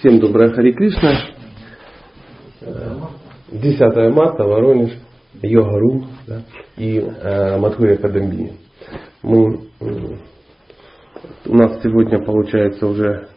Всем доброе Хари Кришна. 10 марта, Воронеж, Йогару да, и э, Мадхури Академии. Мы, э, у нас сегодня получается уже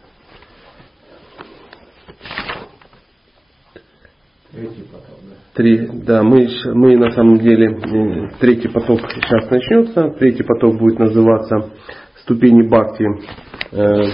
Три, да, мы, мы на самом деле, третий поток сейчас начнется. Третий поток будет называться ступени бхакти. Э,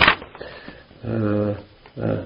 э, э,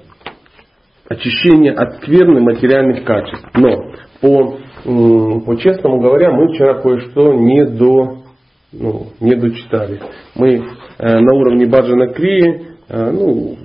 очищение от скверны материальных качеств. Но по, по честному говоря, мы вчера кое-что не до ну, не дочитали. Мы э, на уровне Баджана Крии э, ну,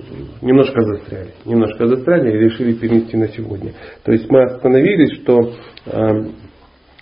немножко застряли. Немножко застряли и решили перенести на сегодня. То есть мы остановились, что э,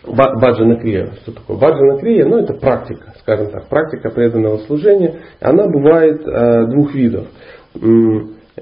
Баджана Крия. Что такое? Баджана Крия, ну это практика, скажем так, практика преданного служения. Она бывает э, двух видов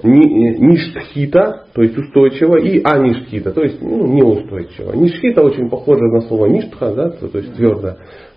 ништхита, то есть устойчиво, и аништхита, то есть ну, неустойчиво. Ништхита очень похоже на слово ништха, да, то есть твердо.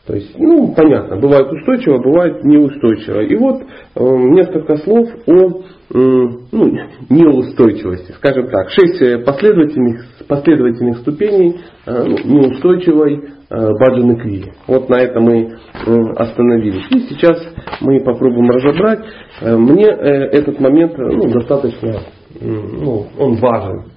То есть, ну, понятно, бывает устойчиво, бывает неустойчиво. И вот э, несколько слов о э, ну, неустойчивости. Скажем так, шесть последовательных, последовательных ступеней э, ну, неустойчивой э, баджаны крии. Вот на этом мы э, остановились. И сейчас мы попробуем разобрать. Э, мне э, этот момент э, ну, достаточно ну, он важен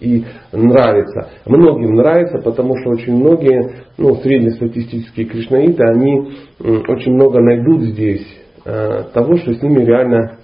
и нравится. Многим нравится, потому что очень многие ну, среднестатистические кришнаиты, они очень много найдут здесь э, того, что с ними реально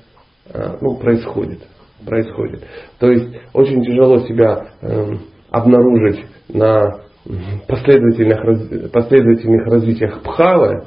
э, ну, происходит. происходит. То есть очень тяжело себя э, обнаружить на последовательных, последовательных развитиях пхавы.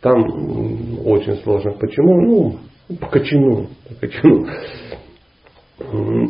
Там очень сложно. Почему? Ну, по качану. По качану.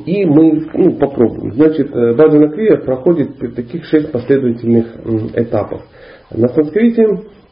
И мы ну, попробуем. Значит, Баджана э, Крия проходит таких шесть последовательных этапов. На санскрите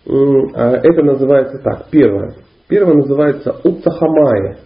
а, это называется так. Первое. Первое называется Уцахамая.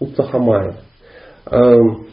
Уцахамая. Эм,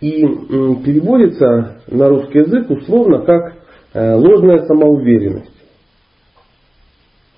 и переводится на русский язык условно как э, ложная самоуверенность.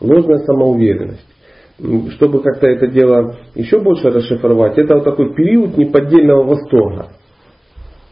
Ложная самоуверенность чтобы как-то это дело еще больше расшифровать, это вот такой период неподдельного восторга.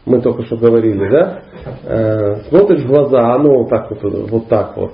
Мы только что говорили, да? Э, смотришь в глаза, оно вот так вот, вот так вот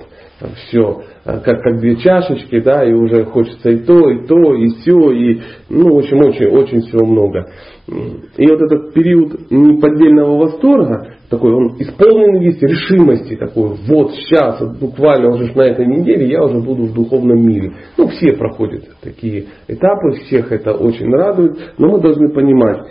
все, э, как, как две чашечки, да, и уже хочется и то, и то, и все, и, ну, в общем, очень, очень всего много. И вот этот период неподдельного восторга, такой, он исполнен есть решимости, такой, вот сейчас, вот буквально уже на этой неделе я уже буду в духовном мире. Ну, все проходят такие этапы, всех это очень радует, но мы должны понимать,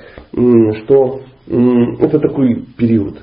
что это такой период,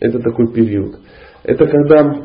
это такой период. Это когда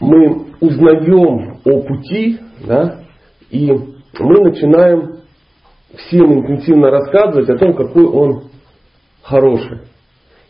мы узнаем о пути, да, и мы начинаем всем интенсивно рассказывать о том, какой он хороший.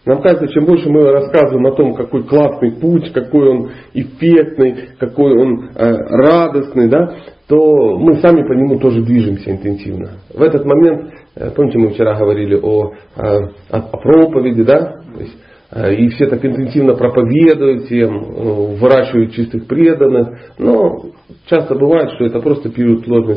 Нам кажется, чем больше мы рассказываем о том, какой классный путь, какой он эффектный, какой он э, радостный, да, то мы сами по нему тоже движемся интенсивно. В этот момент, э, помните, мы вчера говорили о, о, о проповеди, да, то есть Э, и все так интенсивно проповедуют всем, э, выращивают чистых преданных. Но часто бывает, что это просто период ложной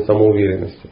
самоуверенности.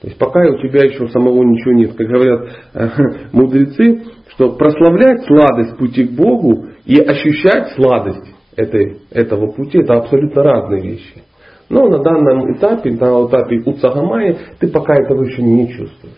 То есть пока у тебя еще самого ничего нет. Как говорят э, мудрецы, что прославлять сладость пути к Богу и ощущать сладость этой, этого пути, это абсолютно разные вещи. Но на данном этапе, на этапе Уцагамайи, ты пока этого еще не чувствуешь.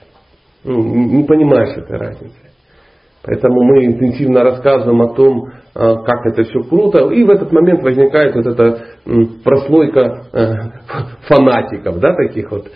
Ну, не понимаешь этой разницы. Поэтому мы интенсивно рассказываем о том, как это все круто. И в этот момент возникает вот эта прослойка э, фанатиков, да, таких вот,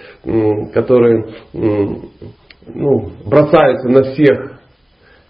которые ну, бросаются на всех,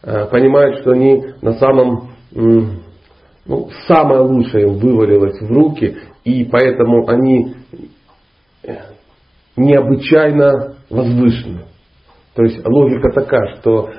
э, понимают, что они на самом, ну, самое лучшее им вывалилось в руки, и поэтому они э, необычайно возвышены. То есть логика такая, что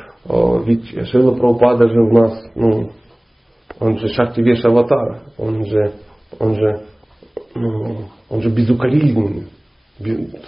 ведь Шила Прабхупада же у нас, ну, он же Шакти Веш Аватар, он же, он же, он же безукоризненный.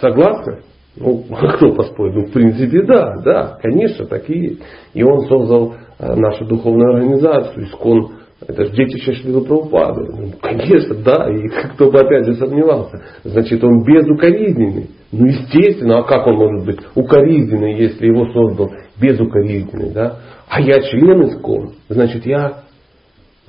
Согласны? Ну, кто поспорит? Ну, в принципе, да, да, конечно, так и есть. И он создал э, нашу духовную организацию, Искон Это же детище Шрила Прабхупады. Ну, конечно, да, и кто бы опять же сомневался. Значит, он безукоризненный. Ну, естественно, а как он может быть укоризненный, если его создал безукоризненный, да? А я член искон, значит, я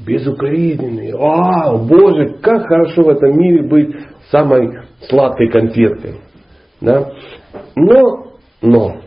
безукоризненный. А, Боже, как хорошо в этом мире быть самой сладкой конфеткой. Да? Но, но,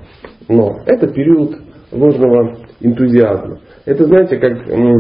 но, это период ложного энтузиазма. Это, знаете, как ну,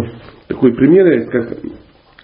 такой пример есть, как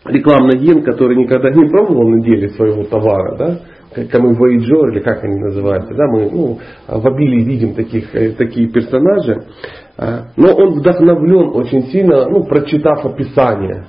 рекламный ген, который никогда не пробовал на деле своего товара, да, Voyager, или как они называются, да, мы ну, в обилии видим таких, э, такие персонажи, но он вдохновлен очень сильно, ну, прочитав описание,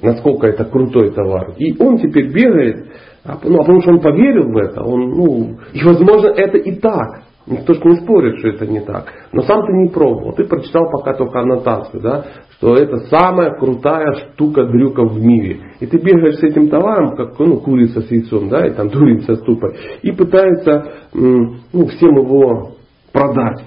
насколько это крутой товар. И он теперь бегает, а, ну, а потому что он поверил в это, он, ну, и возможно это и так. Никто же не спорит, что это не так. Но сам ты не пробовал. Ты прочитал пока только аннотацию, да, что это самая крутая штука дрюка в мире. И ты бегаешь с этим товаром, как ну, курица с яйцом, да, и там дурень со ступой, и пытается ну, всем его продать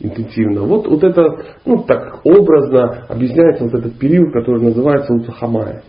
интенсивно. Вот, вот это, ну так образно объясняется вот этот период, который называется Уцахамая.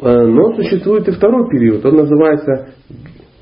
Э, но существует и второй период, он называется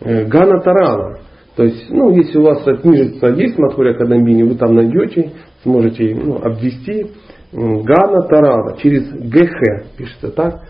э, Гана Тарана. То есть, ну, если у вас книжица есть в Матхуре Академии, вы там найдете, сможете ну, обвести. Гана Тарана через ГХ пишется так.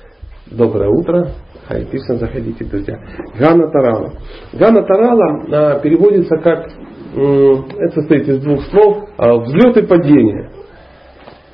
Доброе утро. Хай Кришна, заходите, друзья. Гана Тарала. Гана Тарала а, переводится как, это состоит из двух слов, а, взлет и падение.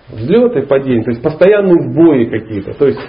Взлет и падение, то есть постоянные сбои какие-то. То есть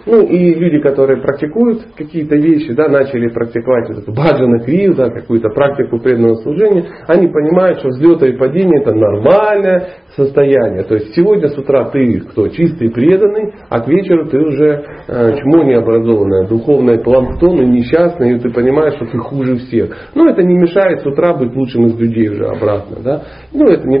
ну и люди, которые практикуют какие-то вещи, да, начали практиковать вот эту баджана крию, да, какую-то практику преданного служения, они понимают, что взлеты и падения это нормальное состояние. То есть сегодня с утра ты кто чистый преданный, а к вечеру ты уже э, чмо необразованное, духовное планктон и несчастный, и ты понимаешь, что ты хуже всех. Но это не мешает с утра быть лучшим из людей уже обратно. Да? Ну это не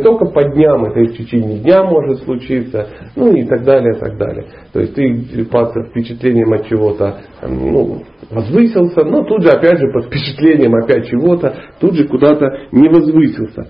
только по дням, это и в течение дня может случиться, ну и так далее, так далее. То есть ты под впечатлением от чего-то ну, возвысился, но тут же опять же под впечатлением опять чего-то, тут же куда-то не возвысился.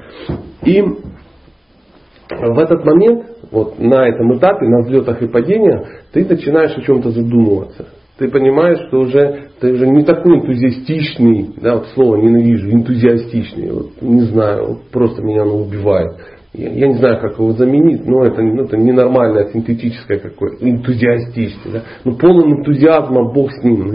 И в этот момент, вот на этом этапе, на взлетах и падениях, ты начинаешь о чем-то задумываться. Ты понимаешь, что уже ты уже не такой энтузиастичный, да, вот слово ненавижу, энтузиастичный, вот, не знаю, вот просто меня оно убивает. Я, не знаю, как его заменить, но это, ну, это ненормальное, синтетическое какое энтузиастичное. Да? Ну, полным энтузиазмом Бог с ним,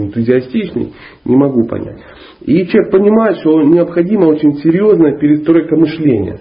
энтузиастичный не могу понять. И человек понимает, что необходима очень серьезная перестройка мышления.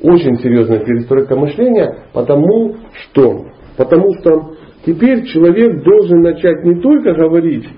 Очень серьезная перестройка мышления, потому что, потому что теперь человек должен начать не только говорить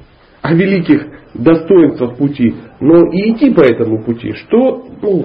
о великих достоинствах пути, но и идти по этому пути, что ну,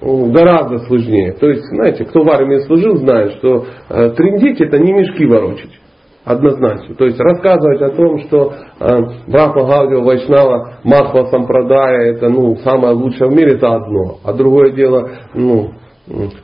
гораздо сложнее. То есть, знаете, кто в армии служил, знает, что э, трендить это не мешки ворочать. Однозначно. То есть рассказывать о том, что э, Брахма Гаудио Вайшнава Махва Сампрадая это ну, самое лучшее в мире, это одно. А другое дело, ну,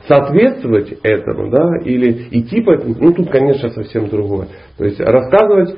соответствовать этому, да, или идти по этому, ну тут, конечно, совсем другое. То есть рассказывать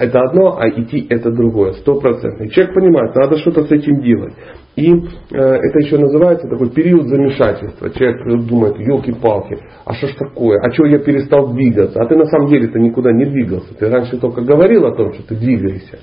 это одно, а идти это другое, стопроцентно. Человек понимает, надо что-то с этим делать. И э, это еще называется такой период замешательства. Человек думает, елки-палки, а что ж такое? А что я перестал двигаться? А ты на самом деле-то никуда не двигался. Ты раньше только говорил о том, что ты двигаешься.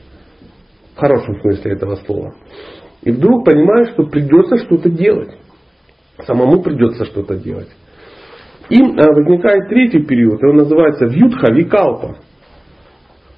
В хорошем смысле этого слова. И вдруг понимаешь, что придется что-то делать. Самому придется что-то делать. И э, возникает третий период, он называется вьютха викалпа.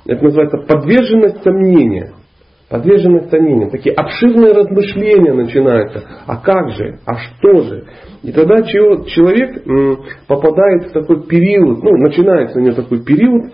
Это называется подверженность сомнения. Подверженность сомнения. Такие обширные размышления начинаются. А как же? А что же? И тогда человек попадает в такой период, ну, начинается у него такой период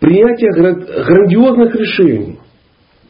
принятия грандиозных решений.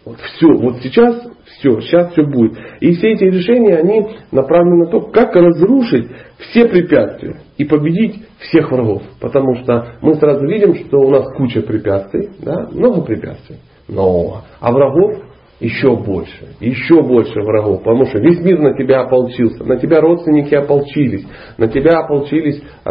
Вот все, вот сейчас все, сейчас все будет. И все эти решения, они направлены на то, как разрушить все препятствия и победить всех врагов. Потому что мы сразу видим, что у нас куча препятствий, да, много препятствий, много. А врагов еще больше, еще больше врагов, потому что весь мир на тебя ополчился, на тебя родственники ополчились, на тебя ополчились э,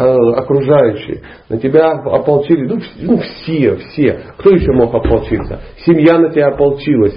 окружающие, на тебя ополчились, ну, ну все, все. Кто еще мог ополчиться? Семья на тебя ополчилась,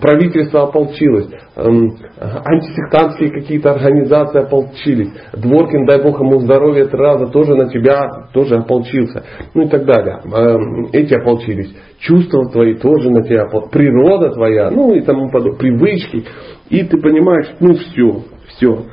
правительство ополчилось, эм, антисектантские какие-то организации ополчились, Дворкин, дай бог ему здоровья, три раза тоже на тебя тоже ополчился, ну и так далее. Эм, эти ополчились, чувства твои тоже на тебя, природа твоя, ну и тому подобное, привычки. И ты понимаешь, ну все, все.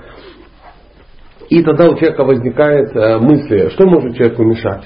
И тогда у человека возникает э, мысль, что может человеку мешать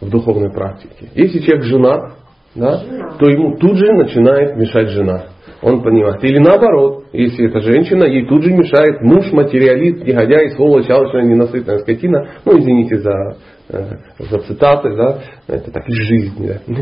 в духовной практике. Если человек женат, да, то ему тут же начинает мешать жена. Он понимает. Или наоборот, если это женщина, ей тут же мешает муж, материалист, негодяй, сволочь, алчная, ненасытная скотина. Ну, извините за, э, за цитаты, да, это так из жизни, да,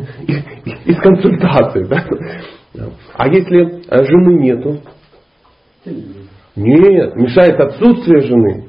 из, консультации. Да. А если жены нету? Нет, мешает отсутствие жены.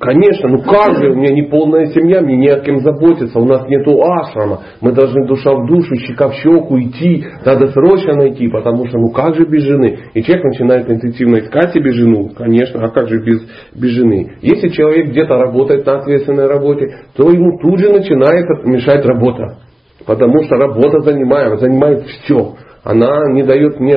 Конечно, ну как же, у меня не полная семья, мне не о кем заботиться, у нас нету ашрама, мы должны душа в душу, щека в щеку идти, надо срочно найти, потому что ну как же без жены? И человек начинает интенсивно искать себе жену, конечно, а как же без, без жены? Если человек где-то работает на ответственной работе, то ему тут же начинает мешать работа, потому что работа занимает, занимает все. Она не дает мне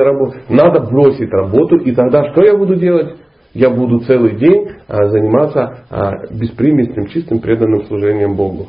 работу. Надо бросить работу, и тогда что я буду делать? Я буду целый день а, заниматься а, беспримесным, чистым, преданным служением Богу.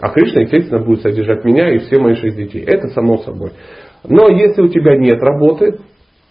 А Кришна, естественно, будет содержать меня и все мои шесть детей. Это само собой. Но если у тебя нет работы,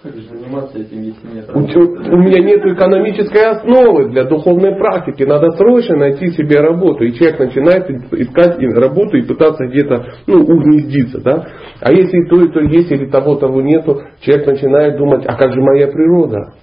как же заниматься этим, если нет У, у меня нет экономической основы для духовной практики. Надо срочно найти себе работу. И человек начинает искать работу и пытаться где-то ну, угнездиться. Да? А если и то, и то есть, или того, того нету, человек начинает думать, а как же моя природа?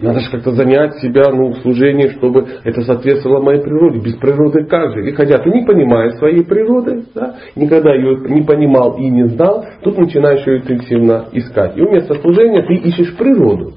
Надо же как-то занять себя ну, в служении, чтобы это соответствовало моей природе. Без природы как же? И хотя ты не понимаешь своей природы, да, никогда ее не понимал и не знал, тут начинаешь ее интенсивно искать. И вместо служения ты ищешь природу,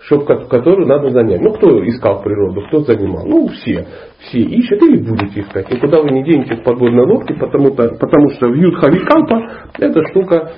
чтоб, которую надо занять. Ну, кто искал природу, кто занимал? Ну, все. Все ищут или будете искать. Никуда вы не денетесь в подводной лодке, потому, -то, потому что в Юдхавикалпа эта штука,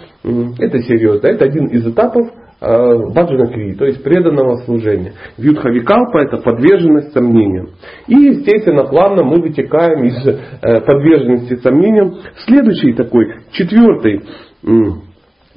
это серьезно. Это один из этапов Э, баджанакри, то есть преданного служения. Вьюдхавикалпа это подверженность сомнениям. И, естественно, плавно мы вытекаем из э, подверженности сомнениям следующий такой, четвертый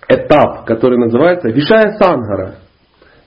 этап, который называется Вишая Сангара.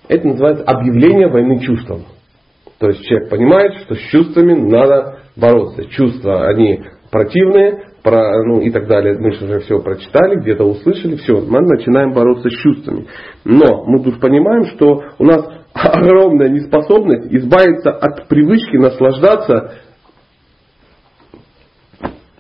Это называется объявление войны чувствам. То есть человек понимает, что с чувствами надо бороться. Чувства, они противные, про, ну и так далее, мы же все прочитали, где-то услышали, все, мы начинаем бороться с чувствами. Но мы тут понимаем, что у нас огромная неспособность избавиться от привычки наслаждаться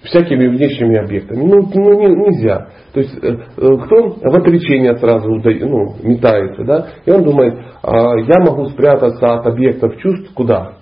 всякими внешними объектами. Ну, ну не, нельзя. То есть э, э, кто в отречение сразу ну, метается, да, и он думает, а, я могу спрятаться от объектов чувств куда?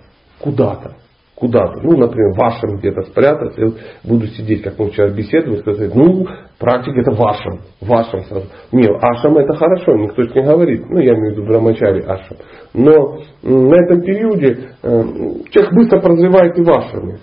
Куда-то куда-то, ну, например, вашим где-то спрятаться, я буду сидеть, как мы вчера беседовали, сказать, ну, практика это вашим, вашим сразу. Не, ашам это хорошо, никто же не говорит, ну, я имею в виду брамачари ашам. Но на этом периоде э, человек быстро прозревает и вашими.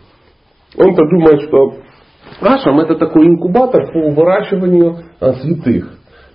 Он-то думает, что ашам это такой инкубатор по выращиванию а, святых.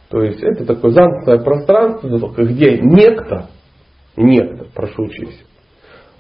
То есть это такое замкнутое пространство, где некто, некто, прошу учесть,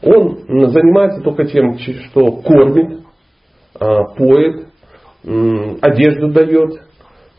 он занимается только тем, что кормит, а, поет, одежду дает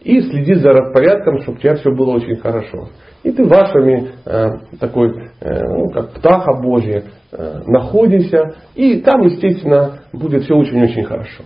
и следит за распорядком, чтобы у тебя все было очень хорошо. И ты вашими, а, такой, э, ну, как птаха Божья, э, находишься, и там, естественно, будет все очень-очень хорошо.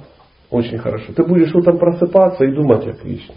Очень хорошо. Ты будешь утром просыпаться и думать о Кришне.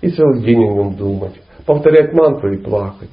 И целый день о нем думать. Повторять мантру и плакать.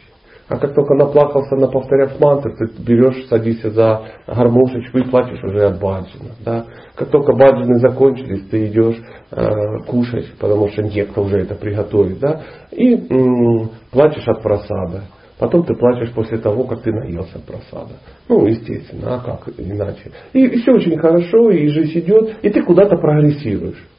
А как только наплакался, на повторяв мантры, ты берешь, садишься за гармошечку и плачешь уже от баджина. Да? Как только баджины закончились, ты идешь э, кушать, потому что некто уже это приготовит. Да? И м- плачешь от просада. Потом ты плачешь после того, как ты наелся просада. Ну, естественно, а как иначе. И, и все очень хорошо, и жизнь идет, и ты куда-то прогрессируешь.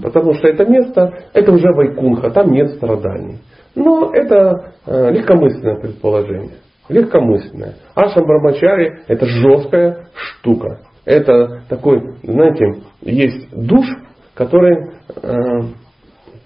Потому что это место, это уже вайкунха, там нет страданий. Но это э, легкомысленное предположение. Легкомысленное. Ашам Брамачари это жесткая штука. Это такой, знаете, есть душ, который э,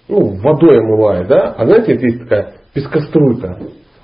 ну, водой омывает, да? А знаете, есть такая пескоструйка,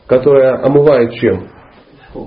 которая омывает чем?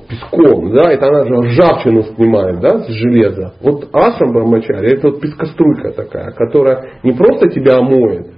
Песком, да, это она же ржавчину снимает, да, с железа. Вот ашрам Брамачари, это вот пескоструйка такая, которая не просто тебя омоет,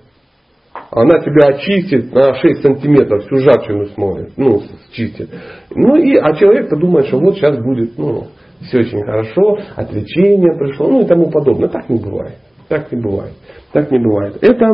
она тебя очистит на 6 сантиметров, всю ржавчину смоет, ну, чистит. Ну и, а человек-то думает, что вот сейчас будет, ну, все очень хорошо, отличение пришло, ну и тому подобное. Так не бывает. Так не бывает. Так не бывает. Это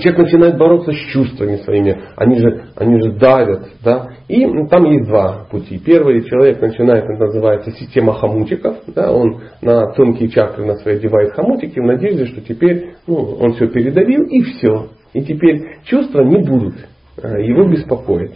человек начинает бороться с чувствами своими, они же, они же давят, да, и там есть два пути. Первый человек начинает, это называется система хомутиков, да, он на тонкие чакры на свои одевает хомутики в надежде, что теперь ну, он все передавил и все. И теперь чувства не будут э, его беспокоить.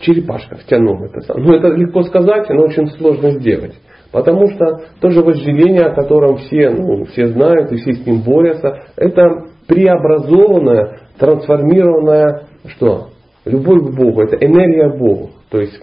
Черепашка втянул это. Ну это легко сказать, но очень сложно сделать. Потому что то же вожделение, о котором все, ну, все знают и все с ним борются, это преобразованная, трансформированная что? Любовь к Богу. Это энергия Богу. То есть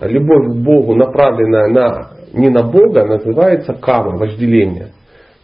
любовь к Богу, направленная на, не на Бога, называется кама, вожделение.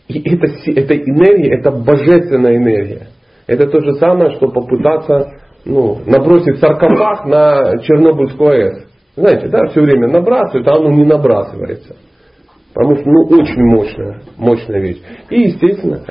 И это, это энергия, это божественная энергия. Это то же самое, что попытаться ну, набросить саркофаг на Чернобыльскую АЭС. Знаете, да, все время набрасывают, а оно не набрасывается. Потому что, ну, очень мощная, мощная вещь. И, естественно,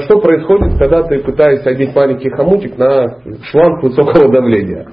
что происходит, когда ты пытаешься одеть маленький хомутик на шланг высокого давления?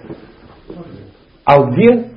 А где?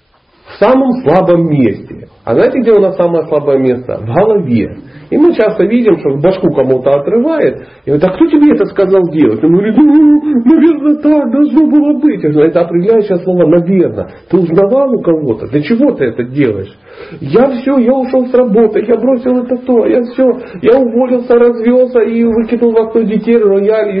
В самом слабом месте. А знаете, где у нас самое слабое место? В голове. И мы часто видим, что башку кому-то отрывает. И говорит, а кто тебе это сказал делать? Он говорит, ну, наверное, так должно было быть. Это определяющее слово «наверное». Ты узнавал у кого-то? Для чего ты это делаешь? Я все, я ушел с работы, я бросил это то, я все, я уволился, развелся и выкинул в окно детей, рояль и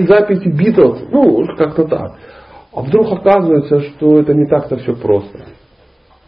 записи Битлз. Ну, как-то так. А вдруг оказывается, что это не так-то все просто.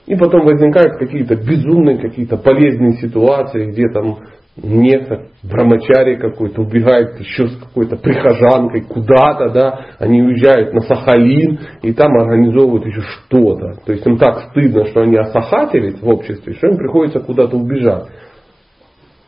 И потом возникают какие-то безумные, какие-то полезные ситуации, где там некто, брамачари какой-то, убегает еще с какой-то прихожанкой куда-то, да, они уезжают на Сахалин и там организовывают еще что-то. То есть им так стыдно, что они осахатились в обществе, что им приходится куда-то убежать.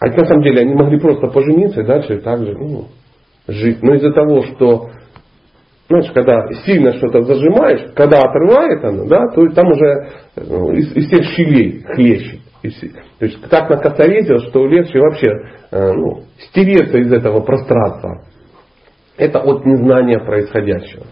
А на самом деле они могли просто пожениться и дальше так же ну, жить. Но из-за того, что знаешь, когда сильно что-то зажимаешь, когда отрывает оно, да, то там уже ну, из, из всех щелей хлещет. То есть так накосорезил, что легче вообще э, ну, стереться из этого пространства. Это от незнания происходящего.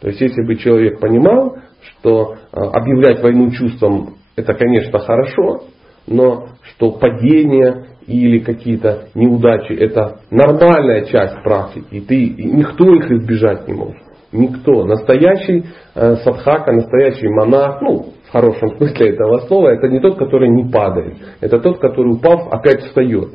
То есть если бы человек понимал, что э, объявлять войну чувством это, конечно, хорошо, но что падение или какие-то неудачи это нормальная часть практики, и ты, и никто их избежать не может. Никто. Настоящий э, садхака, настоящий монах, ну, в хорошем смысле этого слова, это не тот, который не падает. Это тот, который упав, опять встает.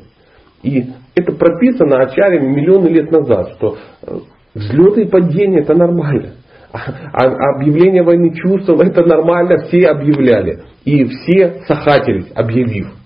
И это прописано ачарями миллионы лет назад, что э, взлеты и падения это нормально. А, а объявление войны чувством это нормально, все объявляли. И все сахатились, объявив.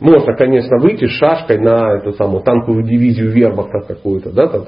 Можно, конечно, выйти с шашкой на эту самую танковую дивизию вербахта какую-то, да, там,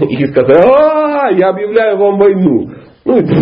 и сказать, а, я объявляю вам войну. Ну, и ты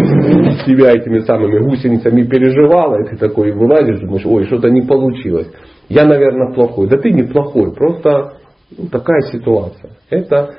себя этими самыми гусеницами переживала, и ты такой вылазишь, думаешь, ой, что-то не получилось. Я, наверное, плохой. Да ты не плохой, просто ну, такая ситуация. Это,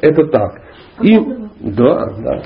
это так. И, да, да.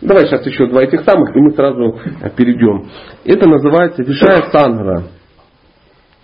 Давай сейчас еще два этих самых, и мы сразу перейдем. Это называется Вишая Сангра.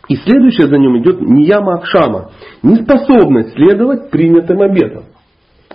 И следующее за ним идет Нияма Акшама. Неспособность следовать принятым обетам.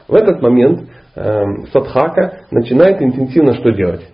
В этот момент э, садхака начинает интенсивно что делать?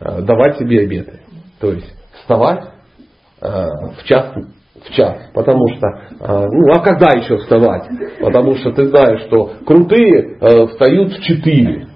Э, давать себе обеты. То есть вставать э, в час в час. Потому что, э, ну а когда еще вставать? Потому что ты знаешь, что крутые э, встают в 4.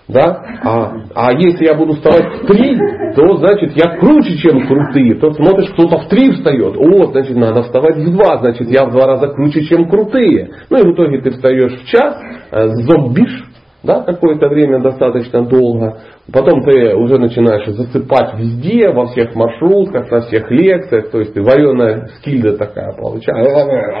Да? А, а если я буду вставать в три, то значит я круче, чем крутые. То смотришь, кто-то в три встает. О, значит надо вставать в два, значит я в два раза круче, чем крутые. Ну и в итоге ты встаешь в час, э, зомбишь, да, какое-то время достаточно долго. Потом ты уже начинаешь засыпать везде, во всех маршрутках, на всех лекциях. То есть ты вареная скильда такая получается.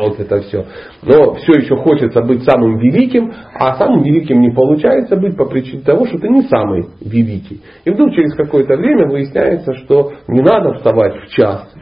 Вот это все. Но все еще хочется быть самым великим, а самым великим не получается быть по причине того, что ты не самый великий. И вдруг через какое-то время выясняется, что не надо вставать в час.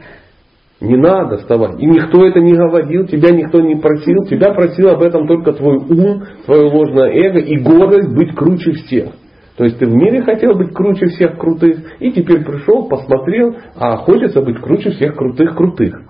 Не надо вставать. И никто это не говорил, тебя никто не просил. Тебя просил об этом только твой ум, твое ложное эго и гордость быть круче всех. То есть ты в мире хотел быть круче всех крутых, и теперь пришел, посмотрел, а хочется быть круче всех крутых крутых.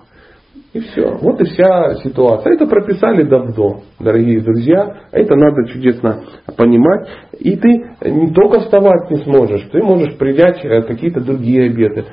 И все. Вот и вся ситуация. Это прописали давно, дорогие друзья. Это надо чудесно понимать. И ты не только вставать не сможешь, ты можешь принять э, какие-то другие обеты.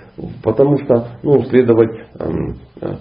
Потому что ну, следовать эм, э,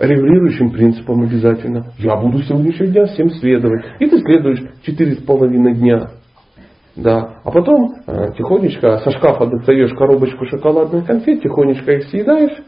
регулирующим принципам обязательно. Я буду сегодняшний дня всем следовать. И ты следуешь четыре с половиной дня. Да. А потом э, тихонечко со шкафа достаешь коробочку шоколадных конфет, тихонечко их съедаешь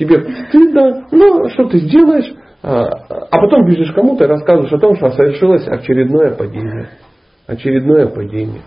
тебе стыдно, ну что ты сделаешь, а, а потом бежишь кому-то и рассказываешь о том, что совершилось очередное падение. Очередное падение.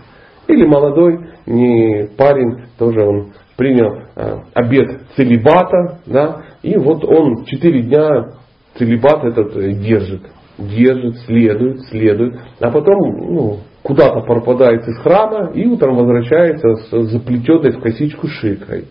Или молодой не парень, тоже он принял а, обед целебата, да, и вот он четыре дня целебат этот э, держит, держит, следует, следует, а потом ну, куда-то пропадает из храма и утром возвращается с заплетенной в косичку шикой.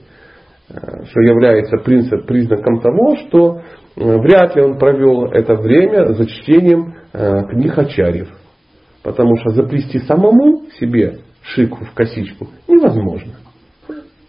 Э, что является принцип, признаком того, что э, вряд ли он провел это время за чтением э, книг Ачарьев. Потому что заплести самому себе шику в косичку невозможно.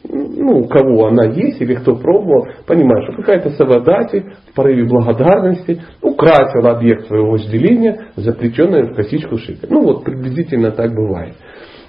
Ну, у кого она есть или кто пробовал, понимаешь, что какая-то савадати в порыве благодарности украсила объект своего вожделения, заплетенная в косичку шика. Ну вот, приблизительно так бывает.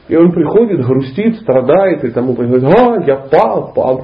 И он приходит, грустит, страдает и тому говорит, а, я пал, пал,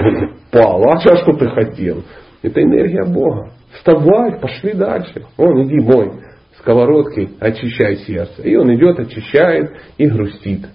пал, а сейчас что ты хотел? Это энергия Бога. Вставай, пошли дальше. Он, иди мой сковородкой, очищай сердце. И он идет, очищает и грустит.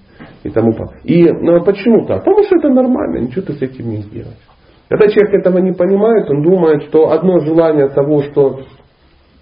И тому И ну, а почему так? Потому что это нормально, ничего ты с этим не сделаешь. Когда человек этого не понимает, он думает, что одно желание того, что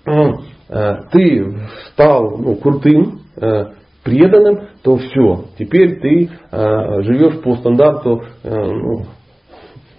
э, ты стал ну, крутым, э, преданным, то все, теперь ты э, живешь по стандарту, э, ну,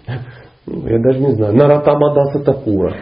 я даже не знаю, Наратамадаса Такура,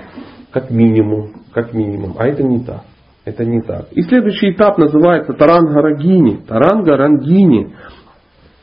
как минимум, как минимум. А это не так. Это не так. И следующий этап называется Тарангарагини. Тарангарангини.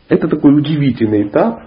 Это такой удивительный этап.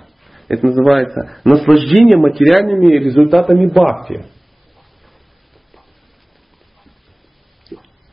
Это называется наслаждение материальными результатами бхакти.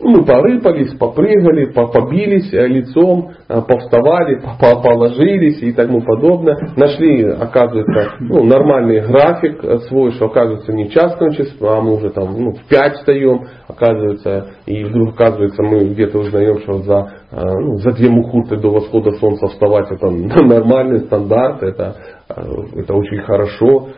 Ну, порыпались, попрыгали, побились э, лицом, э, повставали, положились и тому подобное. Нашли, оказывается, ну, нормальный график э, свой, что оказывается не частное число, а мы уже там ну, в 5 встаем, оказывается, и вдруг оказывается мы где-то узнаем, что за, ну, за две мухурты до восхода солнца вставать это нормальный стандарт, это, это очень хорошо.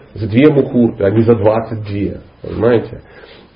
За две мухурты, а не за 22, понимаете?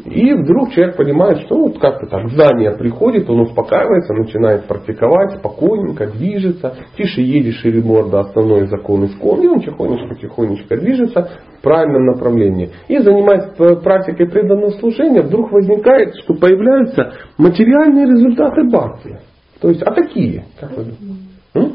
И вдруг человек понимает, что вот как-то так знание приходит, он успокаивается, начинает практиковать, спокойненько движется, тише едет, шире морда, основной закон искон, и он тихонечко-тихонечко движется в правильном направлении. И занимаясь практикой преданного служения, вдруг возникает, что появляются материальные результаты бхакти. То есть, а какие? Как вы?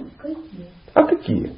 А какие?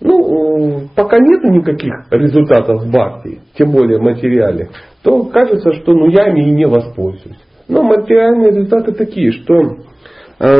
Ну, пока нет никаких результатов в бхакти, тем более материале, то кажется, что ну, я ими и не воспользуюсь. Но материальные результаты такие, что э,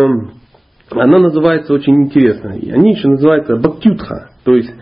она называется очень интересно. Они еще называются бхактютха. То есть,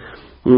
э,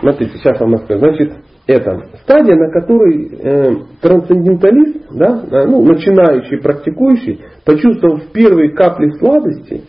смотрите, сейчас вам расскажу. Значит, это стадия, на которой э, трансценденталист, да, ну, начинающий, практикующий, почувствовав первые капли сладости,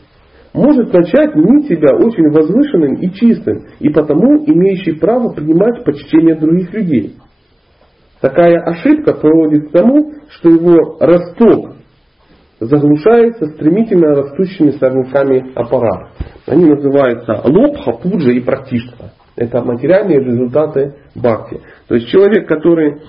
может начать мнить себя очень возвышенным и чистым, и потому имеющий право принимать почтение других людей. Такая ошибка приводит к тому, что его росток заглушается стремительно растущими сорняками аппарата. Они называются лобха, пуджа и практишка. Это материальные результаты бхакти. То есть человек, который э,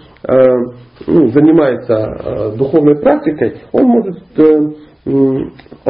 ну, занимается э, духовной практикой, он может э,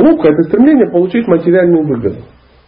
Ловко это стремление получить материальную выгоду.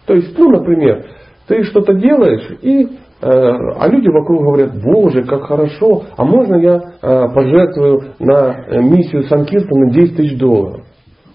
То есть, ну, например, ты что-то делаешь, и, э, а люди вокруг говорят, боже, как хорошо, а можно я э, пожертвую на миссию Санкирта на 10 тысяч долларов?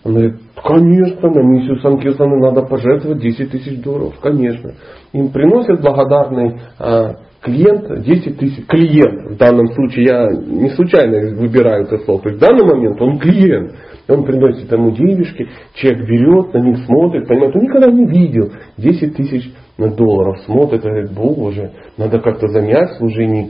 Он говорит, Конечно, на миссию Санкиртаны надо пожертвовать 10 тысяч долларов, конечно. Им приносят благодарный а, клиент 10 тысяч. Клиент, в данном случае я не случайно выбираю это слово. То есть в данный момент он клиент. Он приносит ему денежки, человек берет, на них смотрит, понимает, он никогда не видел. 10 тысяч долларов, смотрит и говорит, Боже, надо как-то занять служение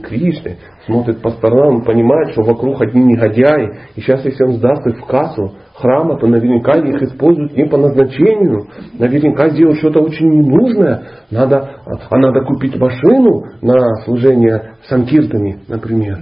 Кришны, смотрит по сторонам, понимает, что вокруг одни негодяи, и сейчас если он сдаст их в кассу храма, то наверняка их используют не по назначению, наверняка сделают что-то очень ненужное, надо, а надо купить машину на служение санкиртами, например.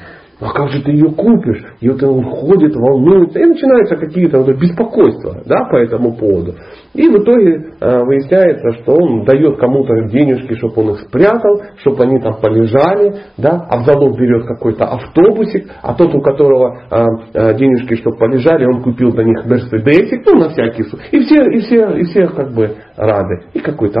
А как же ты ее купишь? И вот он ходит, волнуется, и начинаются какие-то вот беспокойства да, по этому поводу. И в итоге э, выясняется, что он дает кому-то денежки, чтобы он их спрятал, чтобы они там полежали, да, а в залог берет какой-то автобусик, а тот, у которого э, э, денежки, чтобы полежали, он купил на них мерседесик, ну, на всякий случай. И все, и все, и все как бы рады. И какой-то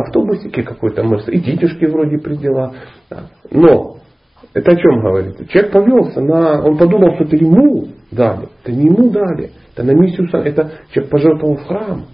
автобусик, и какой-то мерседес, и детишки вроде при делах. Да. Но это о чем говорит? Человек повелся на... Он подумал, что это ему дали. Это не ему дали. Это на миссию... Это человек пожертвовал в храм.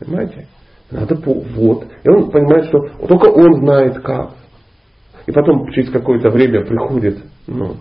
Понимаете? Надо... Вот. И он понимает, что только он знает как. И потом через какое-то время приходит, ну,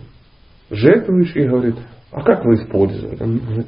жертвуешь и говорит, а как вы использовали? Он говорит,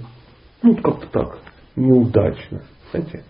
ну, как-то так, неудачно. Знаете?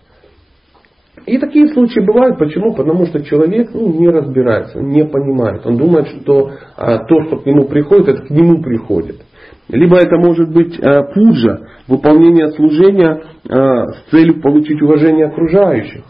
И такие случаи бывают. Почему? Потому что человек ну, не разбирается, не понимает. Он думает, что а, то, что к нему приходит, это к нему приходит. Либо это может быть а, пуджа, выполнение служения а, с целью получить уважение окружающих.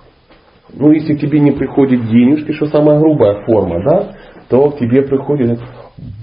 Ну, если тебе не приходит денежки, что самая грубая форма, да, то к тебе приходит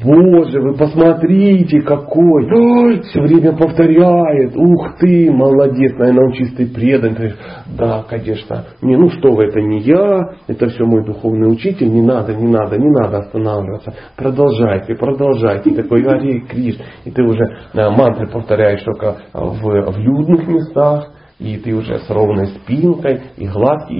Боже, вы посмотрите, какой. Ой, все время повторяет. Ух ты, молодец, наверное, он чистый преданный. Да, конечно. Не, ну что вы, это не я, это все мой духовный учитель. Не надо, не надо, не надо останавливаться. Продолжайте, продолжайте. И такой, Ари Криш. И ты уже да, мантры повторяешь только в, в людных местах и ты уже с ровной спинкой, и гладкий,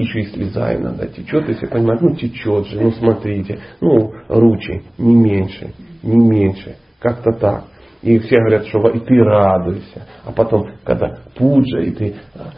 еще и слеза иногда течет, если понимаете, ну течет же, ну смотрите, ну ручей, не меньше, не меньше, как-то так. И все говорят, что и ты радуйся. А потом, когда пуджа, и ты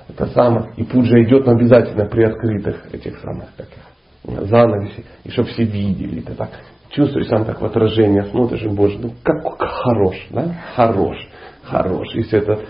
это самое, и пуджа идет, но обязательно при открытых этих самых таких занавесей, и чтобы все видели. Ты так чувствуешь сам так в отражение, смотришь, и боже, ну как, как хорош, да? Хорош, хорош. И, все это,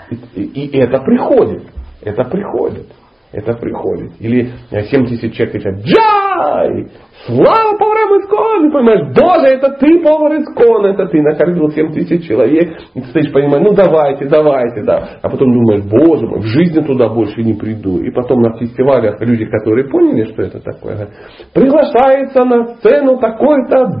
и, и это приходит. Это приходит. Это приходит. Или 7 тысяч человек кричат «Джай! Слава поварам Искон!» Понимаешь, Боже, это ты повар Искон, это ты накормил 7 тысяч человек. И ты стоишь, понимаешь, ну давайте, давайте, да. А потом думаешь, Боже мой, в жизни туда больше не приду. И потом на фестивалях люди, которые поняли, что это такое, приглашается на сцену такой-то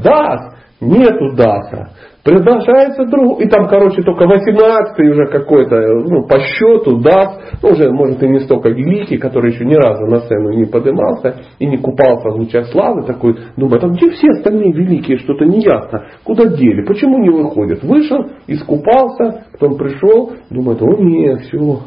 дас. Нету даса. Приглашается друг, и там, короче, только 18 уже какой-то, ну, по счету, даст, ну, уже, может, и не столько великий, который еще ни разу на сцену не поднимался и не купался в лучах славы, такой, думает, а где все остальные великие, что-то неясно, куда дели, почему не выходят? Вышел, искупался, потом пришел, думает, о нет, все,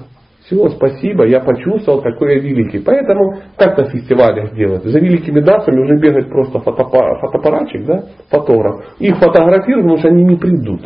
все, спасибо, я почувствовал, какой я великий. Поэтому как на фестивалях делать? За великими датами уже бегать просто фотоаппаратчик, да, фотограф. Их фотографируют, потому что они не придут.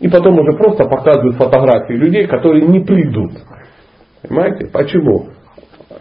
И потом уже просто показывают фотографии людей, которые не придут. Понимаете? Почему?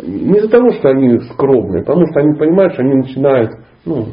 Не из-за того, что они скромные, потому что они понимают, что они начинают ну,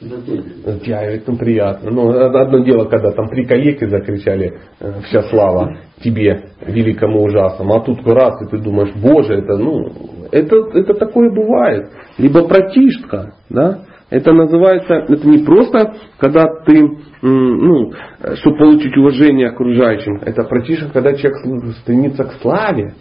я, это приятно. Но ну, одно дело, когда там три коллеги закричали э, «Вся слава тебе, великому ужасному», а тут раз, и ты думаешь, боже, это, ну, это, это такое бывает. Либо протишка, да, это называется, это не просто, когда ты, ну, чтобы получить уважение окружающим, это протишка, когда человек стремится к славе.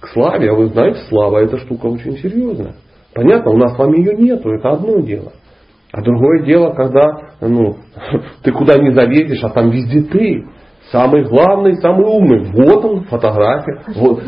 К славе, а вы знаете, слава эта штука очень серьезная. Понятно, у нас с вами ее нету, это одно дело. А другое дело, когда ну, ты куда не залезешь, а там везде ты. Самый главный, самый умный. Вот он, фотография. А вот.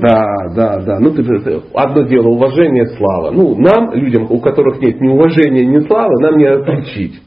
Да, да, да. Ну, ты, ты, одно дело уважение, слава. Ну, нам, людям, у которых нет ни уважения, ни славы, нам не отличить.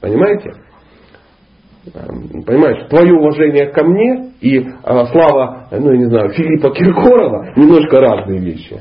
Понимаете? Понимаешь, твое уважение ко мне и а, слава, ну я не знаю, Филиппа Киркорова немножко разные вещи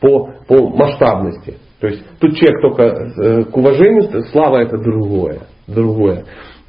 по, по масштабности. То есть тут человек только э, к уважению, слава это другое. другое.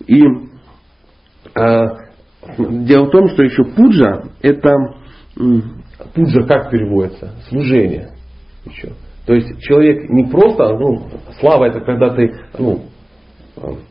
И э, Дело в том, что еще пуджа это пуджа как переводится? Служение. Еще. То есть человек не просто, ну, слава это когда ты ну,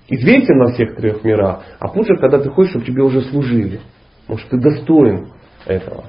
известен на всех трех мирах, а пуджа, когда ты хочешь, чтобы тебе уже служили. Может, ты достоин этого.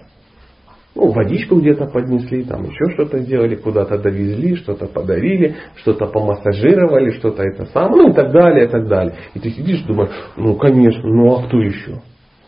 Ну, водичку где-то поднесли, там еще что-то сделали, куда-то довезли, что-то подарили, что-то помассажировали, что-то это самое, ну и так далее, и так далее. И ты сидишь думаешь, ну конечно, ну а кто еще?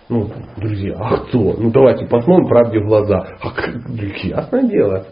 Ну, друзья, а кто? Ну давайте посмотрим правде в глаза. А ясное дело.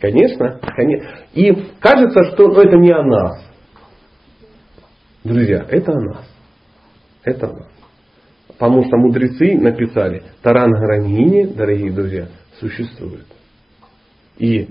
Конечно, конечно. И кажется, что ну, это не о нас. Друзья, это о нас. Это о нас. Потому что мудрецы написали, Таран Гарангини, дорогие друзья, существует. И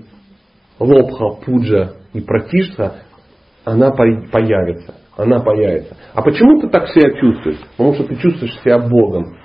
Лобха, Пуджа и Пратишха, она появится. Она появится. А почему ты так себя чувствуешь? Потому что ты чувствуешь себя Богом.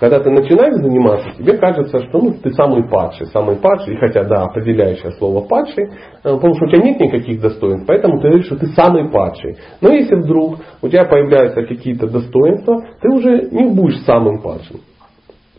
Когда ты начинаешь заниматься, тебе кажется, что ну, ты самый падший, самый падший, и хотя, да, определяющее слово падший, э, потому что у тебя нет никаких достоинств, поэтому ты говоришь, что ты самый падший. Но если вдруг у тебя появляются какие-то достоинства, ты уже не будешь самым падшим.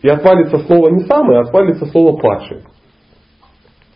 И отвалится слово не самый, а отвалится слово падший.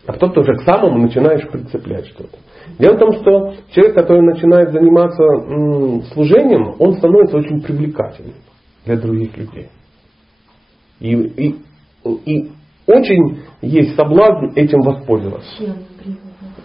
А потом ты уже к самому начинаешь прицеплять что-то. Дело в том, что человек, который начинает заниматься служением, он становится очень привлекательным для других людей. И, и, и очень есть соблазн этим воспользоваться.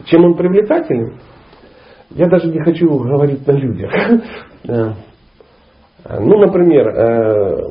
Чем он привлекательный? Я даже не хочу говорить на людях. Ну, например, э,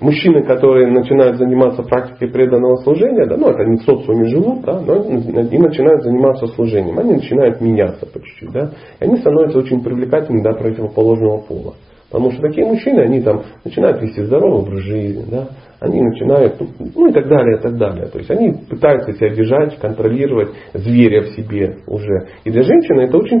мужчины, которые начинают заниматься практикой преданного служения, да, ну это они в социуме живут, да, но они начинают заниматься служением, они начинают меняться по чуть-чуть, да, и они становятся очень привлекательными для противоположного пола. Потому что такие мужчины, они там начинают вести здоровый образ жизни, да, они начинают, ну и так далее, и так далее. То есть они пытаются себя держать, контролировать зверя в себе уже. И для женщины это очень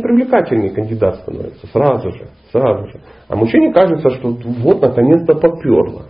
привлекательный кандидат становится, сразу же, сразу же. А мужчине кажется, что вот наконец-то поперло.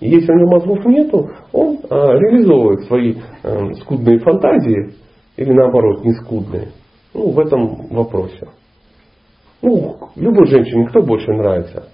И если у него мозгов нету, он а, реализовывает свои а, скудные фантазии, или наоборот, не скудные, ну, в этом вопросе. Ну, любой женщине кто больше нравится?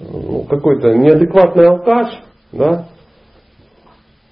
Ну, какой-то неадекватный алкаш, да,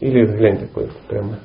или глянь такой прямо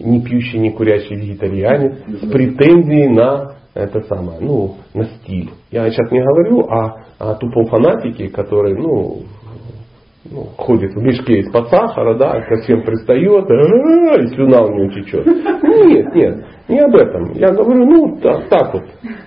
не пьющий, не курящий вегетарианец с претензией на это самое, ну, на стиль. Я сейчас не говорю о, о тупом фанатике, который, ну, ну, ходит в мешке из-под сахара, да, ко всем пристает, и слюна у него течет. Нет, нет, не об этом. Я говорю, ну, так, так вот.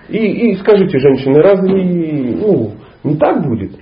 И, и скажите, женщины, разве ну, не так будет?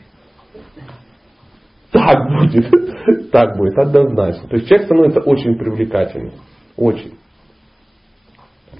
Так будет. Так будет, однозначно. То есть человек становится очень привлекательным. Очень.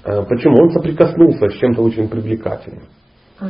А почему? Он соприкоснулся с чем-то очень привлекательным. А,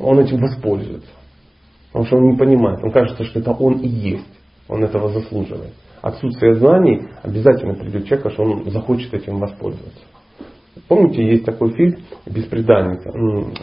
он этим воспользуется. Потому что он не понимает. Он кажется, что это он и есть. Он этого заслуживает. Отсутствие знаний обязательно придет человека, что он захочет этим воспользоваться. Помните, есть такой фильм «Беспреданница»,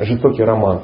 «Жестокий романс»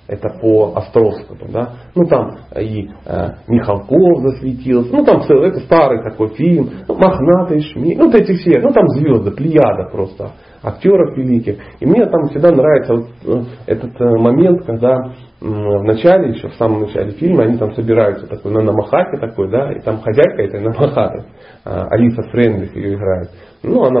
это по Островскому, да, ну там и э, Михалков засветился, ну там целый, это старый такой фильм, ну, Мохнатый Шми, ну вот эти все, ну там звезды, плеяда просто, актеров великих. И мне там всегда нравится вот э, этот э, момент, когда в начале, еще в самом начале фильма, они там собираются такой на Намахате такой, да, и там хозяйка этой Намахаты, а, Алиса Френдлих ее играет. Ну, она,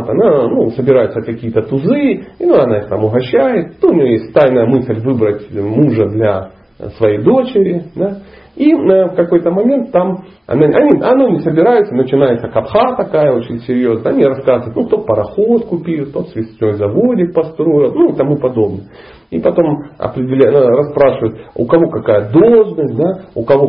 она ну, собираются какие-то тузы, и ну, она их там угощает. Ну, у нее есть тайная мысль выбрать мужа для своей дочери, да. И э, в какой-то момент там они, они, оно не собирается, начинается капха такая очень серьезная. Они рассказывают, ну, кто пароход купил, кто свистной заводик построил, ну и тому подобное. И потом определяют, э, расспрашивают, у кого какая должность, да, у кого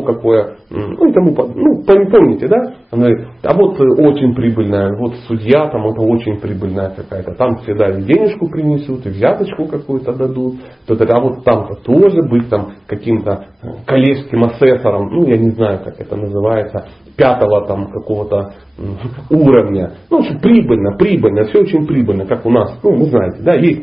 какое, ну и тому. Ну, помните, да? Она говорит, а вот очень прибыльная, вот судья там, это очень прибыльная какая-то. Там всегда и денежку принесут, и взяточку какую-то дадут. А вот там-то тоже быть там каким-то э, коллежским асессором, ну я не знаю, как это называется, пятого там какого-то уровня. Ну, прибыльно, прибыльно, все очень прибыльно, как у нас, ну, вы знаете, да, есть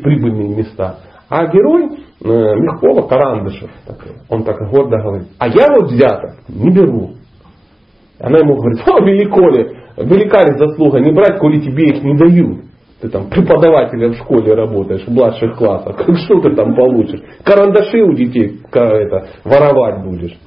прибыльные места. А герой э, Мягкова, Карандышев, такой, он так гордо говорит, а я вот взяток не беру. Она ему говорит, о, велико ли, велика ли заслуга не брать, коли тебе их не дают. Ты там преподавателем в школе работаешь, в младших классах. Что ты там получишь? Карандаши у детей это, воровать будешь.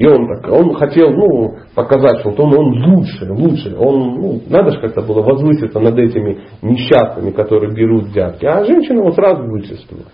И он так, он хотел, ну, показать, что вот он, он лучше, лучше. Он, ну, надо же как-то было возвыситься над этими несчастными, которые берут взятки. А женщина вот сразу вычислила.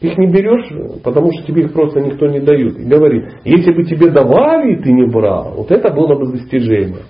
Их не берешь, потому что тебе их просто никто не дает. И говорит, если бы тебе давали, и ты не брал, вот это было бы достижение.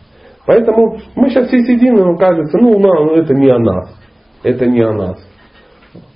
Поэтому мы сейчас все сидим, и нам кажется, ну, ну это не о нас. Это не о нас.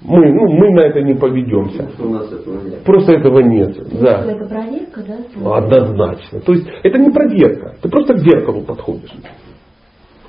Мы, ну, мы на это не поведемся. У нас этого нет. Просто этого нет. Да. Это проверка, да? Однозначно. То есть это не проверка. Ты просто к зеркалу подходишь.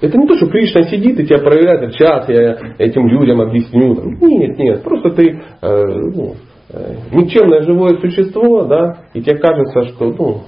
Это не то, что Кришна сидит и тебя проверяет, сейчас я этим людям объясню. Нет, нет, просто ты э, ну, э, никчемное живое существо, да, и тебе кажется, что ну,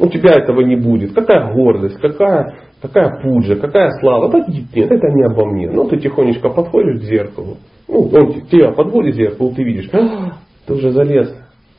у тебя этого не будет. Какая гордость, какая, какая пуджа, какая слава. Да нет, это не обо мне. Ну, ты тихонечко подходишь к зеркалу. Ну, он тебя подводит к зеркалу, ты видишь, а, ты уже залез,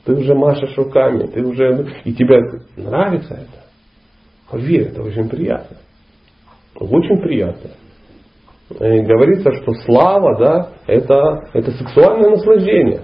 ты уже машешь руками, ты уже... И тебе нравится это. Поверь, это очень приятно. Очень приятно. И говорится, что слава, да, это, это сексуальное наслаждение.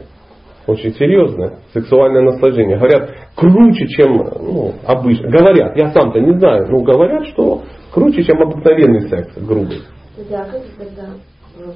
Очень серьезное сексуальное наслаждение. Говорят, круче, чем ну, обычно. Говорят, я сам-то не знаю, но говорят, что круче, чем обыкновенный секс, грубый. Да, как тогда,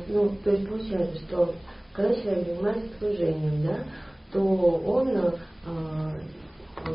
ну, то есть получается, что когда человек занимается служением, да, то он а, вы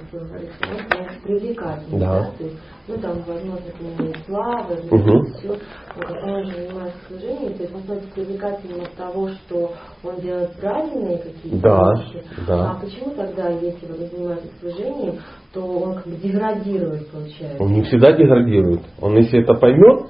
привлекательным, Да. да? То есть, ну там, возможно, к нему и слава, Мгм. все. Но когда он занимается служением, то есть он становится привлекательным от того, что он делает правильные какие-то Да, вещи. да. А почему тогда, если он занимается служением, то он как бы деградирует, получается? Он не всегда деградирует. Он если это поймет,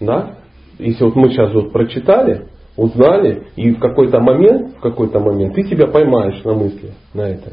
да, если вот мы сейчас вот прочитали, узнали, и в какой-то момент, в какой-то момент ты себя поймаешь на мысли, на это.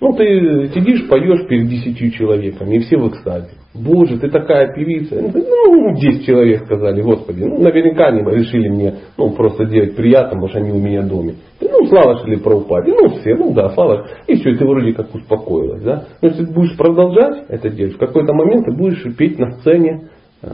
Ну, ты сидишь, поешь перед десятью человеками, и все в экстазе. Боже, ты такая певица. Ну, 10 человек сказали, Господи, ну, наверняка они решили мне, ну, просто делать приятно, что они у меня в доме. Ну, слава про упасть. Ну, все, ну да, слава. И все, и ты вроде как успокоилась, да. Но если ты будешь продолжать это делать, в какой-то момент ты будешь петь на сцене э,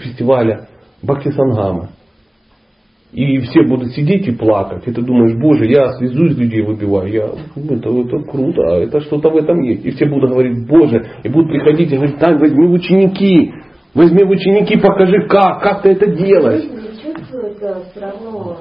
фестиваля Бхакти Сангама. И все будут сидеть и плакать. И ты думаешь, боже, я слезу из людей выбиваю. Я, это, это круто, а это что-то в этом есть. И все будут говорить, боже, и будут приходить и говорить, Тань, возьми ученики. Возьми ученики, покажи как, как ты это делаешь. Чувствуется все равно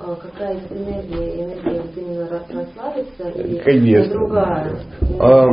а, какая энергия, энергия вот именно ра- расслабиться и Конечно. другая. А.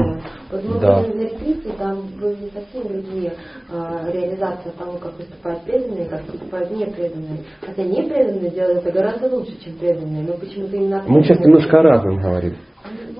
Возможно, да. на ретрите там были не совсем другие а, реализация того, как выступают преданные, как выступают непреданные. Хотя непреданные делают это гораздо лучше, чем преданные, но почему-то именно... Мы сейчас немножко о разном говорим.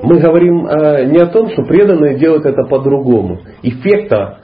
Мы говорим э, не о том, что преданные делают это по-другому. Эффекта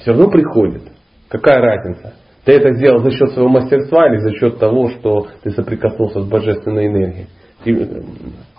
все равно приходит. Какая разница? Ты это сделал за счет своего мастерства или за счет того, что ты соприкоснулся с божественной энергией. Ты, э,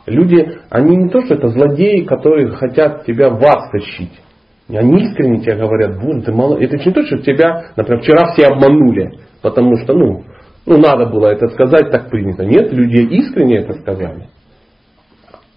люди, они не то, что это злодеи, которые хотят тебя в ад тащить. Они искренне тебе говорят, боже, ты мало... Это не то, что тебя, например, вчера все обманули, потому что, ну, ну, надо было это сказать, так принято. Нет, люди искренне это сказали.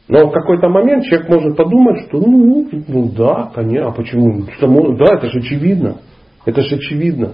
Но в какой-то момент человек может подумать, что ну, ну да, конечно, а почему? Что, да, это же очевидно. Это же очевидно.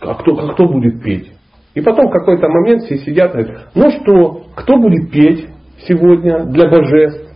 А кто, а кто будет петь? И потом в какой-то момент все сидят и говорят, ну что, кто будет петь сегодня для божеств?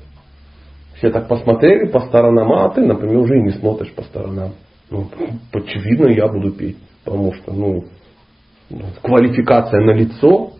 Все так посмотрели по сторонам, а ты, например, уже и не смотришь по сторонам. Ну, очевидно, я буду петь. Потому что, ну, квалификация на лицо,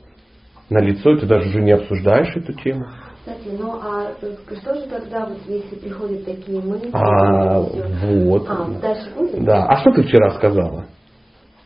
на лицо, ты даже уже не обсуждаешь эту тему. Кстати, ну а э, что же тогда, вот если приходят такие мысли? А, вот. А, дальше будет? Да. А что ты вчера сказала,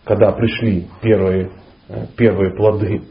когда пришли первые, э, первые плоды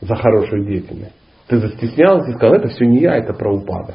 за хорошую деятельность? Ты застеснялась и сказала, это все не я, это про упада.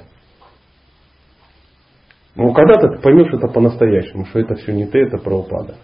Ну, когда-то ты поймешь это по-настоящему, что это все не ты, это про упада.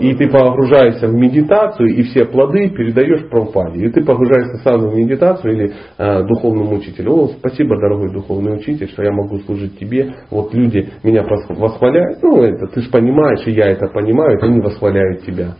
И ты погружаешься в медитацию, и все плоды передаешь Прабхупаде. И ты погружаешься сразу в медитацию или э, духовному учителю. О, спасибо, дорогой духовный учитель, что я могу служить тебе. Вот люди меня восхваляют. Ну, это ты же понимаешь, и я это понимаю, и они восхваляют тебя.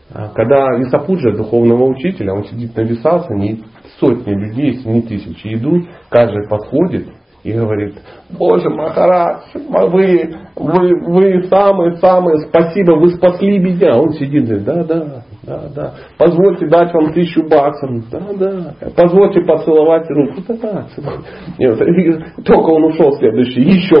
А Когда Висапуджа, духовного учителя, он сидит на Висасане, и сотни людей, если не тысячи, идут, каждый подходит и говорит, Боже, Махарадж, вы, вы, вы самые-самые, спасибо, вы спасли меня. Он сидит и говорит, да, да, Да, да. Позвольте дать вам тысячу баксов. Да, да. Позвольте поцеловать руку. Да, да. И вот, и только он ушел следующий. Еще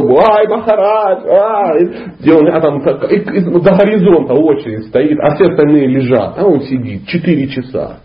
бы. Ай, Махарадж. Ай. Где он, а там и, и, до горизонта очередь стоит, а все остальные лежат. А он сидит. Четыре часа.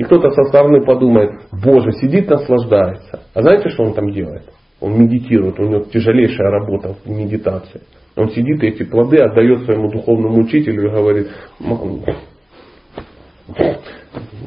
И кто-то со стороны подумает, боже, сидит, наслаждается. А знаете, что он там делает? Он медитирует, у него тяжелейшая работа в медитации. Он сидит и эти плоды отдает своему духовному учителю и говорит,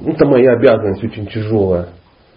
это моя обязанность очень тяжелая.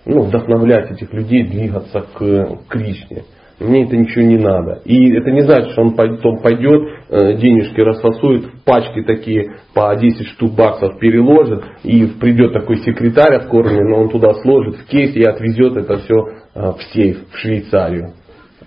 Ну, вдохновлять этих людей двигаться к Кришне. Мне это ничего не надо. И это не значит, что он потом пойдет, э, денежки расфасует, пачки такие по 10 штук баксов переложит, и придет такой секретарь откормленный, но он туда сложит в кейс и отвезет это все э, в сейф, в Швейцарию.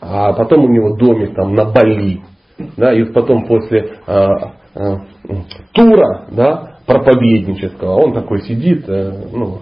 А потом у него домик там на Бали. Да, и потом после а, а, тура да, проповеднического он такой сидит, э, ну,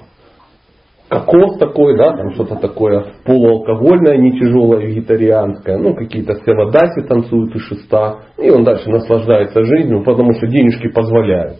кокос такой, да, там что-то такое полуалкогольное, не тяжелое, вегетарианское, ну, какие-то севадаси танцуют и шеста, и он дальше наслаждается жизнью, потому что денежки позволяют.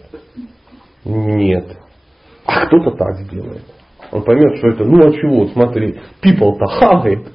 Нет. А кто-то так сделает. Он поймет, что это, ну а чего, смотри, people-то хавает,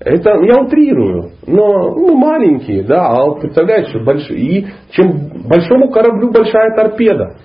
это я утрирую, но ну, маленькие, да, а представляете, что большие. И чем большому кораблю большая торпеда.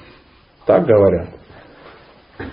Так говорят.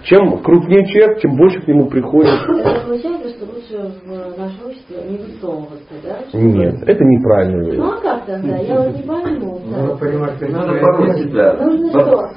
Чем крупнее человек, тем больше к нему приходит. Это получается, что лучше в наше общество не высовываться, да? Чтобы... Нет, это неправильно. Ну а как тогда? Я вот не пойму. Да. Надо понимать, как надо пороть себя. Нужно что?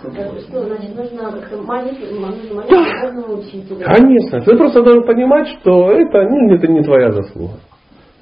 Что, значит, нужно как-то молиться, нужно молиться каждому учителю. Конечно. Ты просто должен понимать, что это, ну, это не твоя заслуга.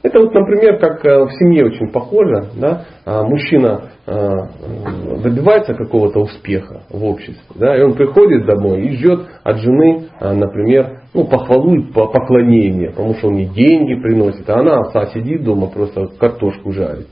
Это вот, например, как э, в семье очень похоже. Да? А мужчина э, добивается какого-то успеха в обществе. Да? И он приходит домой и ждет от жены, э, например, ну, похвалу и поклонение, потому что он ей деньги приносит, а она отца сидит дома, просто картошку жарит.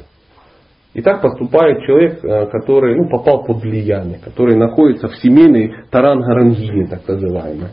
И так поступает человек, который ну, попал под влияние, который находится в семейной тарангарангине, так называемой.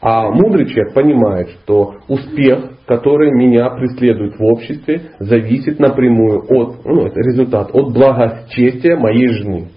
А мудрый человек понимает, что успех, который меня преследует в обществе, зависит напрямую от, ну, это результат, от благочестия моей жены,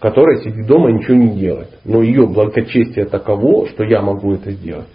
которая сидит дома и ничего не делает. Но ее благочестие таково, что я могу это сделать.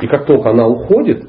И как только она уходит,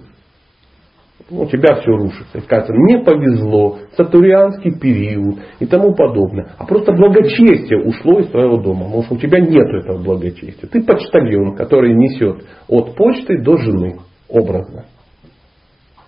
ну, у тебя все рушится. И скажется, мне повезло, сатурианский период и тому подобное. А просто благочестие ушло из твоего дома. Что у тебя нет этого благочестия. Ты почтальон, который несет от почты до жены, образно.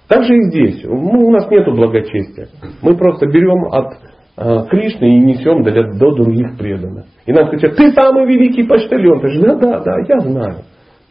Так же и здесь. Мы, у нас нет благочестия. Мы просто берем от э, Кришны и несем до, до других преданных. И нам кричат, ты самый великий почтальон. Ты же, да, да, да, я знаю.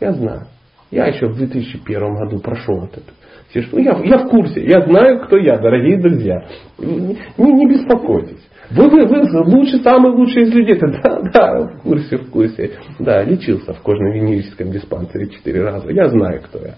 Я знаю. Я еще в 2001 году прошел вот это. Что я, я в курсе, я знаю, кто я, дорогие друзья. Не, не беспокойтесь. Вы, вы, вы лучший, самый лучший из людей. Да, да, в курсе, в курсе. Да, лечился в кожно-венерическом диспансере четыре раза. Я знаю, кто я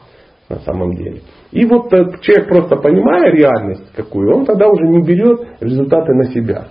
на самом деле. И вот этот человек, просто понимая реальность какую, он тогда уже не берет результаты на себя.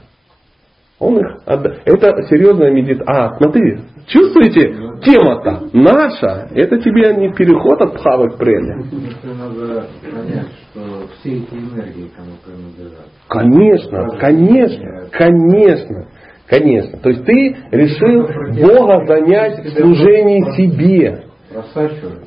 Он их отда... Это серьезная медитация. А, смотри, чувствуете, тема-то наша, это тебе не переход от пхавы к преме. Надо понять, что все эти энергии кому принадлежат. Конечно, конечно, конечно. Конечно. То есть ты решил Бога занять в служении себе.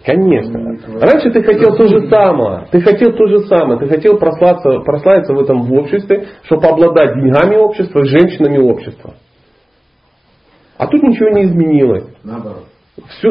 Конечно. Раньше ты хотел то же самое. Ты хотел то же самое. Ты хотел прославиться, прославиться в этом в обществе, чтобы обладать деньгами общества, женщинами общества. А тут ничего не изменилось. Наоборот. Все.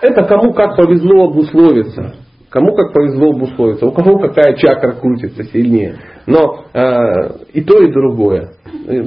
Это кому как повезло обусловиться. Кому как повезло обусловиться. У кого какая чакра крутится сильнее. Но э, и то, и другое.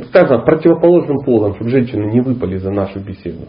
Сказано противоположным полом, чтобы женщины не выпали за нашу беседу.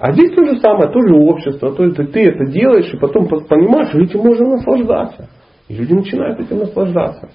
А здесь то же самое, тоже общество. То есть ты это делаешь, и потом понимаешь, этим можно наслаждаться. И люди начинают этим наслаждаться.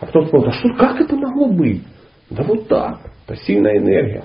А потом смотрят, а что, как это могло быть? Да вот так. Это сильная энергия.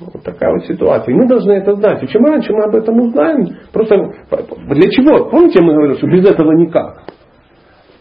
Вот такая вот ситуация. И мы должны это знать. И чем раньше мы об этом узнаем, просто для чего? Помните, мы говорили, что без этого никак.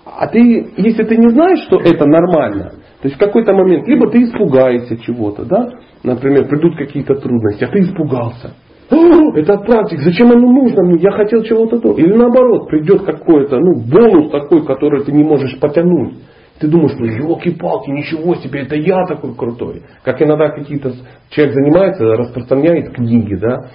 А ты, если ты не знаешь, что это нормально, то есть в какой-то момент, либо ты испугаешься чего-то, да, например, придут какие-то трудности, а ты испугался. Это практик, зачем оно нужно мне? Я хотел чего-то другого. Или наоборот, придет какой-то ну, бонус такой, который ты не можешь потянуть. Ты думаешь, ну елки-палки, ничего себе, это я такой крутой. Как иногда какие-то человек занимается, распространяет книги, да,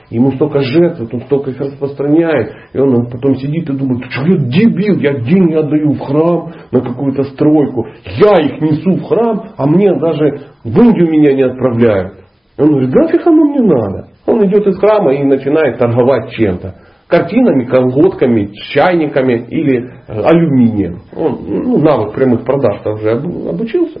ему столько жертв, он столько их распространяет, и он потом сидит и думает, что я дебил, я деньги отдаю в храм на какую-то стройку, я их несу в храм, а мне даже в Индию меня не отправляют. Он говорит, нафиг оно мне надо. Он идет из храма и начинает торговать чем-то картинами, колготками, чайниками или э, алюминием. Он ну, навык прямых продаж уже обучился,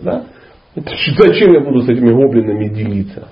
да? Зачем я буду с этими гоблинами делиться?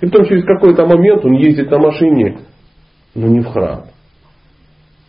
И потом через какой-то момент он ездит на машине, но не в храм.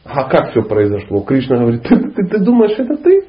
А как все произошло? Кришна говорит, ты, ты, ты думаешь, это ты?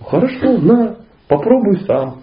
Ну, хорошо, на, попробуй сам.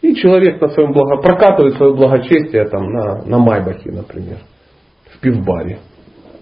И человек на своем благо, прокатывает свое благочестие там, на, на Майбахе, например, в пивбаре.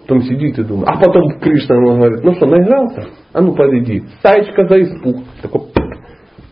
Потом сидит и думает. А потом Кришна ему говорит, ну что, наигрался? А ну подойди. Стаечка за испуг. Такой,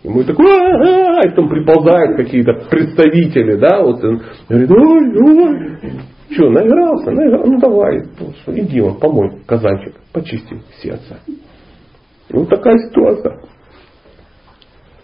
ему такой, а и потом приползают какие-то представители, да, вот он говорит, ой, ой, что, наигрался, наигрался, ну давай, иди он, помой казанчик, почисти сердце. И вот такая ситуация.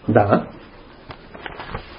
Да.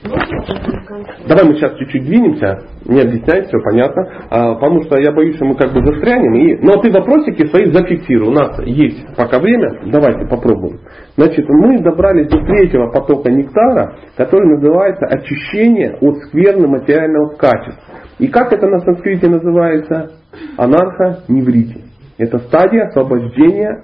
Давай мы сейчас чуть-чуть двинемся, не объяснять, все понятно, а, потому что я боюсь, что мы как бы застрянем. И... Ну а ты вопросики свои зафиксируй. У нас есть пока время, давайте попробуем. Значит, мы добрались до третьего потока нектара, который называется очищение от скверны материального качества. И как это на санскрите называется? Анарха-неврити. Это стадия освобождения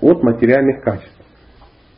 от материальных качеств.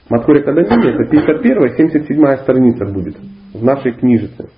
Маткури Кадамини это 51-77 страница будет в нашей книжице.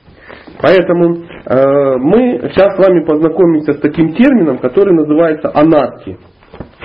Поэтому э, мы сейчас с вами познакомимся с таким термином, который называется анарки.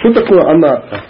Что такое анарка?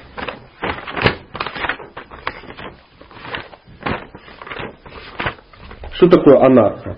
Что такое анарха?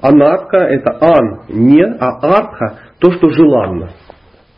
Анарка это ан, не, а артха то, что желанно.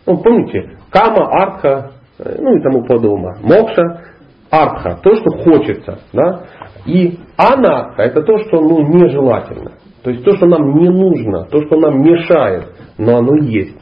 Ну, помните, кама, артха, э, ну и тому подобное. Мокша, артха, то, что хочется. Да? И анарха это то, что ну, нежелательно. То есть то, что нам не нужно, то, что нам мешает, но оно есть.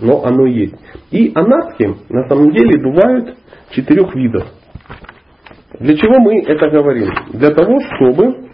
Но оно есть. И анархи на самом деле бывают четырех видов. Для чего мы это говорим? Для того, чтобы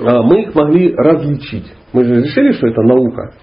а, мы их могли различить. Мы же решили, что это наука.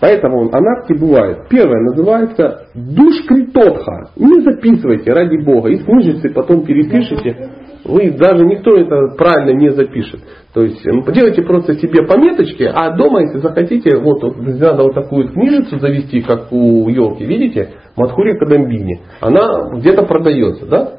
Поэтому анархи бывает. Первое называется душкритотха. Не записывайте, ради Бога. Из книжицы потом перепишите. Вы даже никто это правильно не запишет. То есть делайте просто себе пометочки, а дома, если захотите, вот, вот надо вот такую книжицу завести, как у елки, видите, Мадхури Кадамбини. Она где-то продается, да?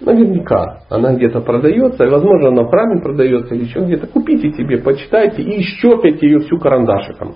Наверняка она где-то продается, и возможно она в храме продается или еще где-то. Купите себе, почитайте и щелкайте ее всю карандашиком.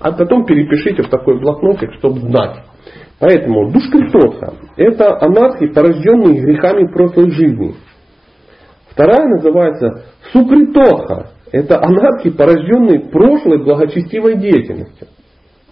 А потом перепишите в такой блокнотик, чтобы знать. Поэтому душкритоха – это анархи, порожденные грехами прошлой жизни. Вторая называется сукритоха. Это анархи, порожденные прошлой благочестивой деятельностью.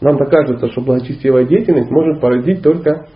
Нам-то кажется, что благочестивая деятельность может породить только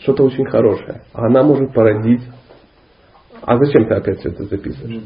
что-то очень хорошее. А она может породить... А зачем ты опять все это записываешь?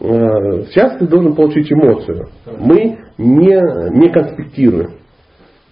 Ну, э, сейчас ты должен получить эмоцию. Мы не, не конспектируем.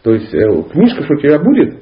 То есть э, книжка, что у тебя будет,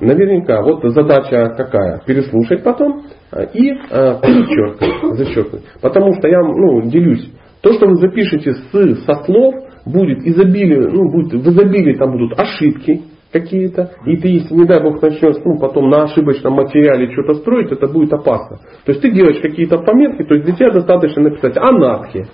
Наверняка. Вот задача какая? Переслушать потом э, и э, перечеркнуть, зачеркнуть. Потому что я ну, делюсь. То, что вы запишете с, со слов, будет изобилие, ну, будет, в изобилии там будут ошибки какие-то. И ты, если, не дай бог, начнешь ну, потом на ошибочном материале что-то строить, это будет опасно. То есть ты делаешь какие-то пометки, то есть для тебя достаточно написать анархия.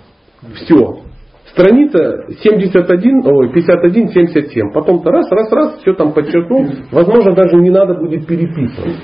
Все. Страница 71, ой, 51, 77. Потом-то раз, раз, раз, все там подчеркнул. Возможно, даже не надо будет переписывать.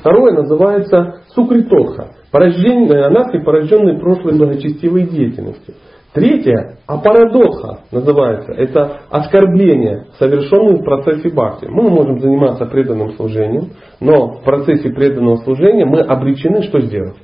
Второе называется сукритоха. Порождение, анархия, порожденной прошлой благочестивой деятельностью. Третье, апарадотха называется. Это оскорбление, совершенное в процессе бхакти. Мы можем заниматься преданным служением, но в процессе преданного служения мы обречены что сделать?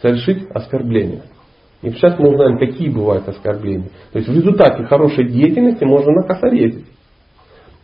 Совершить оскорбление. И сейчас мы узнаем, какие бывают оскорбления. То есть в результате хорошей деятельности можно накосорезить.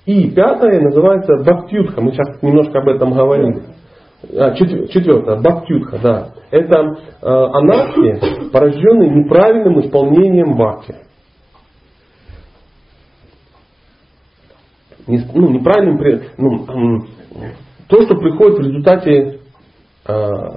И пятое называется бхактютха. Мы сейчас немножко об этом говорили. А, четвертое, бхактютха, да. Это э, анархия, порожденная неправильным исполнением бхакти. Ну, неправильным, ну, то, что приходит в результате э,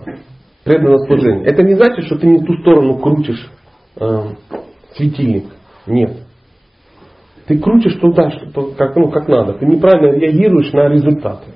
преданное служение. Это не значит, что ты не ту сторону крутишь э, светильник. Нет. Ты крутишь туда, как, ну, как надо. Ты неправильно реагируешь на результаты.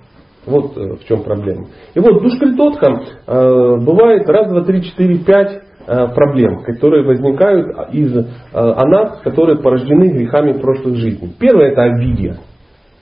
Вот э, в чем проблема. И вот душкритотха э, бывает раз, два, три, четыре, пять э, проблем, которые возникают из анат, которые порождены грехами прошлых жизней. Первое это обидия.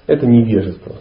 Это невежество.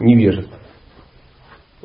Невежество.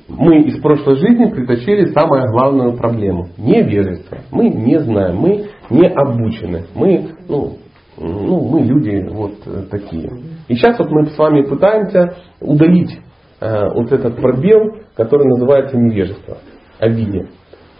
Мы из прошлой жизни притащили самую главную проблему. Невежество. Мы не знаем, мы не обучены. Мы, ну, ну, мы люди вот такие. И сейчас вот мы с вами пытаемся удалить вот этот пробел, который называется невежество, обиде.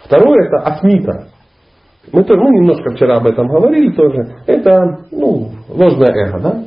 Второе это асмита. Мы тоже, ну, немножко вчера об этом говорили тоже. Это ну, ложное эго, да?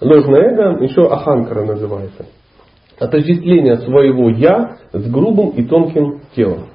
Ложное эго еще аханкара называется. Отождествление своего я с грубым и тонким телом.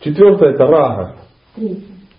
Четвертое это рага.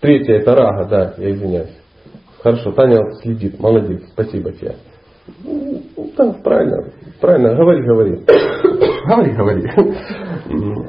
Третье это рага, да, я извиняюсь. Хорошо, Таня следит, молодец, спасибо тебе. Ну, да, правильно, правильно, говори, говори. Говори, говори.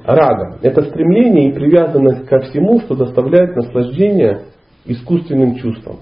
Рага – это стремление и привязанность ко всему, что доставляет наслаждение искусственным чувствам.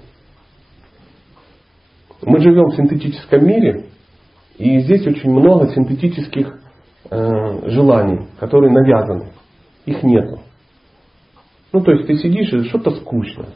Мы живем в синтетическом мире, и здесь очень много синтетических э, желаний, которые навязаны. Их нету. Ну, то есть ты сидишь и что-то скучно.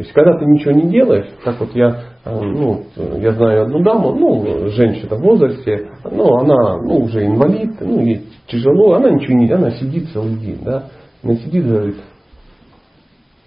То есть, когда ты ничего не делаешь, как вот я, э, ну, я знаю одну даму, ну, женщина в возрасте, ну, она, ну, уже инвалид, ну, ей тяжело, она ничего не, она сидит целый день, да, она сидит и говорит,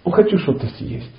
ну, хочу что-то съесть.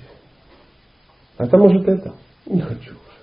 А это может это? Не хочу уже.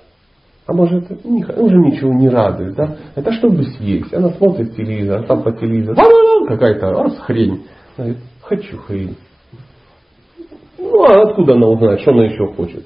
А может не, уже ничего не радует, да? Это чтобы съесть. Она смотрит телевизор, а там по телевизору какая-то раз хрень. Говорит, хочу хрень. Ну а откуда она узнает, что она еще хочет?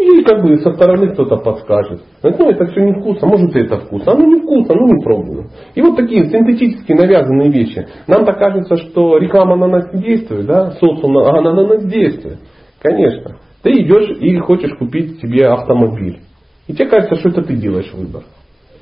Ей как бы со стороны кто-то подскажет. Ну это все не вкусно, может и это вкусно. Оно не вкусно, ну не пробую. И вот такие синтетически навязанные вещи. Нам-то кажется, что реклама на нас не действует, да? Социум, она на нас действует. Конечно. Ты идешь и хочешь купить себе автомобиль. И тебе кажется, что это ты делаешь выбор.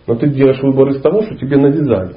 Но ты делаешь выбор из того, что тебе навязали.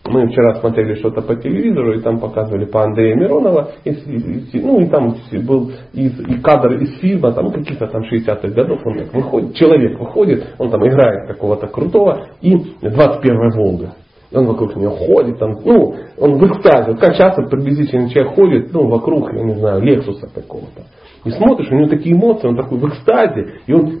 Мы вчера смотрели что-то по телевизору, и там показывали по Андрея Миронова, и, и, ну и там был из, и кадр из фильма, там каких-то там 60-х годов, он так выходит, человек выходит, он там играет какого-то крутого, и 21-я Волга. И он вокруг нее ходит, там, ну, он в экстазе. Как часто приблизительно человек ходит, ну, вокруг, я не знаю, Лексуса какого-то. И смотришь, у него такие эмоции, он такой в экстазе, и он,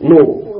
ну,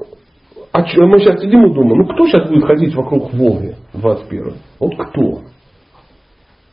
а что, мы сейчас сидим и думаем, ну кто сейчас будет ходить вокруг Волги 21 Вот кто?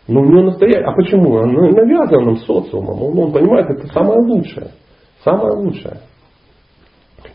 Ну, у него настоящий. А почему? Он навязан социумом. Он, он понимает, это самое лучшее. Самое лучшее.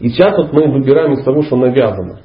И сейчас вот мы выбираем из того, что навязано.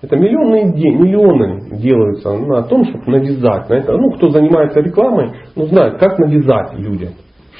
Это миллионы, миллионы делаются на том, чтобы навязать. На это, ну, кто занимается рекламой, ну, знает, как навязать людям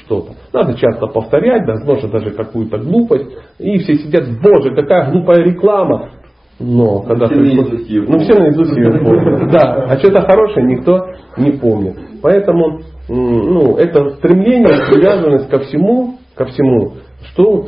что-то. Надо часто повторять, возможно, даже какую-то глупость. И все сидят, боже, какая глупая реклама. Но когда все ты... наизусть Ну, все наизусть ее помнят. Да, а что-то хорошее никто не помнит. Поэтому ну, это стремление, привязанность ко всему, ко всему, что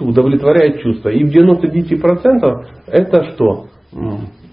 удовлетворяет чувства. И в 99% это что?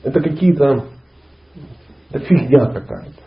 Это какие-то это фигня какая-то.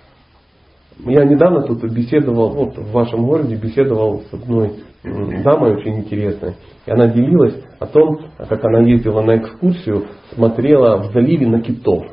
Я недавно тут беседовал, вот в вашем городе беседовал с одной дамой очень интересной. И она делилась о том, как она ездила на экскурсию, смотрела в заливе на китов.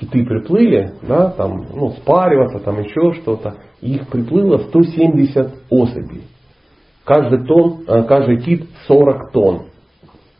Киты приплыли, да, там, ну, спариваться, там еще что-то. Их приплыло 170 особей. Каждый, тон, э, каждый кит 40 тонн.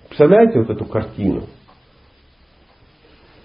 Представляете вот эту картину?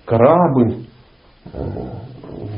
Корабль, э,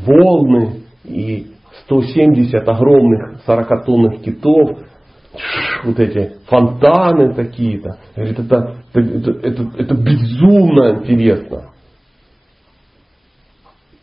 волны, и 170 огромных 40-тонных китов, вот эти фонтаны такие-то. Говорит, это, это, это, это безумно интересно.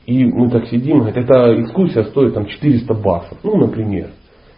И мы так сидим, говорит, эта экскурсия стоит там 400 баксов, ну, например.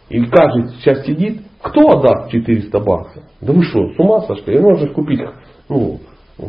И каждый сейчас сидит, кто отдаст 400 баксов? Да вы что, с ума сошли? Можно купить ну,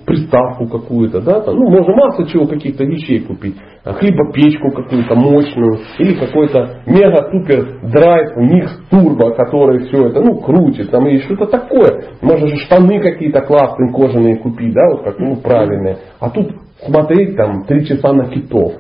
приставку какую-то, да, там, ну, можно массу чего, каких-то вещей купить, а, хлебопечку какую-то мощную, или какой-то мега-супер драйв, микс турбо, который все это, ну, крутит, там, и что-то такое. Можно же штаны какие-то классные кожаные купить, да, вот как, ну, правильные. А тут смотреть там три часа на китов.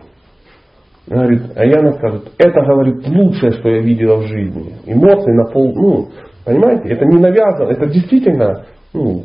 Говорит, а Яна скажет, это, говорит, лучшее, что я видела в жизни. Эмоции на пол, ну, понимаете, это не навязано, это действительно, ну,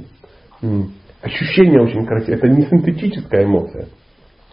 ощущение очень красивое, это не синтетическая эмоция.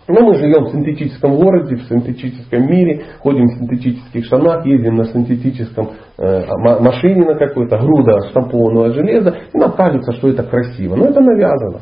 Но мы живем в синтетическом городе, в синтетическом мире, ходим в синтетических штанах, ездим на синтетическом э, машине на какой-то, груда штампованного железа, и нам кажется, что это красиво. Но это навязано.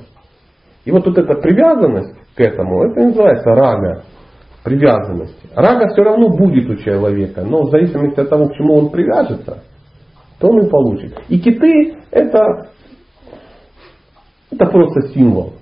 И вот, вот эта привязанность к этому, это называется рага привязанности. Рага все равно будет у человека, но в зависимости от того, к чему он привяжется, то он и получит. И киты это, это просто символ.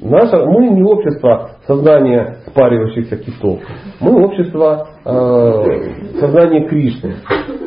Наше, мы не общество сознания спаривающихся китов. Мы общество э, сознания Кришны.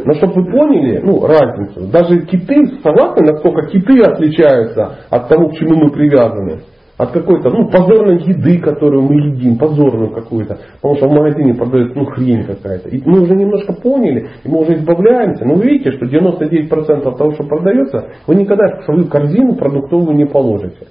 Но чтобы вы поняли ну, разницу, даже киты, согласны, насколько киты отличаются от того, к чему мы привязаны от какой-то ну, позорной еды, которую мы едим, позорную какую-то, потому что в магазине продают ну, хрень какая-то. И мы уже немножко поняли, и мы уже избавляемся. Но вы видите, что 99% того, что продается, вы никогда в свою корзину продуктовую не положите.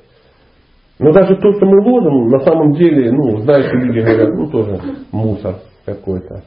Но даже то, что мы ложим, на самом деле, ну, знаете, люди говорят, ну, тоже мусор какой-то.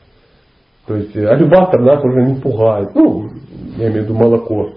То есть алюбастер нас уже не пугает. Ну, я имею в виду молоко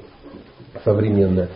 современное.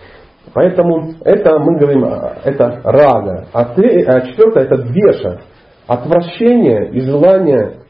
Поэтому это мы говорим, это рага. А, а четвертое это двеша. Отвращение и желание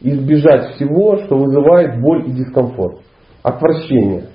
избежать всего, что вызывает боль и дискомфорт. Отвращение.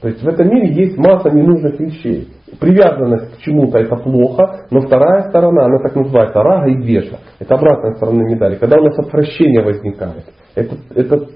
То есть в этом мире есть масса ненужных вещей. Привязанность к чему-то это плохо, но вторая сторона, она так называется, рага и двеша. Это обратная сторона медали. Когда у нас отвращение возникает, это, это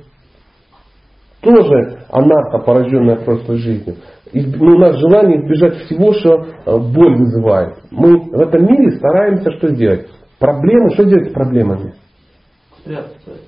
тоже анарха, порожденная прошлой жизнью. Ну, у нас желание избежать всего, что э, боль вызывает. Мы в этом мире стараемся что сделать? Проблемы, что делать с проблемами?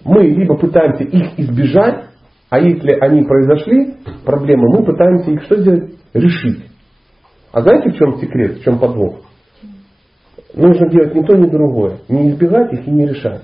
Мы либо пытаемся их избежать, а если они произошли, проблемы, мы пытаемся их что сделать? Решить. А знаете, в чем секрет, в чем подвох? Нужно делать ни то, ни другое. Не избегать их и не решать.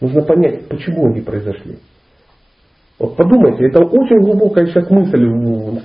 Нужно понять, почему они произошли. Вот подумайте, это очень глубокая сейчас мысль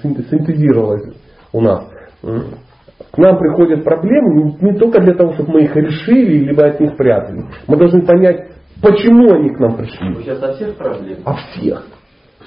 синтезировалась у нас. К нам приходят проблемы не только для того, чтобы мы их решили, либо от них прятали. Мы должны понять, почему они к нам пришли. Вы сейчас о всех проблемах? О всех.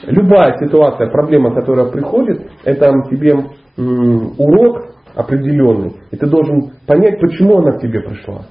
Любая ситуация, проблема, которая приходит, это тебе урок определенный. И ты должен понять, почему она к тебе пришла.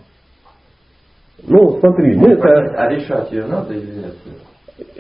Ну, смотри, мы это... А решать ее надо или нет?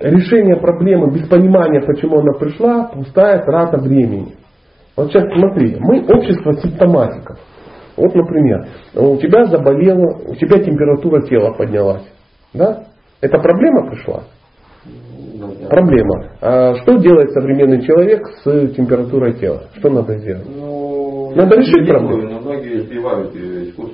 Решение проблемы без понимания, почему она пришла, пустая трата времени. Вот сейчас смотри, мы общество симптоматиков. Вот, например, у тебя заболело, у тебя температура тела поднялась. Да? Это проблема пришла? Проблема. А что делает современный человек с температурой тела? Что надо сделать? Ну, надо решить проблему. Но многие сбивают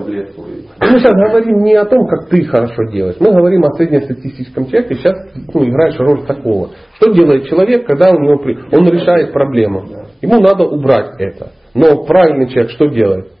таблетку. Мы сейчас говорим не о том, как ты хорошо делаешь. Мы говорим о среднестатистическом человеке. Сейчас ну, играешь роль такого. Что делает человек, когда у него он решает проблему? Ему надо убрать это. Но правильный человек что делает?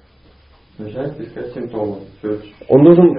Начинает искать симптомы. Он должен...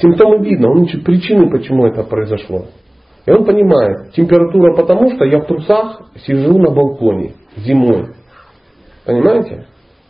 Симптомы видно, он ищет причины, почему это произошло. И он понимает, температура потому, что я в трусах сижу на балконе зимой. Понимаете?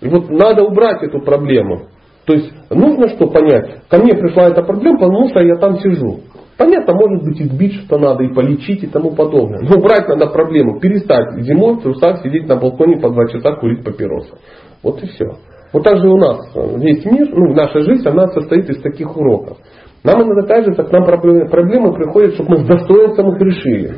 И вот надо убрать эту проблему. То есть нужно что понять? Ко мне пришла эта проблема, потому что я там сижу. Понятно, может быть избить что надо и полечить и тому подобное. Но убрать надо проблему. Перестать зимой в трусах сидеть на балконе по два часа курить папиросы. Вот и все. Вот так же у нас весь мир, ну, наша жизнь, она состоит из таких уроков. Нам иногда кажется, к нам проблемы, проблемы приходят, чтобы мы с достоинством их решили.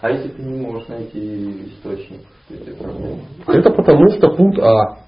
А если ты не можешь найти источник этой проблемы? Это потому что пункт А.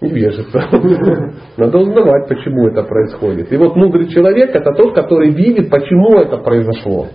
Невежество. Надо узнавать, почему это происходит. И вот мудрый человек это тот, который видит, почему это произошло,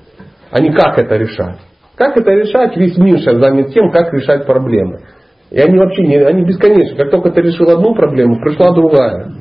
а не как это решать. Как это решать, весь мир сейчас занят тем, как решать проблемы. И они вообще не, они бесконечны. Как только ты решил одну проблему, пришла другая.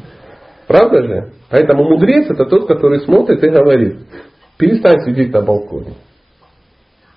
Правда же? Поэтому мудрец это тот, который смотрит и говорит, перестань сидеть на балконе.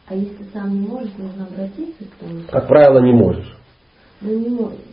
А если сам не можешь, нужно обратиться к тому? Как правило, не можешь. Ну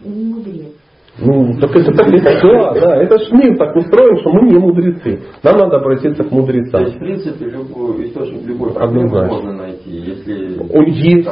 не, не мудрец. Ну, так это так да, да, это ж мир так устроен, что мы не мудрецы. Нам надо обратиться к мудрецам. То есть, в принципе, любой источник любой проблемы можно найти, если Он есть.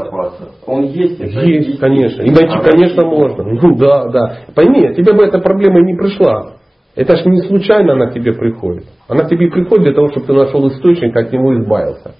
Он есть. Есть, есть, конечно. И найти, конечно, можно. Ну да, да. Пойми, тебе бы эта проблема и не пришла. Это же не случайно она к тебе приходит. Она к тебе приходит для того, чтобы ты нашел источник, от него избавился.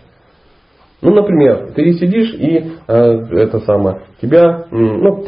Ну, например, ты сидишь и э, это самое, тебя ну,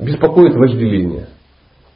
беспокоит вожделение.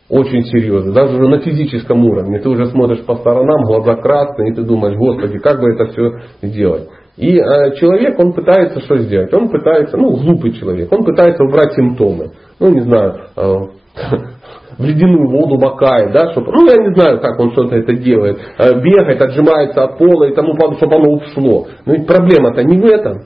Очень серьезно. Даже на физическом уровне. Ты уже смотришь по сторонам, глаза красные, и ты думаешь, господи, как бы это все сделать. И э, человек, он пытается что сделать? Он пытается, ну, глупый человек, он пытается убрать симптомы. Ну, не знаю, э, в ледяную воду макает, да, чтобы, ну, я не знаю, как он что-то это делает, э, бегает, отжимается от пола и тому подобное, чтобы оно ушло. Но ведь проблема-то не в этом.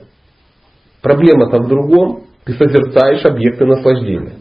Проблема-то в другом. Ты созерцаешь объекты наслаждения.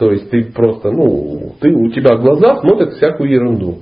То есть ты просто, ну, ты, у тебя глаза смотрят всякую ерунду.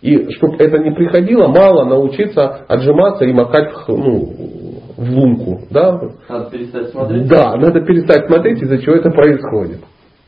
И чтобы это не приходило, мало научиться отжиматься и макать ну, в лунку. Да? Надо перестать смотреть? Да, надо перестать смотреть, из-за чего это происходит.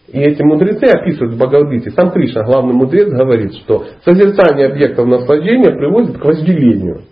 И эти мудрецы описывают в Бхагавадгите. Сам Кришна, главный мудрец, говорит, что созерцание объектов наслаждения приводит к вожделению.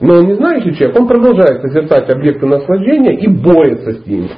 Но не знающий человек, он продолжает созерцать объекты наслаждения и борется с ними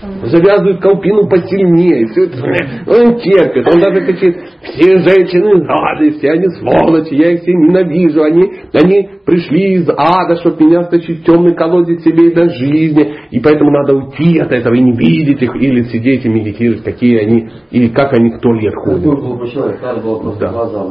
завязывает колпину посильнее, все это, он терпит, он даже кричит, все женщины гадости, они сволочи, я их все ненавижу, они, они пришли из ада, чтобы меня сточить темный колодец себе и до жизни, и поэтому надо уйти от этого и не видеть их, или сидеть и медитировать, какие они, и как они к туалет ходят. человек, надо было просто да. глаза.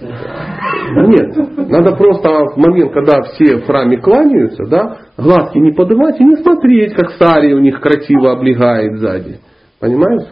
Нет, надо просто в момент, когда все в храме кланяются, да, глазки не поднимать и не смотреть, как Сари у них красиво облегает сзади. Понимаешь?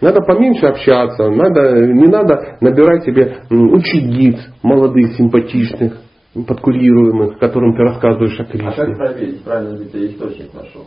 Надо поменьше общаться, надо, не надо набирать себе учениц молодых, симпатичных, подкурируемых, которым ты рассказываешь о Кришне. А как проверить, правильно ли ты источник нашел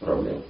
проблемы?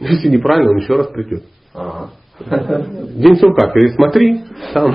Если неправильно, он еще раз придет. Ага. День сурка, пересмотри. Там.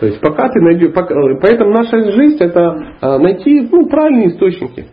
То есть пока ты найдешь, пока, поэтому наша жизнь это а, найти ну, правильные источники.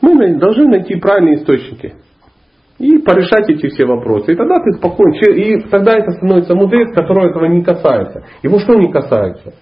Мы должны найти правильные источники. И порешать эти все вопросы. И тогда ты спокойно. И тогда это становится мудрец, которого этого не касается. Его что не касается?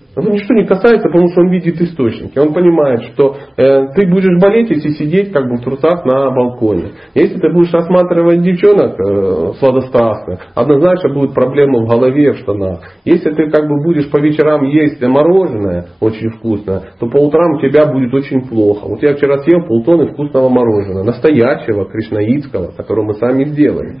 Его ничто не касается, потому что он видит источники. Он понимает, что э, ты будешь болеть, если сидеть как бы в трусах на балконе. Если ты будешь рассматривать девчонок э, сладострастных, однозначно будут проблемы в голове, в штанах. Если ты как бы будешь по вечерам есть мороженое очень вкусное, то по утрам у тебя будет очень плохо. Вот я вчера съел полтонны вкусного мороженого, настоящего, кришнаитского, которое мы сами сделали.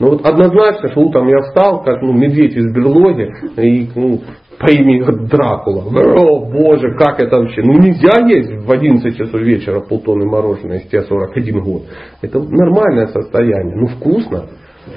Но вот однозначно, что утром я встал, как ну, медведь из берлоги, и ну, по имени Дракула. О, боже, как это вообще? Ну нельзя есть в 11 часов вечера полтонны мороженое, если тебе 41 год. Это нормальное состояние, ну вкусно.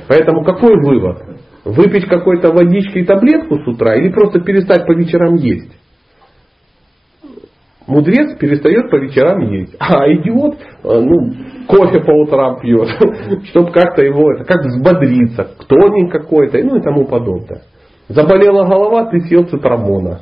Поэтому какой вывод? Выпить какой-то водички и таблетку с утра или просто перестать по вечерам есть? Мудрец перестает по вечерам есть. А идиот, э, ну, кофе по утрам пьет, чтобы как-то его, это как взбодриться, тоник какой-то, ну и тому подобное. Заболела голова, ты съел цитрамона.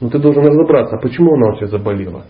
Ну ты должен разобраться, почему она у тебя заболела.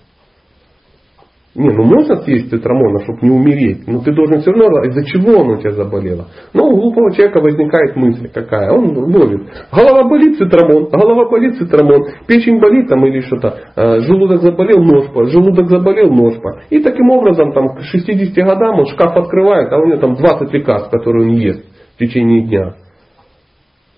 Не, ну можно съесть цитрамона, чтобы не умереть, но ты должен все равно, из-за чего она у тебя заболела. Ну, у глупого человека возникает мысль какая, он ловит. Голова болит, цитрамон, голова болит, цитрамон, печень болит там или что-то, э, желудок заболел, ножпа, желудок заболел, ножпа. И таким образом там к 60 годам он шкаф открывает, а у него там 20 лекарств, которые он ест в течение дня.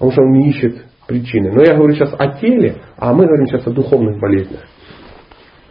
Потому что он не ищет причины. Но я говорю сейчас о теле, а мы говорим сейчас о духовных болезнях.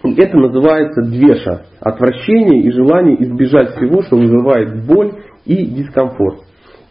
И это называется двеша. Отвращение и желание избежать всего, что вызывает боль и дискомфорт.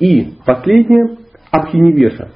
И последнее абхиневеша.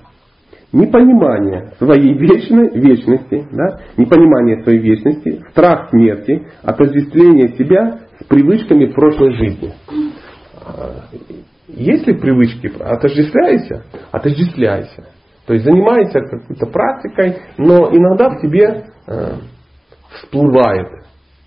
Непонимание своей вечной, вечности, да, непонимание своей вечности, страх смерти, отождествление себя с привычками прошлой жизни. Если привычки, отождествляйся, отождествляйся. То есть занимайся какой-то практикой, но иногда в тебе э, всплывает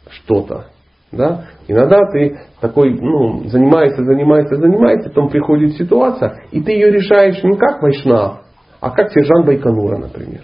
что-то. Да? Иногда ты такой, ну, занимаешься, занимаешься, занимаешься, потом приходит ситуация, и ты ее решаешь не как вайшнав, а как сержант Байконура, например.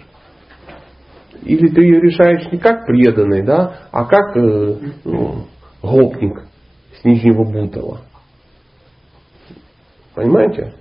Или ты ее решаешь не как преданный, да, а как э, ну, гопник с Нижнего Бутова. Понимаете?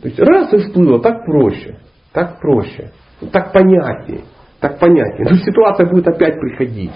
То есть раз и всплыло, так проще. Так проще. Так понятнее. Так понятнее. Но ситуация будет опять приходить.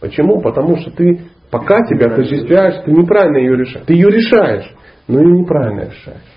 Почему? Потому что ты пока тебя отождествляешь, ты неправильно ее решаешь. Ты ее решаешь, но ее неправильно решаешь.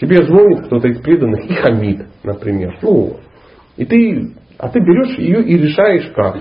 Тебе звонит кто-то из преданных и хамит, например. Ну, и ты, а ты берешь ее и решаешь как?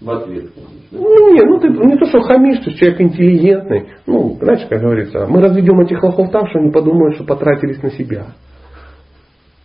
В ответ. Ну, не, ну ты не то, что хамишь, ты человек интеллигентный. Ну, знаешь, как говорится, мы разведем этих лохов так, что они подумают, что потратились на себя.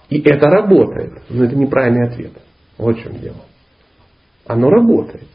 И это работает. Но это неправильный ответ. Вот в чем дело. Оно работает.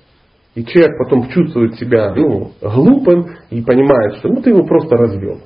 И человек потом чувствует себя ну, глупым и понимает, что ну, ты его просто развел.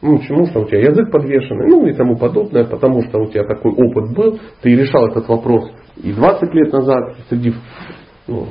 Ну, почему? Что у тебя язык подвешенный, ну и тому подобное, потому что у тебя такой опыт был, ты решал этот вопрос и 20 лет назад среди ну,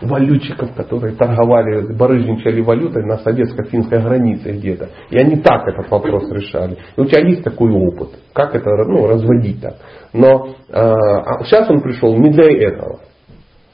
валютчиков, которые торговали, барыжничали валютой на советско-финской границе где-то. И они так этот вопрос решали. И у тебя есть такой опыт, как это ну, разводить так. Но э, а сейчас он пришел не для этого,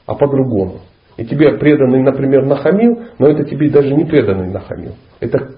а по-другому. И тебе преданный, например, нахамил, но это тебе даже не преданный нахамил. Это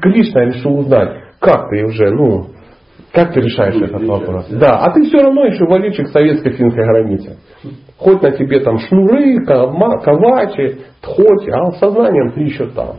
Кришна решил узнать, как ты уже, ну, как ты решаешь этот вопрос? Да, а ты все равно еще валючик советско-финской границы. Хоть на тебе там шнуры, кавачи, тхоти, а сознанием ты еще там.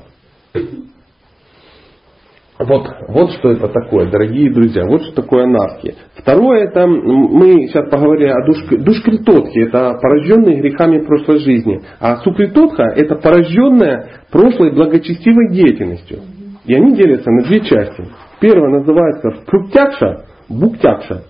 Вот, вот что это такое, дорогие друзья. Вот что такое анархия. Второе, это мы сейчас поговорили о душкри, душкритотхе. Это порожденные грехами прошлой жизни. А сукритотха это порожденная прошлой благочестивой деятельностью. И они делятся на две части. Первое называется пруктякша, буктякша.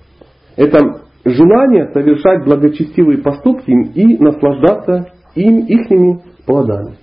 Это желание совершать благочестивые поступки и наслаждаться им, ихними плодами.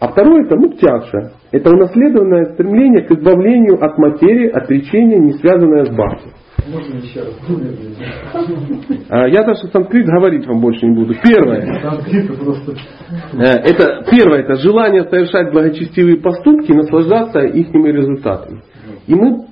А второе это муктякша. Это унаследованное стремление к избавлению от материи, отречения, не связанное с бхакти. Можно еще раз? А, я даже санскрит говорить вам больше не буду. Первое. Э, это, первое это желание совершать благочестивые поступки и наслаждаться их результатами. И мы,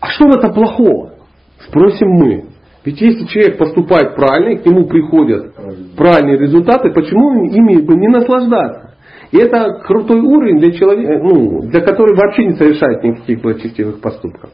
а что в этом плохого? Спросим мы. Ведь если человек поступает правильно, и к нему приходят правильные результаты, почему ими бы не наслаждаться? И это крутой уровень для человека, ну, для которого вообще не совершает никаких благочестивых поступков.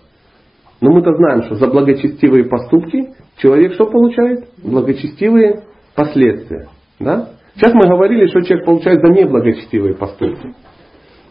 Но мы-то знаем, что за благочестивые поступки человек что получает? Благочестивые последствия. Да? Сейчас мы говорили, что человек получает за неблагочестивые поступки.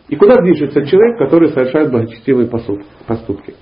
И куда движется человек, который совершает благочестивые поступки?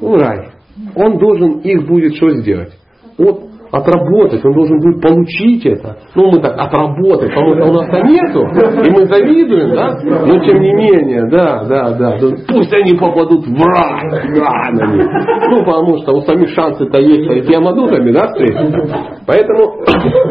В рай. Он должен их будет что сделать? От отработать, он должен будет получить это. Ну, мы так отработать, потому что у нас-то нету, и мы завидуем, да? Но тем не менее, да, да, да. Пусть они попадут в рай, ранами. Ну, потому что у самих шансы-то есть перед ямадутами, да, встретиться. Поэтому,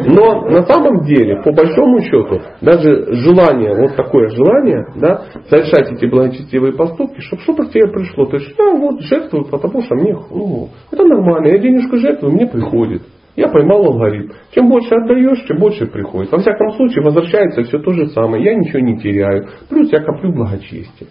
но на самом деле, по большому счету, даже желание, вот такое желание, да, совершать эти благочестивые поступки, чтобы что-то к тебе пришло. То есть, я вот жертвую, потому что мне, ну, это нормально, я денежку жертвую, мне приходит. Я поймал алгоритм. Чем больше отдаешь, чем больше приходит. Во всяком случае, возвращается все то же самое. Я ничего не теряю. Плюс я коплю благочестие.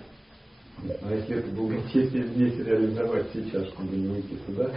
А если это благочестие здесь реализовать сейчас, чтобы не уйти туда,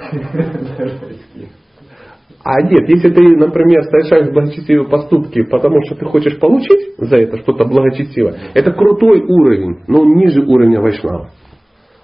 А нет, если ты, например, совершаешь благочестивые поступки, потому что ты хочешь получить за это что-то благочестивое, это крутой уровень, но ниже уровня Вайшнава.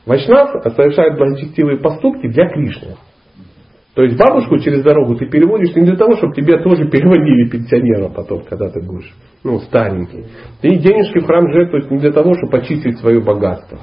Вайшнав совершает благочестивые поступки для Кришны. То есть бабушку через дорогу ты переводишь не для того, чтобы тебя тоже переводили пенсионера потом, когда ты будешь ну, старенький. Ты денежки в храм жертвуешь не для того, чтобы почистить свое богатство.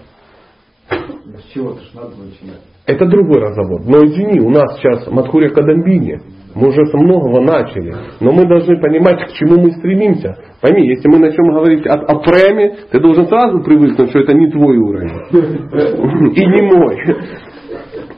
С чего-то ж надо начинать. Это другой разговор. Но извини, у нас сейчас Мадхурия Кадамбини. Мы уже с многого начали. Но мы должны понимать, к чему мы стремимся. Пойми, если мы начнем говорить о, о преме, ты должен сразу привыкнуть, что это не твой уровень. И не мой.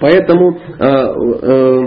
Поэтому, э, э,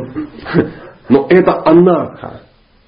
но это анарха.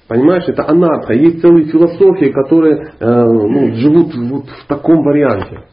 Понимаешь, это анарха. Есть целые философии, которые э, ну, живут вот в таком варианте.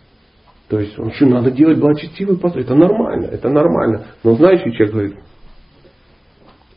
То есть, он что, надо делать благочестивый постой. Это нормально, это нормально. Но знающий человек говорит,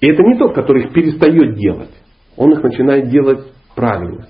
и это не тот, который их перестает делать. Он их начинает делать правильно.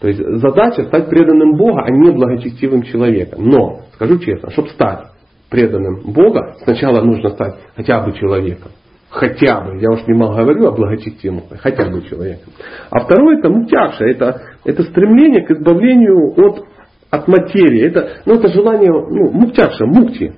То есть задача стать преданным Богу, а не благочестивым человеком. Но, скажу честно, чтобы стать преданным Бога, сначала нужно стать хотя бы человеком. Хотя бы, я уж не мало говорю о благочестивом, хотя бы человеком. А второе это мутякша, это, это стремление к избавлению от, от материи. Это, ну, это желание, ну, муктякша, мукти.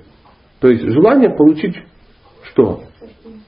То есть желание получить что?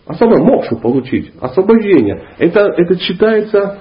Особо мокшу получить, освобождение. Это, это считается,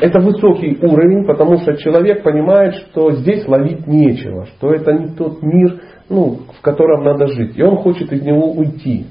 это высокий уровень, потому что человек понимает, что здесь ловить нечего, что это не тот мир, ну, в котором надо жить. И он хочет из него уйти.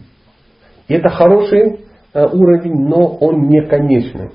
И это хороший э, уровень, но он не конечный.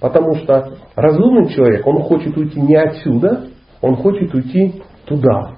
Потому что разумный человек, он хочет уйти не отсюда, он хочет уйти туда.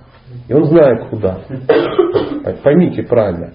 И он знает куда. Поймите правильно.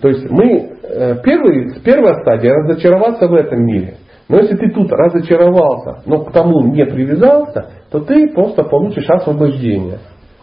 То есть мы, э, первый, первая стадия разочароваться в этом мире. Но если ты тут разочаровался, но к тому не привязался, то ты просто получишь освобождение.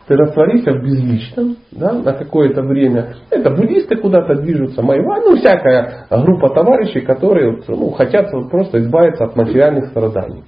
Ты растворишься в безличном да, на какое-то время. Это буддисты куда-то движутся, майва, ну всякая группа товарищей, которые ну, хотят просто избавиться от материальных страданий.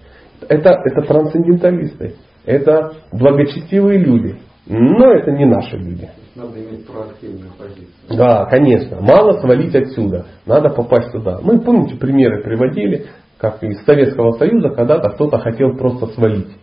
Это, это трансценденталисты, это благочестивые люди, но это не наши люди. Надо иметь проактивную позицию. Да, конечно. Мало свалить отсюда. Надо попасть туда. Мы, помните, примеры приводили, как из Советского Союза когда-то кто-то хотел просто свалить.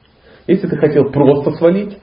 Если ты хотел просто свалить,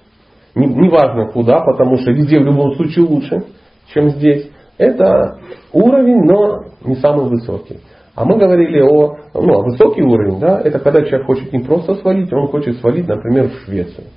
неважно не куда, потому что везде в любом случае лучше, чем здесь, это уровень, но не самый высокий. А мы говорили о, ну, о высокий уровень, да, это когда человек хочет не просто свалить, он хочет свалить, например, в Швецию.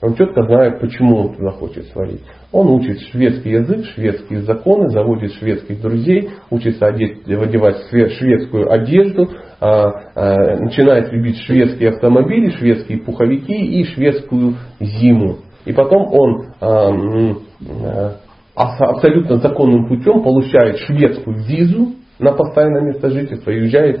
Он четко знает, почему он туда хочет свалить. Он учит шведский язык, шведские законы, заводит шведских друзей, учится одеть, одевать шведскую одежду, а, а, начинает любить шведские автомобили, шведские пуховики и шведскую зиму. И потом он а, абсолютно законным путем получает шведскую визу на постоянное место жительства и уезжает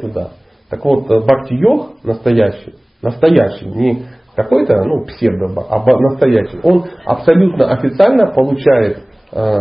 туда. Так вот, Бхакти-йог настоящий, настоящий, не какой-то, ну, псевдо, а настоящий, он абсолютно официально получает э,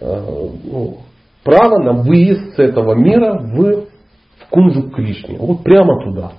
э, ну, право на выезд с этого мира в, в Кунжу Кришне. Вот прямо туда.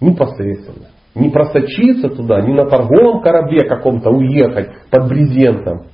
Непосредственно. Не просочиться туда, не на торговом корабле каком-то уехать под брезентом.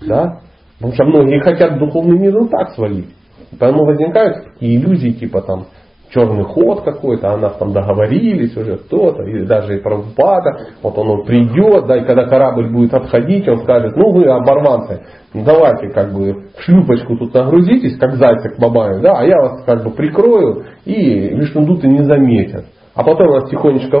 Да? Потому что многие хотят духовный мир вот так свалить. Поэтому возникают такие иллюзии, типа там, черный ход какой-то, а нас там договорились уже кто-то, или даже и Прабхупада, вот он, придет, да, и когда корабль будет отходить, он скажет, ну вы оборванцы, давайте как бы в шлюпочку тут нагрузитесь, как зайцы к бабаю, да, а я вас как бы прикрою, и вишнудуты не заметят. А потом вас тихонечко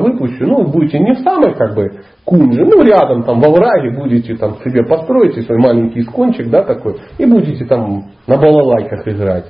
выпущу, ну, будете не в самой как бы кунже, ну, рядом там во враге будете там себе построите свой маленький искончик, да, такой, и будете там на балалайках играть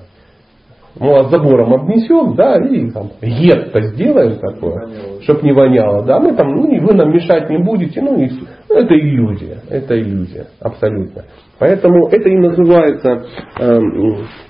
мы вас забором обнесем, да, и там гетто сделаем такое, чтобы не воняло, да, мы там, ну и вы нам мешать не будете, ну, и, ну это иллюзия, это иллюзия, абсолютно. Поэтому это и называется э,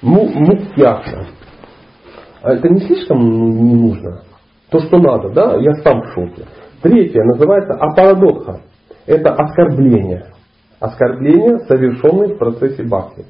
муктяхна. А это не слишком не нужно? То, что надо, да, я сам в шоке. Третье называется апарадотха. Это оскорбление. Оскорбление, совершенное в процессе бхакти.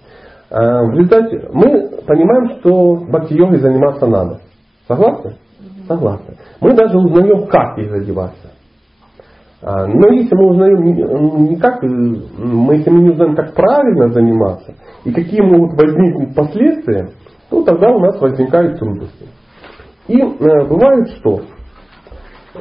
Э, в результате мы понимаем, что бхакти-йогой заниматься надо. Согласны? Согласны. Мы даже узнаем, как ей задеваться. А, но если мы узнаем не как, мы, если мы не узнаем, как правильно заниматься, и какие могут возникнуть последствия, то тогда у нас возникают трудности. И э, бывает что?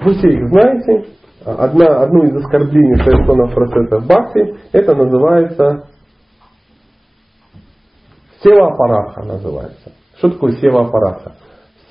Вы все их знаете. Одна, одно из оскорблений совершенного процесса бхакти, это называется Сева аппаратха называется. Что такое сева аппаратха?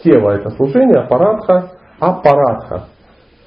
Сева это служение, аппаратха, аппаратха.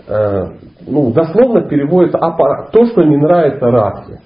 Э, ну, дословно переводится аппарат, то, что не нравится радхе.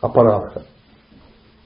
Аппаратха.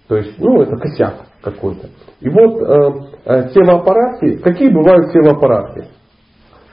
То есть, ну, это косяк какой-то. И вот э, э, севоаппаратки, какие бывают севоаппаратки?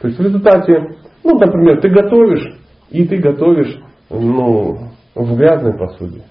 То есть в результате, ну, например, ты готовишь, и ты готовишь ну, в грязной посуде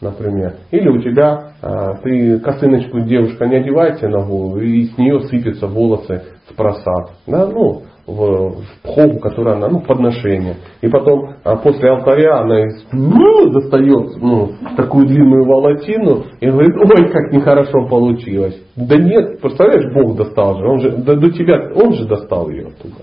например. Или у тебя а, ты косыночку девушка не одевает себе на голову, и с нее сыпятся волосы с просад. Да, ну, в, в пхогу, которая она, ну, подношение. И потом а после алтаря она из, ну, достает ну, такую длинную волосину и говорит, ой, как нехорошо получилось. Да нет, представляешь, Бог достал же, он же, да, до тебя, он же достал ее оттуда.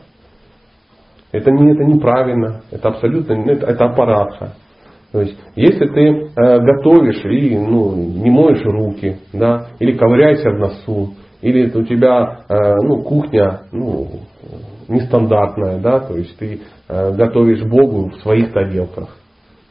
Это, не, это неправильно, это абсолютно, это, это аппаратха. То есть, если ты э, готовишь и ну, не моешь руки, да, или ковыряешься в носу, или у тебя э, ну, кухня ну, нестандартная, да, то есть ты э, готовишь Богу в своих тарелках.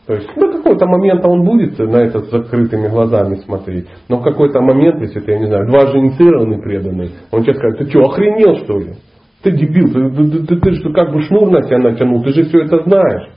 То есть до какого-то момента он будет на это с закрытыми глазами смотреть. Но в какой-то момент, если ты, я не знаю, два инициированный преданный, он тебе скажет, ты что, охренел что ли? Ты дебил, ты, ты, ты, ты, ты как бы шнур на себя натянул, ты же все это знаешь.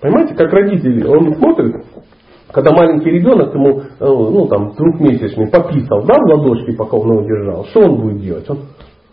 Понимаете, как родители, он смотрит, Когда маленький ребенок ему, э, ну там, двухмесячный, пописал, да, в ладошки, пока он его держал, что он будет делать? Он,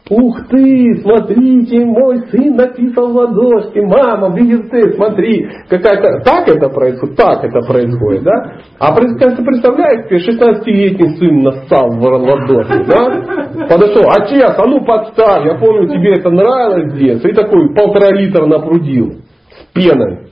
Ух ты, смотрите, мой сын написал в ладошке, мама, видишь ты, смотри, какая-то... Так это происходит, так это происходит, да? А ты представляешь, 16-летний сын нассал в ладошке, да? Подошел, отец, а ну подставь, я помню, тебе это нравилось в и такой полтора литра напрудил с пеной,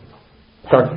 как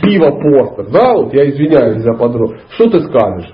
пиво портер, да, вот я извиняюсь за подробность. Что ты скажешь?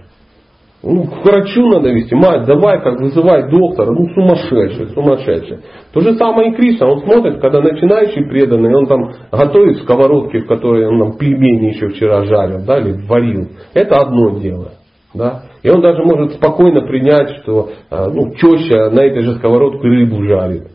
Ну, к врачу надо вести. Мать, давай, как вызывай доктора. Ну, сумасшедший, сумасшедший. То же самое и Кришна. Он смотрит, когда начинающий преданный, он там готовит сковородки, в которые он там пельмени еще вчера жарил, да, или варил. Это одно дело. Да? И он даже может спокойно принять, что а, ну, теща на этой же сковородке рыбу жарит,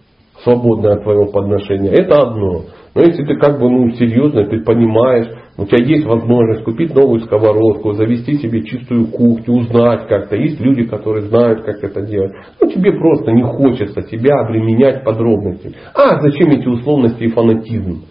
свободное от твоего подношения. Это одно. Но если ты как бы ну, серьезно, ты понимаешь, у тебя есть возможность купить новую сковородку, завести себе чистую кухню, узнать как-то. Есть люди, которые знают, как это делать. Но тебе просто не хочется тебя обременять подробностями. А зачем эти условности и фанатизм?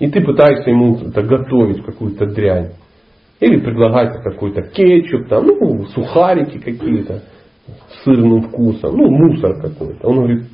И ты пытаешься ему это готовить какую-то дрянь. Или предлагать какой-то кетчуп, там, ну, сухарики какие-то с сырным вкусом, ну, мусор какой-то. Он говорит,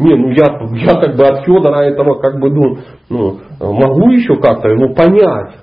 не, ну я, я как бы от Федора этого как бы ну, ну, могу еще как-то ну, понять.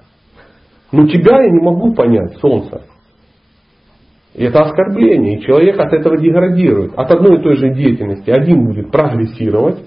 Но тебя я не могу понять, солнце. Это оскорбление. И человек от этого деградирует. От одной и той же деятельности один будет прогрессировать,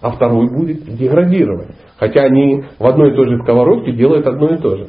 а второй будет деградировать. Хотя они в одной и той же сковородке делают одно и то же.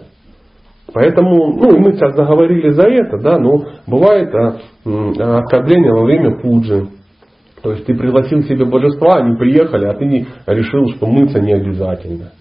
Поэтому, ну, мы сейчас заговорили за это, да, но бывает а, а, оскорбление во время пуджи. То есть ты пригласил себе божества, они приехали, а ты решил, что мыться не обязательно.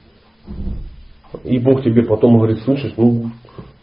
И Бог тебе потом говорит, слушай, ну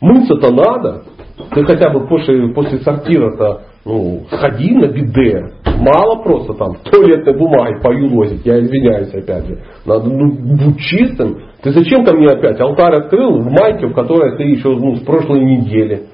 мыться-то надо. Ты хотя бы после, после сортира-то ну, сходи на биде. Мало просто там туалетной бумаги поюлозить. Я извиняюсь опять же. Надо ну, быть чистым. Ты зачем ко мне опять алтарь открыл в майке, в которой ты еще ну, с прошлой недели?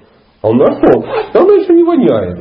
А он нашел. Она еще не воняет.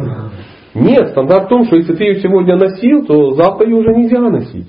Нет, стандарт в том, что если ты ее сегодня носил, то завтра ее уже нельзя носить.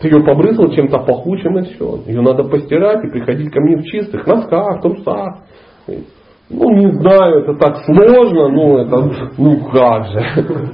Ты ее побрызгал чем-то пахучим и все. Ее надо постирать и приходить ко мне в чистых носках, трусах. Ну, не знаю, это так сложно, но это, ну как же.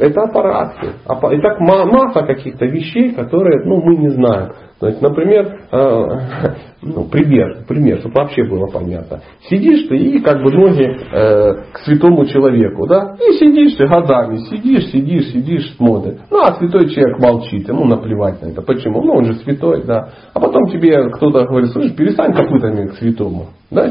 Это операции. И так масса каких-то вещей, которые ну, мы не знаем. То есть, например, э, ну, пример, пример, чтобы вообще было понятно. Сидишь ты и как бы ноги э, к святому человеку, да? И сидишь ты годами, сидишь, сидишь, сидишь, смотришь. Ну, а святой человек молчит, ему наплевать на это. Почему? Ну, он же святой, да. А потом тебе кто-то говорит, слушай, перестань копытами к святому, да,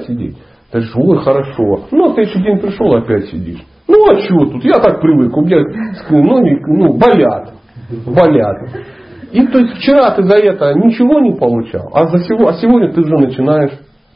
сидеть. Ты говоришь, ой, хорошо. Ну, а следующий день пришел, опять сидишь. Ну, а что тут? Я так привык, у меня ноги ну, болят. Болят. И то есть вчера ты за это ничего не получал, а, за сего, а сегодня ты уже начинаешь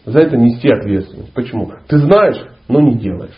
за это нести ответственность. Почему? Ты знаешь, но не делаешь.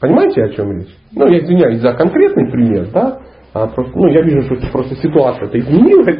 Понимаете, о чем речь? Ну, я извиняюсь за конкретный пример, да? А просто, ну, я вижу, что просто ситуация-то изменилась.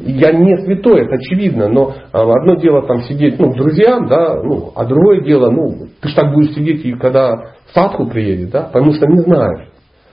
Я не святой, это очевидно, но а, одно дело там сидеть, ну, друзьям, да, ну, а другое дело, ну, ты же так будешь сидеть и когда садху приедет, да, потому что не знаешь.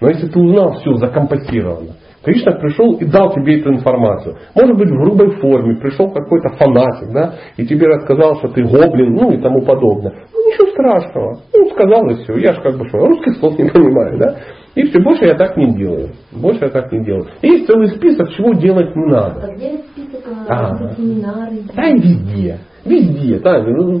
Но если ты узнал, все закомпостировано. Кришна пришел и дал тебе эту информацию. Может быть в грубой форме, пришел какой-то фанатик, да, и тебе рассказал, что ты гоблин, ну и тому подобное. Ну ничего страшного. Ну сказал и все. Я же как бы что, русских слов не понимаю, да. И все, больше я так не делаю. Больше я так не делаю. Есть целый список, чего делать не надо. А где список а, семинары? Да и везде. Везде. Да. Ну,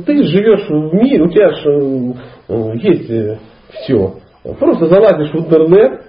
ты живешь в мире, у тебя же э, есть э, все. Просто залазишь в интернет,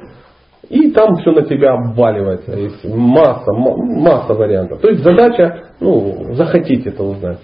и там все на тебя обваливается. Есть масса, масса вариантов. То есть задача, ну, захотеть это узнать.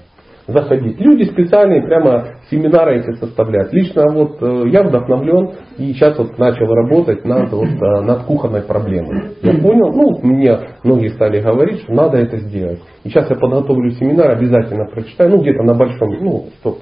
Заходить. Люди специальные прямо семинары эти составляют. Лично вот э, я вдохновлен и сейчас вот начал работать над, вот, э, над кухонной проблемой. Я понял, ну, мне многие стали говорить, что надо это сделать. И сейчас я подготовлю семинар, обязательно прочитаю, ну, где-то на большом, ну, стоп,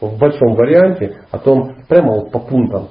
в большом варианте о том, прямо вот по пунктам,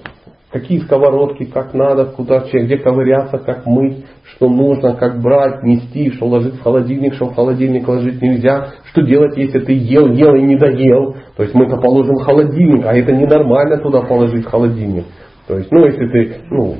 какие сковородки, как надо, куда, где ковыряться, как мыть, что нужно, как брать, нести, что ложить в холодильник, что в холодильник ложить нельзя, что делать, если ты ел, ел и не доел. То есть мы это положим в холодильник, а это ненормально туда положить в холодильник. То есть, ну, если ты, ну,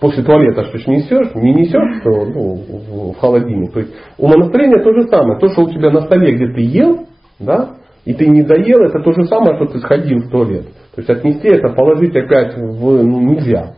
после туалета что несешь, не несешь что, ну, в холодильник. То есть у умонастроение то же самое. То, что у тебя на столе, где ты ел, да, и ты не доел, это то же самое, что ты сходил в туалет. То есть отнести это, положить опять в, ну, нельзя.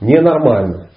Ненормально.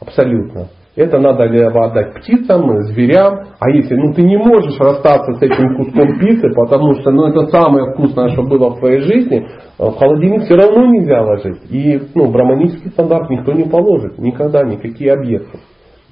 Абсолютно. Это надо отдать птицам, зверям. А если ну, ты не можешь расстаться с этим куском пиццы, потому что ну, это самое вкусное, что было в твоей жизни, в холодильник все равно нельзя ложить. И ну, браманический стандарт никто не положит. Никогда, никакие объекты.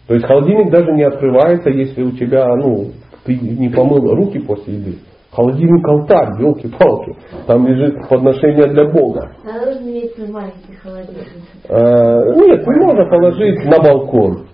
То есть холодильник даже не открывается, если у тебя, ну, ты не помыл руки после еды. Холодильник алтарь, елки-палки. Там лежит подношение для Бога. А нужно иметь маленький холодильник. Э, нет, можно положить на балкон.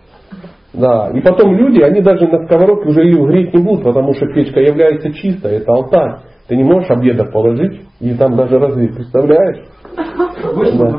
Да. И потом люди, они даже на сковородке уже ее греть не будут, потому что печка является чистой, это алтарь. Ты не можешь обедок положить и там даже разлить, представляешь? Да.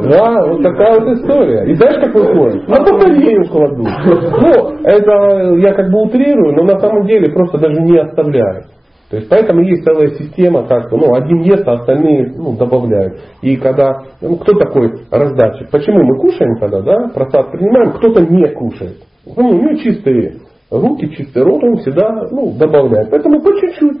да, вот такая вот история. И знаешь, как выходит? На батарею кладу. Ну, это я как бы утрирую, но на самом деле просто даже не оставляют. То есть поэтому есть целая система, как ну, один ест, а остальные ну, добавляют. И когда, ну, кто такой раздатчик? Почему мы кушаем когда, да, просад принимаем, кто-то не кушает. Ну, у него чистые руки, чистый рот, он всегда ну, добавляет. Поэтому по чуть-чуть,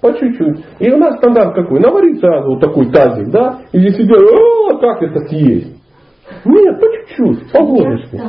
по чуть-чуть. И у нас стандарт какой? Наварить сразу вот такой тазик, да, и здесь идет, а как это съесть? Нет, по чуть-чуть, по ложечке.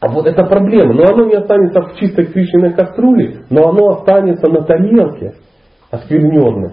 А вот это проблема. Но оно не останется в чистой кришиной кастрюле, но оно останется на тарелке оскверненным.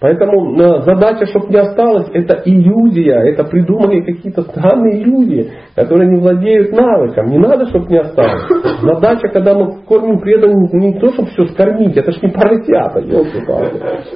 Поэтому э, задача, чтобы не осталось, это иллюзия, это придумали какие-то странные иллюзии, которые не владеют навыком. Не надо, чтобы не осталось. Задача, когда мы кормим преданных, не то, чтобы все скормить, это ж не поросята,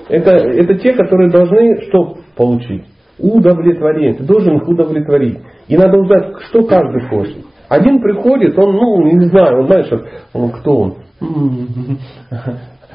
это, это те, которые должны что получить? Удовлетворение. Ты должен их удовлетворить. И надо узнать, что каждый хочет. Один приходит, он, ну, не знаю, он, знаешь, он, кто он?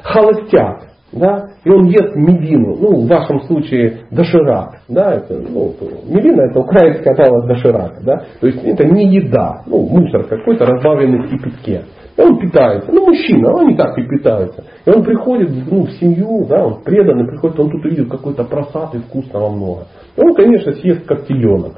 Холостяк да, и он ест медину, ну, в вашем случае доширак, да, это, ну, медина это украинская аналог доширака, да, то есть это не еда, ну, мусор какой-то разбавленный в кипятке. И он питается, ну, мужчина, он не так и питается. И он приходит ну, в семью, да, он преданный приходит, он тут увидит какой-то просад и вкусного много. И он, конечно, съест как теленок.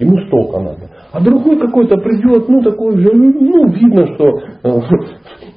Ему столько надо. А другой какой-то придет, ну такой же, ну видно, что э,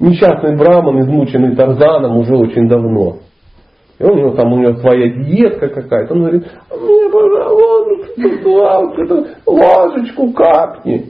несчастный браман, измученный Тарзаном уже очень давно. И он, ну, там у него своя диетка какая-то. Он говорит, мне, пожалуйста, ложечку капни.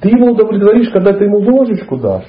Ты его удовлетворишь, когда ты ему ложечку дашь.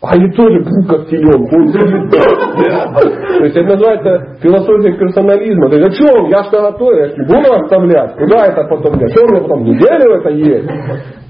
А они тоже как теленку. То есть это называется философия персонализма. То есть, что он, я что готовлю, я же не буду оставлять. Куда это потом? Что мне потом неделю это есть?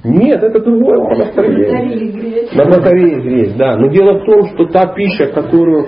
Нет, это другое настроение. На батарее греть, да. Но дело в том, что та пища, которую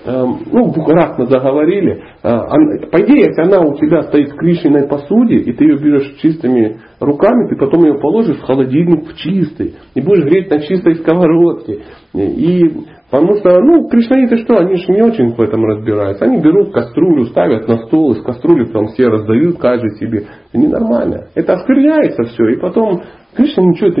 ну, раз мы заговорили, э, по идее, если она у тебя стоит в кришиной посуде, и ты ее берешь чистыми руками, ты потом ее положишь в холодильник в чистый, и будешь греть на чистой сковородке. И Потому что, ну, кришнаиты что, они же не очень в этом разбираются. Они берут кастрюлю, ставят на стол, из кастрюли там все раздают, каждый себе. Это ненормально. Это оскверняется все, и потом Кришна ничего это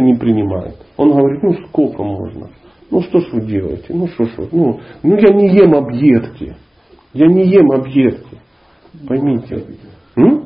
не принимает. Он говорит, ну сколько можно? Ну что ж вы делаете? Ну что ж вы? Ну, ну я не ем объедки. Я не ем объедки. Поймите. М?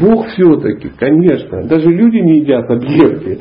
Бог все-таки, конечно. Даже люди не едят объедки.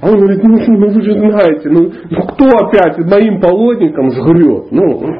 А он говорит, ну, ну вы же знаете, ну, ну кто опять моим полотником сгрет? Ну,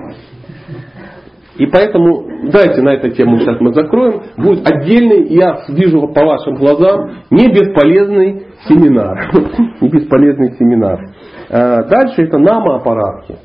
и поэтому, давайте на эту тему сейчас мы закроем. Будет отдельный, я вижу по вашим глазам, не бесполезный семинар. Не бесполезный семинар. А дальше это нама-аппаратки.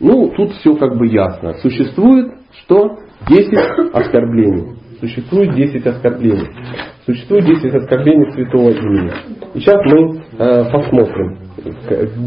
Ну, тут все как бы ясно. Существует что? 10 оскорблений. Существует 10 оскорблений. Существует 10 оскорблений святого имени. И сейчас мы э, посмотрим,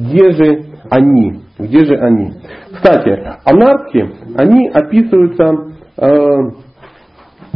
где же они. Где же они? Кстати, анархи, они описываются, э,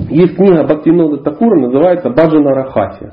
есть книга Бхактинода Такура, называется Баджана Рахаси.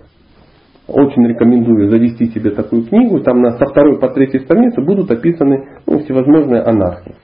Очень рекомендую завести себе такую книгу. Там на, со второй по третьей странице будут описаны ну, всевозможные анархии.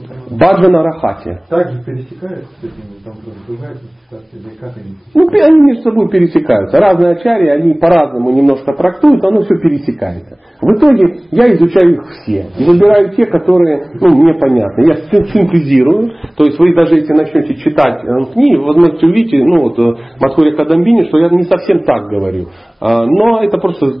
Баджана Рахати. Также пересекаются с этими, там другая классификация? Ну, они между собой пересекаются. Разные ачари, они по-разному немножко трактуют, оно все пересекается. В итоге я изучаю их все. Выбираю те, которые ну, мне понятны. Я синтезирую. То есть вы даже если начнете читать э, книги, вы возможно увидите, ну вот э, Масхури Кадамбини, что я не совсем так говорю. А, но это просто с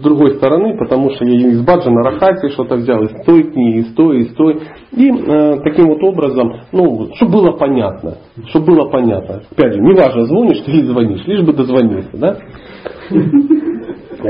другой стороны, потому что я из Баджана Рахати что-то взял, из той книги, из той, из той. И э, таким вот образом, ну, чтобы было понятно. Чтобы было понятно. Опять же, неважно, звонишь ты или звонишь, лишь бы дозвонился. Да?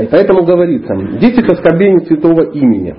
И поэтому говорится, 10 оскорблений святого имени.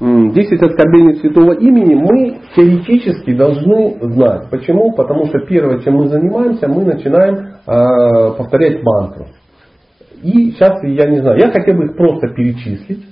10 оскорблений святого имени мы теоретически должны знать. Почему? Потому что первое, чем мы занимаемся, мы начинаем э, повторять мантру. И сейчас я не знаю, я хотел бы их просто перечислить.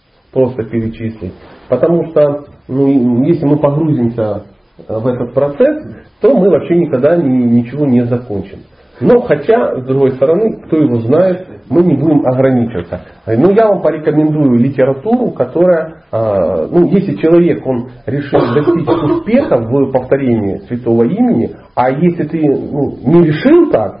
Просто перечислить. Потому что ну, если мы погрузимся в этот процесс, то мы вообще никогда ни, ничего не закончим. Но хотя, с другой стороны, кто его знает, мы не будем ограничиваться. Ну, я вам порекомендую литературу, которая, а, ну, если человек, он решил достичь успеха в повторении святого имени, а если ты ну, не решил так,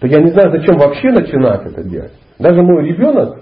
то я не знаю, зачем вообще начинать это делать. Даже мой ребенок,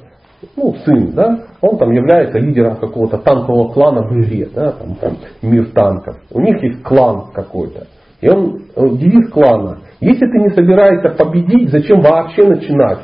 ну, сын, да, он там является лидером какого-то танкового клана в игре, да, там, там мир танков. У них есть клан какой-то. И он, э, девиз клана, если ты не собираешься победить, зачем вообще начинать?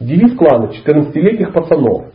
Девиз клана 14-летних пацанов.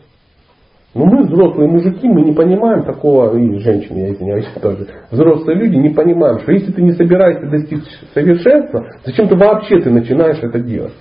Но мы, взрослые мужики, мы не понимаем такого, и женщины, я извиняюсь тоже, взрослые люди не понимаем, что если ты не собираешься достичь совершенства, зачем ты вообще ты начинаешь это делать?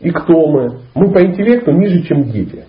И кто мы? Мы по интеллекту ниже, чем дети.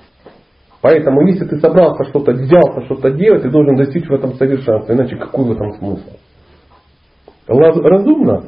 Поэтому, если ты собрался что-то, взялся что-то делать, ты должен достичь в этом совершенства. Иначе какой в этом смысл? Разумно?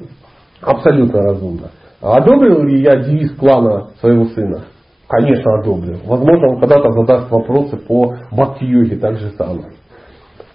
Абсолютно разумно. Одобрил ли я девиз клана своего сына? Конечно, одобрил. Возможно, он когда-то задаст вопросы по бхакти-йоге так же самое.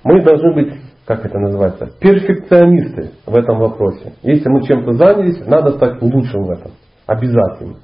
Мы должны быть, как это называется, перфекционисты в этом вопросе. Если мы чем-то занялись, надо стать лучшим в этом. Обязательно.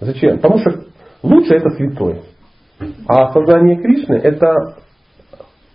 Зачем? Потому что лучше это святой. А сознание Кришны это,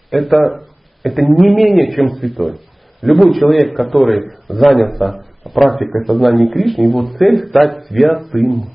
это, это не менее чем святой. Любой человек, который занялся практикой сознания Кришны, его цель стать святым.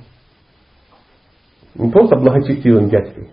Не просто благочестивым дядькой,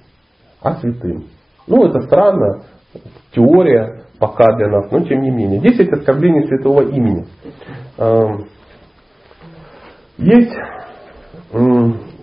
а святым. Ну, это странно, теория пока для нас, но тем не менее. Десять оскорблений святого имени. Эм, есть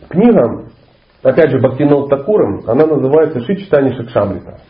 книга, опять же, Бхактинот Такуром, она называется Шичтани Шакшамрита.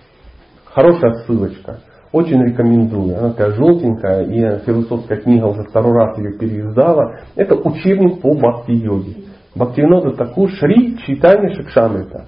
Хорошая ссылочка. Очень рекомендую. Она такая желтенькая, и философская книга уже второй раз ее переиздала. Это учебник по бхакти-йоге. Бхактивинода Такур Шри Читани Шикшамрита.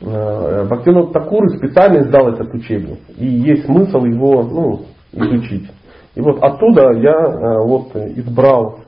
Э, Бхактивинод Такур специально издал этот учебник. И есть смысл его ну, изучить. И вот оттуда я э, вот избрал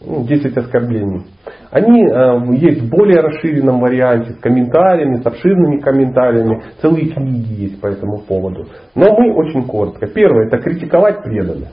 10 ну, оскорблений. Они э, есть в более расширенном варианте, с комментариями, с обширными комментариями. Целые книги есть по этому поводу. Но мы очень коротко. Первое, это критиковать преданных.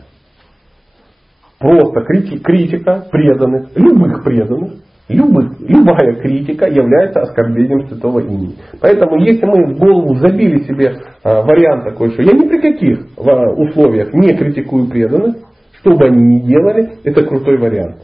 Просто критика преданных, любых преданных, любых, любая критика является оскорблением святого имени. Поэтому если мы в голову забили себе э, вариант такой, что я ни при каких э, условиях не критикую преданных, что бы они ни делали, это крутой вариант.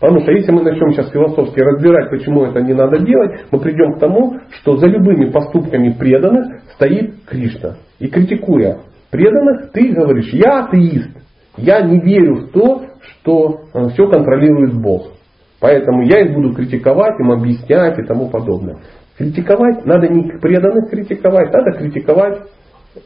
Потому что если мы начнем сейчас философски разбирать, почему это не надо делать, мы придем к тому, что за любыми поступками преданных стоит Кришна. И критикуя преданных, ты говоришь, я атеист, я не верю в то, что э, все контролирует Бог. Поэтому я их буду критиковать, им объяснять и тому подобное. Критиковать надо не преданных критиковать, надо критиковать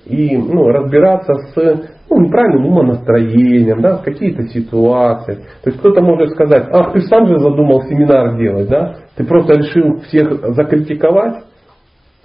и ну, разбираться с ну, неправильным умонастроением, да, какие-то ситуации. То есть кто-то может сказать, ах, ты сам же задумал семинар делать, да? Ты просто решил всех закритиковать,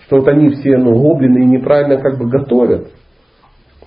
что вот они все ну, гоблины и неправильно как бы готовят.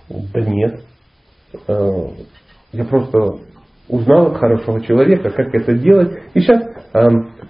Да нет. Э, я просто узнал от хорошего человека, как это делать. И сейчас э,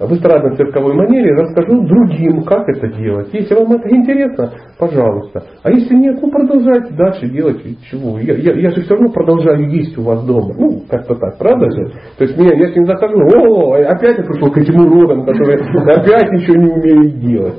в эстрадно-цирковой манере расскажу другим, как это делать. Если вам это интересно, пожалуйста. А если нет, ну продолжайте дальше делать. Чего? Я, я, я же все равно продолжаю есть у вас дома. Ну, как-то так, правда же? То есть меня, я с ним захожу, о, опять я пришел к этим уродам, которые опять ничего не умеют делать.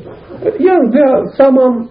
Я для само,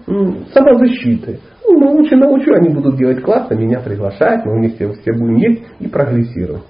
самозащиты. Ну, научу, научу, они будут делать классно, меня приглашать, мы вместе все будем есть и прогрессировать.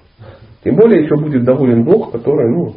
Тем более еще будет доволен Бог, который ну,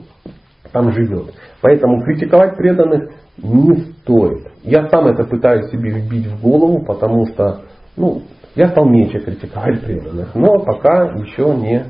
там живет. Поэтому критиковать преданных не стоит. Я сам это пытаюсь себе вбить в голову, потому что ну, я стал меньше критиковать преданных. Но пока еще не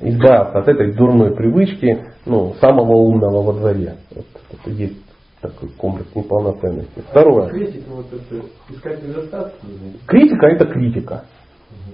избавился от этой дурной привычки ну, самого умного во дворе. Вот, это есть такой комплекс неполноценности. Второе. Критика, вот это, искать недостатки. Критика это критика.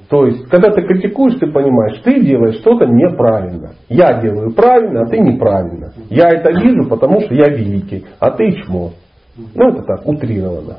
То есть, когда ты критикуешь, ты понимаешь, ты делаешь что-то неправильно. Я делаю правильно, а ты неправильно. Я это вижу, потому что я великий, а ты чмо. Ну, это так, утрированно.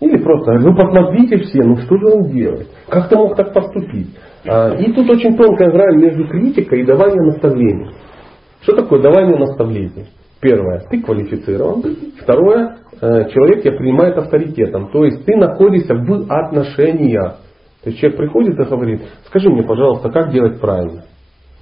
Или просто, вы посмотрите все, ну что же он делает? Как ты мог так поступить? А, и тут очень тонкая грань между критикой и даванием наставлений. Что такое давание наставлений? Первое, ты квалифицирован. Второе, э, человек тебя принимает авторитетом. То есть ты находишься в отношениях. То есть человек приходит и говорит, скажи мне, пожалуйста, как делать правильно.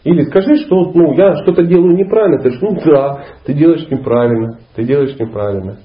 Или скажи, что ну, я что-то делаю неправильно. Ты говоришь, ну да, ты делаешь неправильно, ты делаешь неправильно.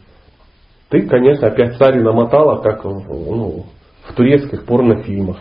Ты, конечно, опять царь намотала, как ну, в турецких порнофильмах.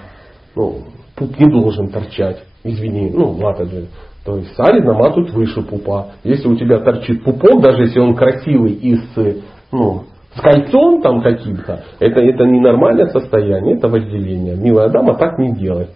Ну, пуп не должен торчать. Извини, ну, ладно же. То есть сари наматывают выше пупа. Если у тебя торчит пупок, даже если он красивый и ну, с кольцом там каким-то, это, это ненормальное состояние, это возделение. Милая дама так не делает.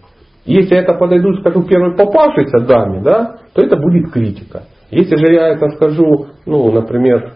Если я это подойду скажу первой попавшейся даме, да, то это будет критика. Если же я это скажу, ну, например,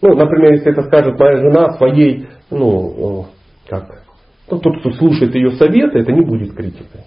ну, например, если это скажет моя жена своей, ну, как, ну, тот, кто слушает ее советы, это не будет критикой.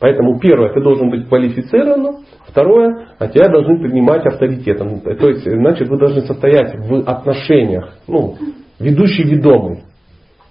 Поэтому первое, ты должен быть квалифицированным. Второе, а тебя должны принимать авторитетом. То есть, значит, вы должны состоять в отношениях. Ну, ведущий ведомый.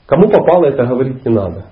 Кому попало это говорить не надо.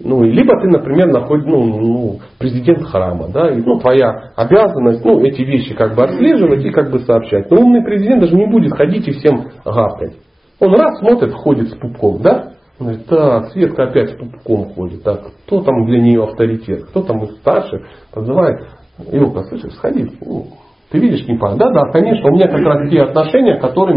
Ну, либо ты, например, находишь, ну, ну, президент храма, да, и, ну, твоя обязанность, ну, эти вещи как бы отслеживать и как бы сообщать. Но умный президент даже не будет ходить и всем гавкать. Он раз смотрит, ходит с пупком, да, он говорит, так, Светка опять с пупком ходит, так, кто там для нее авторитет, кто там из старших, позывает, Илка, слышишь, сходи, ну, ты видишь, не пара. Да, да, конечно, у меня как раз те отношения, которые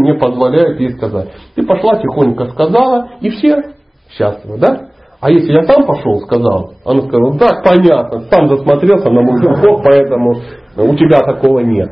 мне позволяют ей сказать. Ты пошла тихонько сказала, и все счастливы, да? А если я сам пошел, сказал, она сказала, да, понятно, сам засмотрелся на духов, поэтому у тебя такого нет.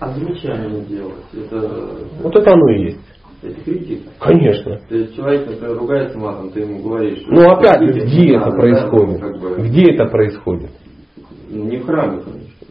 А замечание делать, это... Вот это оно и есть. Это критика? Конечно. То есть человек, который ругается матом, ты ему говоришь... Ну опять же, где это происходит? Где это происходит? Не в храме.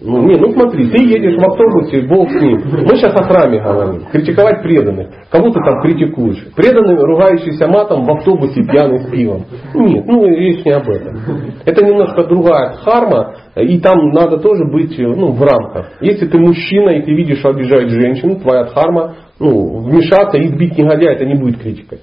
Ну, не, ну смотри, ты едешь в автобусе, Бог с ним. Мы сейчас о храме говорим. Критиковать преданных. Кого ты там критикуешь? Преданный, ругающийся матом в автобусе пьяный с пивом. Нет, ну речь не об этом. Это немножко другая харма, и там надо тоже быть ну, в рамках. Если ты мужчина и ты видишь, что обижает женщину, твоя дхарма, ну, вмешаться и избить негодяя, это не будет критикой.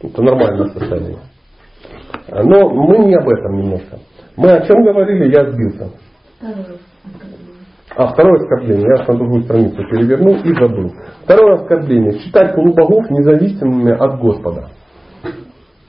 Это нормальное состояние. Но мы не об этом немножко. Мы о чем говорили, я сбился. А второе оскорбление, я на другую страницу перевернул и забыл. Второе оскорбление. Считать полубогов независимыми от Господа.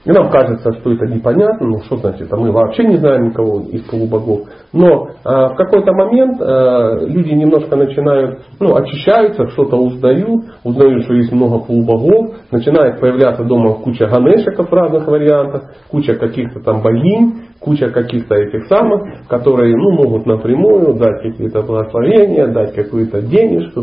И нам кажется, что это непонятно, ну что значит, а мы вообще не знаем никого из полубогов. Но а, в какой-то момент а, люди немножко начинают, ну, очищаются, что-то узнают, узнают, что есть много полубогов, начинает появляться дома куча ганешиков разных вариантах, куча каких-то там богинь, куча каких-то этих самых, которые ну, могут напрямую дать какие-то благословения, дать какую-то денежку,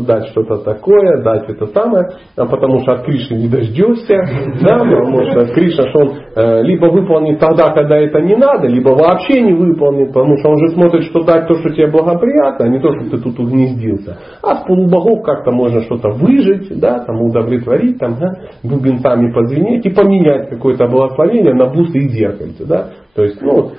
дать что-то такое, дать это самое, а потому что от Кришны не дождешься, да, потому что Кришна, что он э, либо выполнит тогда, когда это не надо, либо вообще не выполнит, потому что он же смотрит, что дать то, что тебе благоприятно, а не то, что ты тут угнездился. А с полубогов как-то можно что-то выжить, да, там удовлетворить, там, да, бубенцами позвенеть и поменять какое-то благословение на бусы и зеркальце, да. То есть, ну,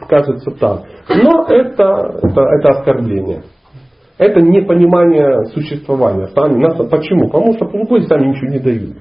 кажется так. Но это, это, это оскорбление. Это непонимание существования. Сами нас, почему? Потому что полугодие сами ничего не дают.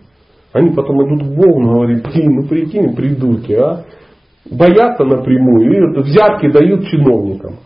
Они потом идут к Богу и говорят, блин, ну прикинь, придурки, а. Боятся напрямую и взятки дают чиновникам.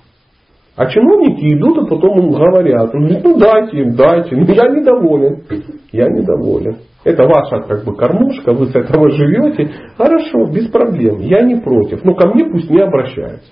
А чиновники идут и потом им говорят, говорит, ну дайте им, дайте. Ну я недоволен. Я недоволен. Это ваша как бы кормушка, вы с этого живете. Хорошо, без проблем, я не против. Но ко мне пусть не обращаются.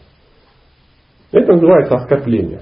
Это называется оскорбление.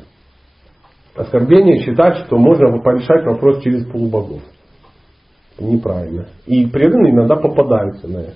Оскорбление считать, что можно порешать вопрос через полубогов. Неправильно. И преданные иногда попадаются на это.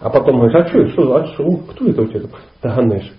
А потом говоришь, а что, что, а что, кто это у тебя? Да Ганешек.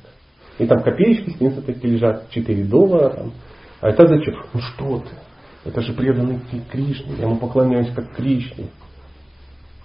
И там копеечки снизу такие лежат, 4 доллара там. А это зачем? Ну что ты? Это же преданный Кришне. Я ему поклоняюсь как Кришне.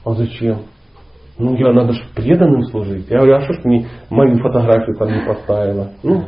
А зачем? Ну, я надо же преданным служить. Я говорю, а что ж мне мою фотографию там не поставила? Ну,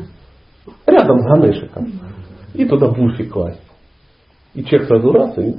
рядом с Ганешиком. И туда буфи класть. И человек сразу раз и...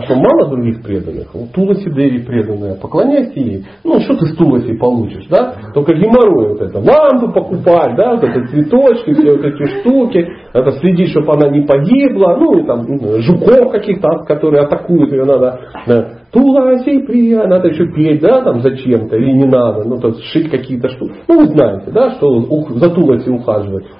А что, мало других преданных? Вот Туласи Деви преданная, поклоняйся ей. Ну, что ты с Туласи получишь, да? Только геморрой вот это. Лампу покупать, да, вот это цветочки, все вот эти штуки. Это следить, чтобы она не погибла. Ну, и там жуков каких-то, которые атакуют ее надо. Да. Туласи, прия, надо еще петь, да, там зачем-то, или не надо. Ну, то шить какие-то штуки. Ну, вы знаете, да, что за Туласи ухаживать.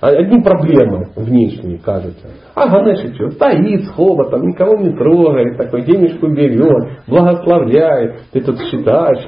А одни проблемы внешние, кажется. А Ганеша что, стоит с хоботом, никого не трогает, такой денежку берет, благословляет, ты тут считаешь,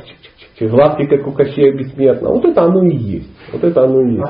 гладкий, как у Кощея бессмертно. Вот это оно и есть. Вот это оно и есть.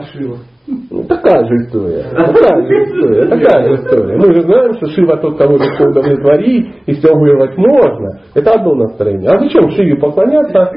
Ну, такая же история. Такая же история. Такая же история. Мы же знаем, что Шива тот, кого легко удовлетворить, и все вырвать можно. Это одно настроение. А зачем Шиве поклоняться?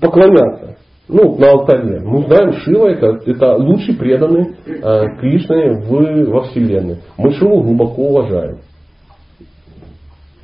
Поклоняться. Ну, на алтаре. Мы знаем, Шива это, это лучший преданный э, Кришны в, во Вселенной. Мы Шиву глубоко уважаем.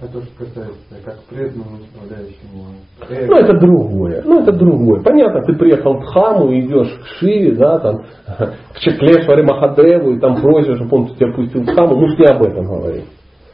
Это же касается как преданному страдающему. Ну, это другое. Ну, это другое. Понятно, ты приехал в Хаму идешь к Шиве, да, там, к Чеклешваре Махадеву и там просишь, чтобы он тебя пустил в Хаму. Мы же не об этом говорим.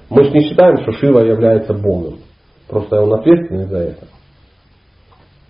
Мы же не считаем, что Шива является Богом. Просто он ответственный за это.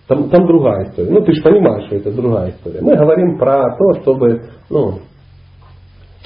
Там, там другая история. Ну, ты же понимаешь, что это другая история. Мы говорим про то, чтобы ну,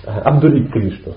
обдурить Кришну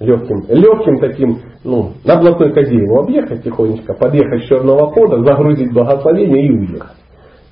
легким, легким таким, ну, на блатной козе его объехать тихонечко, подъехать с черного хода, загрузить благословение и уехать.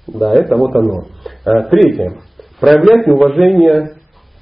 Да, это вот оно. А, третье. Проявлять неуважение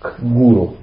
к гуру.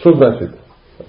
Что значит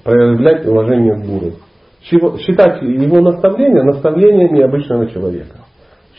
проявлять уважение к гуру? Считать его наставление наставлениями обычного человека.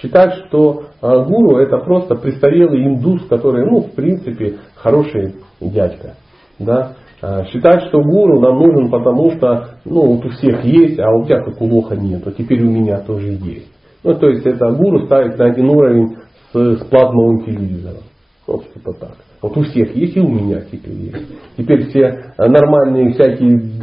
Считать, что а, гуру это просто престарелый индус, который, ну, в принципе, хороший дядька. Да? А, считать, что гуру нам нужен, потому что ну, вот у всех есть, а у тебя как у лоха нет, а теперь у меня тоже есть. Ну, то есть это гуру ставить на один уровень с, с плазмовым телевизором. Вот типа так. Вот у всех есть и у меня теперь есть. Теперь все нормальные всякие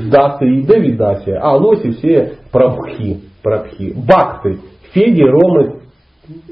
дасы и девидаси, а лоси все прабхи, прабхи. Бакты, Феди, Ромы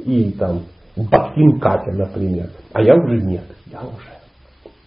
и там Бактин Катя, например. А я уже нет, я уже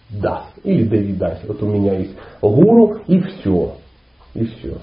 даст. Или Дэвид даст. Вот у меня есть гуру и все. И все.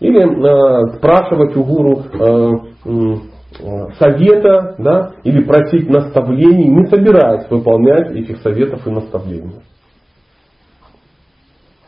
Или э, спрашивать у гуру э, э, совета, да, или просить наставлений, не собираясь выполнять этих советов и наставлений.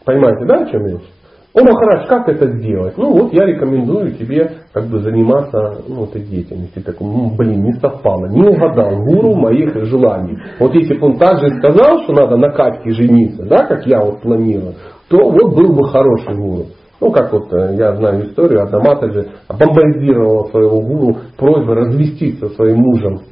Понимаете, да, о чем речь? О, Махарадж, как это сделать? Ну вот я рекомендую тебе как бы заниматься ну, этой деятельностью. Так, блин, не совпало, не угадал гуру моих желаний. Вот если бы он также сказал, что надо на Катьке жениться, да, как я вот планировал, то вот был бы хороший гуру. Ну, как вот э, я знаю историю, Адамата же бомбардировала своего гуру просьбой развестись со своим мужем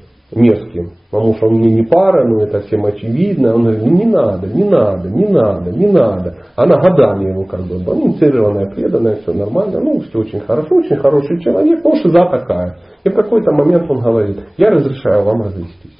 мерзким, потому что он мне не пара, ну это всем очевидно. Он говорит, ну не надо, не надо, не надо, не надо. Она годами его как бы была инициированная, преданная, все нормально, ну все очень хорошо, очень хороший человек, но шиза такая. И в какой-то момент он говорит, я разрешаю вам развестись.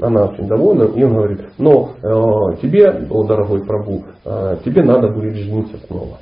Она очень довольна, и он говорит, но э, тебе, о дорогой Прабу, э, тебе надо будет жениться снова.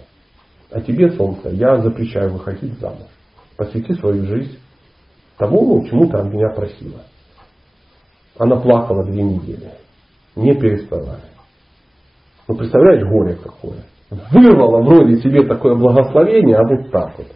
А тебе, солнце, я запрещаю выходить замуж. Посвяти свою жизнь тому, чему ты от меня просила. Она плакала две недели, не переставая. Ну, представляешь, горе какое. Вырвала вроде себе такое благословение, а вот так вот.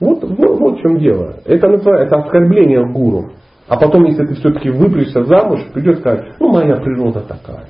Вот, вот, вот в чем дело. Это называется это оскорбление гуру. А потом, если ты все-таки выпрямишься замуж, придет сказать, ну моя природа такая.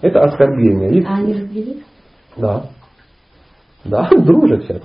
Это оскорбление. А они развелись? Да. Да, дружат сейчас.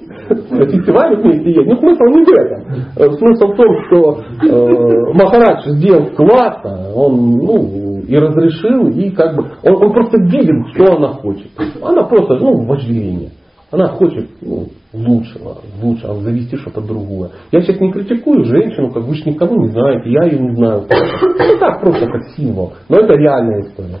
На фестивале вместе едем. Ну, смысл не в этом. Смысл в том, что э, Махарадж сделал классно, он ну, и разрешил, и как бы он, он просто видел, что она хочет. Она просто, ну, вожделение. Она хочет ну, лучшего, лучшего, завести что-то другое. Я сейчас не критикую женщину, как вы же никого не знаете, я ее не знаю. Ну так, просто как символ. Но это реальная история.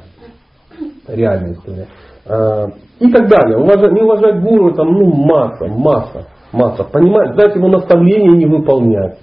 Реальная история. А, и так далее. Уважать, не уважать гуру, там, ну, масса, масса, масса. Понимать, дать ему наставления и не выполнять.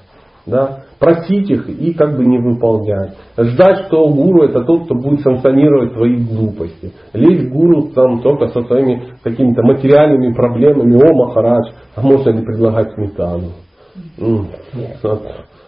Да? Просить их и как бы не выполнять. Ждать, что гуру это тот, кто будет санкционировать твои глупости. Лезть гуру там только со своими какими-то материальными проблемами. О, Махарадж, а можно ли предлагать сметану?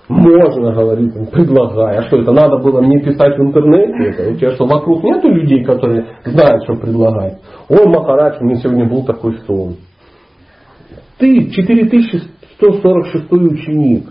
Можно, говорит он, предлагай. А что это надо было мне писать в интернете? Это? У тебя что, вокруг нету людей, которые знают, что предлагать? Ой, Махарадж, у меня сегодня был такой сон. Ты 4146 ученик,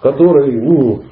который, ну,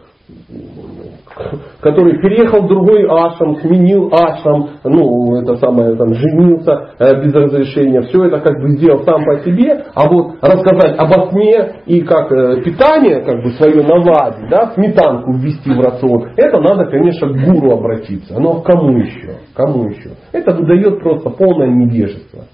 который переехал в другой ашам, сменил ашам, ну, это самое, там, женился э, без разрешения, все это как бы сделал сам по себе, а вот рассказать обо сне и как э, питание, как бы свое наладить, да, сметанку ввести в рацион, это надо, конечно, к гуру обратиться. Но к кому еще? Кому еще? Это выдает просто полное невежество.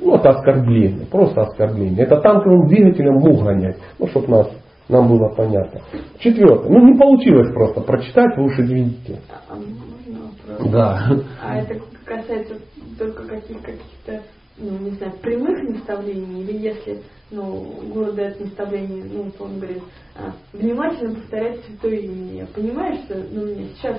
Ну, это оскорбление, просто оскорбление. Это танковым двигателем мух гонять, ну, чтобы нас нам было понятно. Четвертое. Ну, не получилось просто прочитать, вы уж извините. А можно вопрос? Да. А это касается только каких- каких-то, ну, не знаю, прямых наставлений, или если, ну, гуру дает наставление, ну, он говорит, а, внимательно повторять святое имя. Я понимаю, что, ну, мне сейчас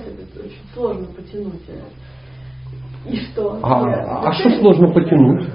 это очень сложно потянуть. э, И что? А, Я- а что сложно потянуть?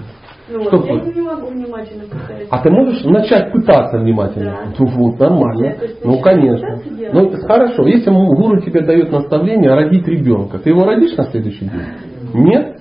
Ну, что вот, я не могу внимательно повторять. А ты можешь начать пытаться внимательно? Да. Ну, вот, нормально. Есть, Ну, начать конечно. Ну, это хорошо. Если гуру тебе дает наставление родить ребенка, ты его родишь на следующий день? Нет?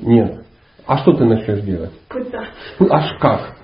Нет. А что ты начнешь делать? Пытаться. Ну, Аж как?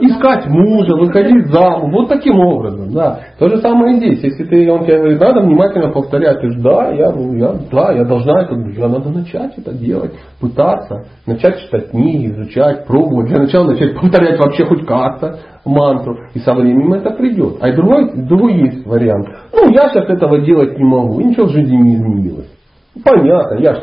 Искать мужа, выходить замуж. Вот таким образом, да. То же самое и здесь. Если ты, он тебе говорит, надо внимательно повторять, ты же, да, я, ну, я, да, я должна это, я надо начать это делать, пытаться, начать читать книги, изучать, пробовать. Для начала начать повторять вообще хоть как-то мантру, и со временем это придет. А другой, другой есть вариант. Ну, я сейчас этого делать не могу, и ничего в жизни не изменилось. Понятно, я же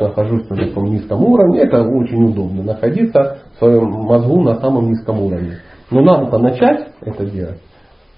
нахожусь на таком низком уровне, это очень удобно, находиться в своем мозгу на самом низком уровне. Но надо начать это делать.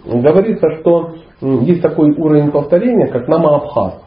Говорится, что есть такой уровень повторения, как намаабхас.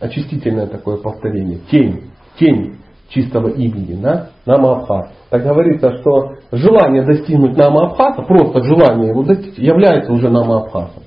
Очистительное такое повторение. Тень. Тень чистого имени. Да? Намаабхас. Так говорится, что желание достигнуть намаабхаса, просто желание его достичь, является уже намаабхасом.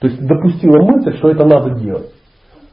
То есть допустила мысль, что это надо делать.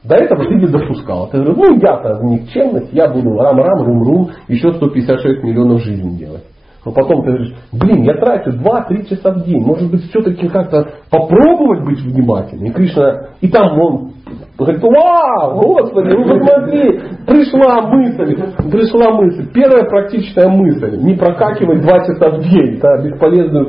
До этого ты не допускал. Ты говоришь, ну я-то никчемность, я буду рам-рам, рум-рум, еще 156 миллионов жизней делать. Но потом ты говоришь, блин, я трачу 2-3 часа в день, может быть все-таки как-то попробовать быть внимательным. И Кришна, и там он говорит, вау, господи, ну посмотри, пришла мысль, пришла мысль, первая практичная мысль, не прокакивать 2 часа в день, да, бесполезную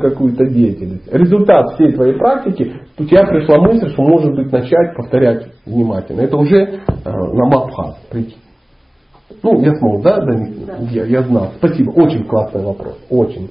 какую-то деятельность. Результат всей твоей практики, у тебя пришла мысль, что может быть начать повторять внимательно. Это уже э, на Мабхас, прикинь. Ну, я смог, да, донести? Да. Я, я знал. Спасибо. Очень классный вопрос. Очень.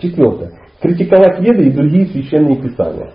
Четвертое. Критиковать веды и другие священные писания.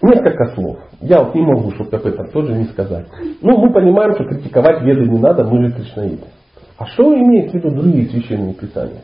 Несколько слов. Я вот не могу, чтобы об этом тоже не сказать. Ну, мы понимаем, что критиковать веды не надо, мы же кришнаиты. А что имеет в виду другие священные писания?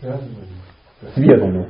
С ведами.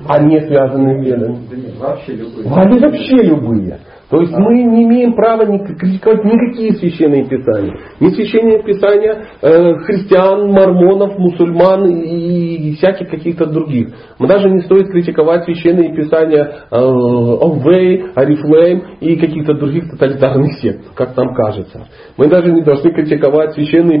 А не связанные ведами. Вообще любые. Они вообще любые. То есть мы не имеем права ни- критиковать никакие священные писания. Ни священные писания э, христиан, мормонов, мусульман и, и всяких каких-то других. Мы даже не стоит критиковать священные писания э, Овей, Арифлейм и каких-то других тоталитарных сект, как нам кажется. Мы даже не должны критиковать священные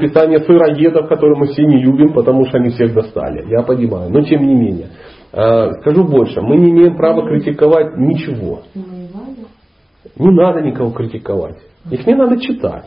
писания сыроедов, которые мы все не любим, потому что они всех достали. Я понимаю, но тем не менее. Э, Скажу больше, мы не имеем права критиковать ничего. Не надо никого критиковать. Их не надо читать.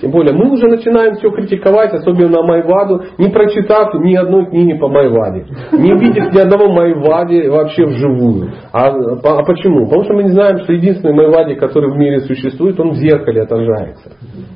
Тем более мы уже начинаем все критиковать, особенно Майваду, не прочитав ни одной книги по Майваде. Не увидев ни одного Майвади вообще вживую. А, а почему? Потому что мы не знаем, что единственный Майвади, который в мире существует, он в зеркале отражается.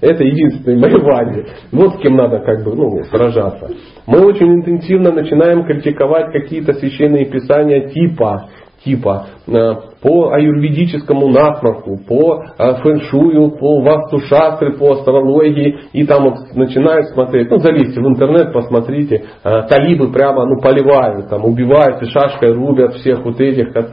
Это единственный Майвади. Вот с кем надо как бы ну, сражаться. Мы очень интенсивно начинаем критиковать какие-то священные писания типа типа э, по аюрведическому насморку, по э, фэншую, по васту-шастры, по астрологии, и там вот начинают смотреть, ну залезьте в интернет, посмотрите, э, талибы прямо ну, поливают, там убивают и шашкой рубят всех вот этих.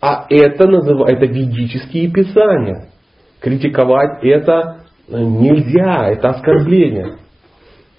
А это называется, это ведические писания. Критиковать это нельзя, это оскорбление.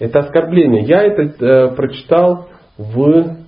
Это оскорбление. Я это э, прочитал в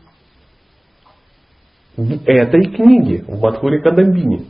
в этой книге, в Мадхуре Кадамбине.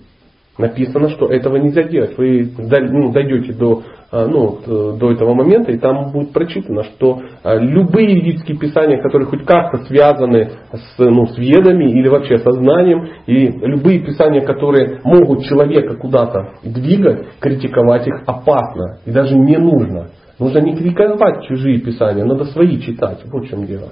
Написано, что этого нельзя делать. Вы ну, дойдете до, а, ну, до этого момента, и там будет прочитано, что а, любые ведические писания, которые хоть как-то связаны с, ну, с ведами или вообще со знанием, и любые писания, которые могут человека куда-то двигать, критиковать их опасно и даже не нужно. Нужно не критиковать чужие писания, надо свои читать. Вот в чем дело.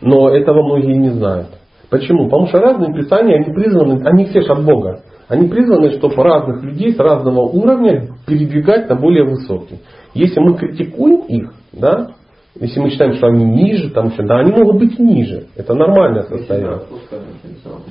Но этого многие не знают. Почему? Потому что разные писания, они призваны, они все же от Бога. Они призваны, чтобы разных людей с разного уровня передвигать на более высокий. Если мы критикуем их, да, если мы считаем, что они ниже, там еще, да, они могут быть ниже. Это нормальное состояние.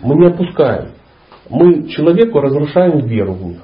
Мы не опускаем. Мы человеку разрушаем веру в них.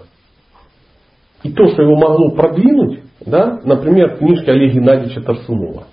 И то, что его могло продвинуть, да, например, книжки Олега Геннадьевича Тарсунова.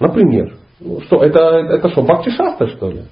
Например, что, это, это что, Бхакти Шаста, что ли?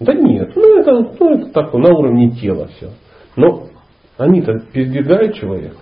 Да нет, ну это, ну это такое, на уровне тела все. Но они-то передвигают человека.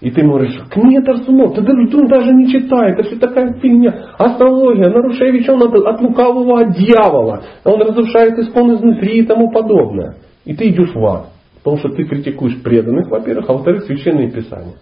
И ты говоришь, книга Тарсунов, ты, ты даже не читай, это все такая фигня. Астрология, Нарушевич, он от, от лукавого от дьявола. Он разрушает искон изнутри и тому подобное. И ты идешь в ад. Потому что ты критикуешь преданных, во-первых, а во-вторых, священные писания.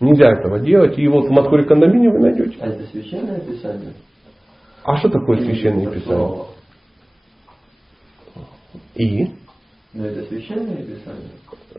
Нельзя этого делать. И вот в Мадхуре Кандамине вы найдете. А это священное писание? А что такое священное писание? И? Ну это священное писание.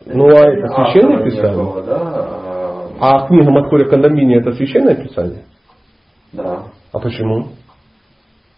Ну а это священное писание? Да? А, а книга Мадхуря Кандамини это священное писание? Да. А почему?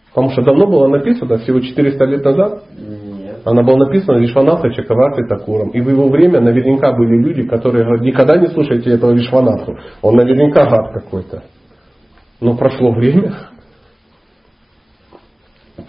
Потому что давно было написано, всего 400 лет назад. Нет. Она была написана Вишванатха Чакавартой Такуром. И в его время наверняка были люди, которые говорят, никогда не слушайте этого Вишванатху. Он наверняка гад какой-то. Но прошло время,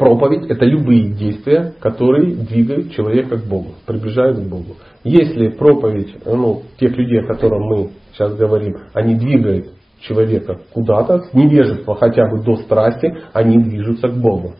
Проповедь – это любые действия, которые двигают человека к Богу, приближают к Богу. Если проповедь ну, тех людей, о которых мы сейчас говорим, они двигают человека куда-то, с невежества хотя бы до страсти, они движутся к Богу.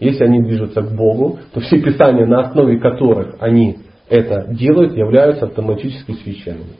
Если они движутся к Богу, то все писания, на основе которых они это делают, являются автоматически священными.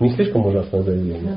Не слишком ужасное заявление?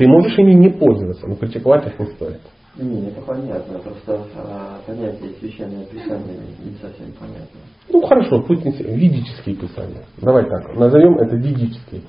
Ты можешь ими не пользоваться, но критиковать их не стоит. Не, это понятно. Просто а, понятие священное писание не совсем понятно. Ну хорошо, пусть не ведические писания. Давай так, назовем это ведические.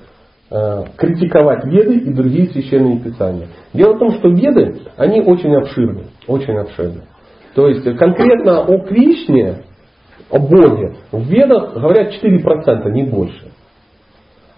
А, критиковать веды и другие священные писания. Дело в том, что веды, они очень обширны. Очень обширны. То есть конкретно о Кришне, о Боге, в ведах говорят 4%, не больше.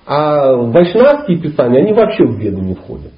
А вайшнавские писания, они вообще в веды не входят.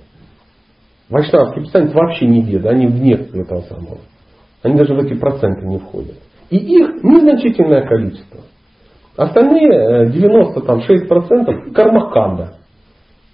Вайшнавские писания вообще не веды, они вне этого самого. Они даже в эти проценты не входят. И их незначительное количество. Остальные 96% э, кармаканда.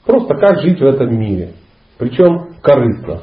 Просто как жить в этом мире. Причем корыстно.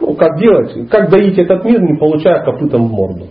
Ну, как делать, как доить этот мир, не получая копытом в морду.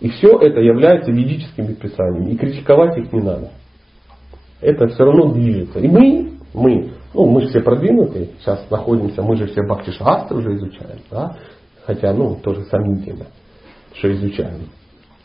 И все это является ведическими писаниями. И критиковать их не надо это все равно движется. И мы, мы, ну мы же все продвинутые, сейчас находимся, мы же все бхакти уже изучаем, да? хотя, ну, тоже сомнительно, что изучаем.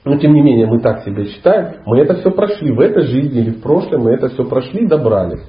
Но тем не менее, мы так себя считаем, мы это все прошли в этой жизни или в прошлом, мы это все прошли, добрались.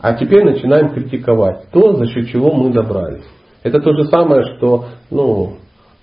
А теперь начинаем критиковать то, за счет чего мы добрались. Это то же самое, что, ну,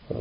э,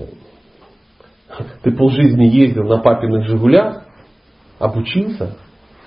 ты полжизни ездил на папиных Жигулях, обучился,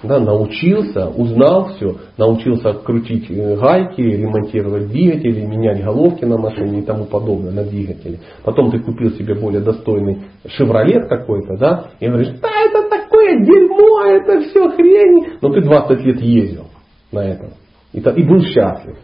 да, научился, узнал все, научился крутить э, гайки, ремонтировать двигатели, менять головки на машине и тому подобное на двигателе. Потом ты купил себе более достойный шевролет какой-то, да, и говоришь, да это такое дерьмо, это все хрень. Но ты 20 лет ездил на этом и, и был счастлив.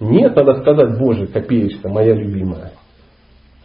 Нет, надо сказать, Боже, копеечка моя любимая.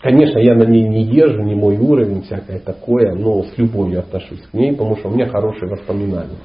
Конечно, я на ней не езжу, не мой уровень, всякое такое, но с любовью отношусь к ней, потому что у меня хорошие воспоминания.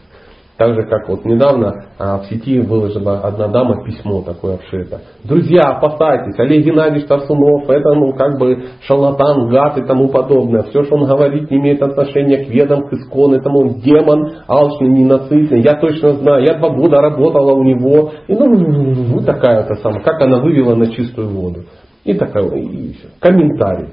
Так же, как вот недавно а, в сети выложила одна дама письмо такое обшито. Друзья, опасайтесь, Олег Геннадьевич Тарсунов, это ну как бы шалатан, гад и тому подобное. Все, что он говорит, не имеет отношения к ведам, к искон, этому он демон, алчный, ненасытный. Я точно знаю, я два года работала у него. И ну, такая это самая, как она вывела на чистую воду. И такая, и все. Комментарий.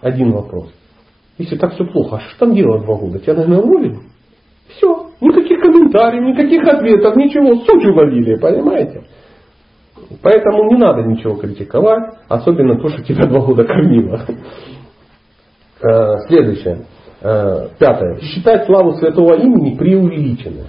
Один вопрос. Если так все плохо, а что там делать два года? Тебя, наверное, уволили? Все. Никаких комментариев, никаких ответов, ничего. Суть уловили, понимаете? Поэтому не надо ничего критиковать, особенно то, что тебя два года кормило. Э, следующее. Э, пятое. Считать славу святого имени преувеличенной.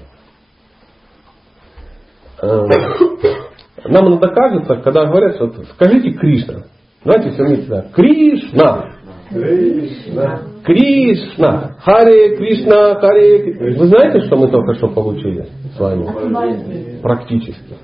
Нам иногда кажется, когда говорят, что скажите Кришна. Давайте все вместе. Да. Кришна. Кришна. Кришна. Харе Кришна, Харе Вы знаете, что мы только что получили с вами? Практически.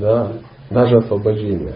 Да. Даже освобождение.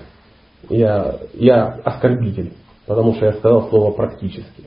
Я, я оскорбитель, потому что я сказал слово практически.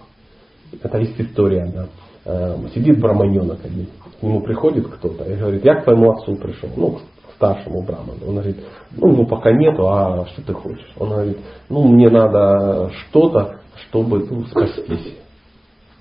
Это есть история. Да. Э, сидит браманенок один, к нему приходит кто-то и говорит, я к твоему отцу пришел, ну, старшему браману. Он говорит, ну, ну пока нету, а что ты хочешь? Он говорит, ну, мне надо что-то, чтобы ну, спастись.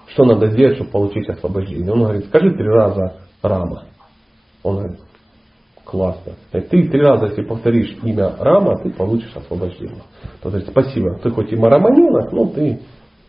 Что надо сделать, чтобы получить освобождение? Он говорит, скажи три раза Рама. Он говорит, классно. Ты три раза, если повторишь имя Рама, ты получишь освобождение. Тот говорит, спасибо, ты хоть и мараманенок, но ты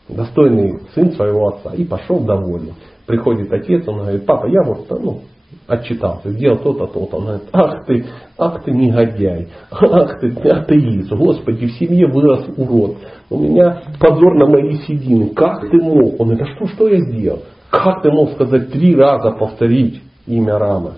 достойный сын своего отца. И пошел довольный. Приходит отец, он говорит, папа, я вот ну, отчитался, сделал то-то, то-то. Он говорит, ах ты, ах ты негодяй, ах ты атеист, Господи, в семье вырос урод. У меня позор на моей седины. Как ты мог? Он говорит, а что, что я сделал? Как ты мог сказать три раза повторить имя Рама?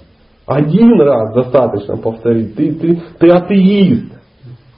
Один раз достаточно повторить. Ты, ты, ты атеист.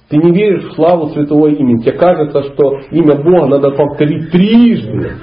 Ты не веришь в славу святого имени. Тебе кажется, что имя Бога надо повторить трижды.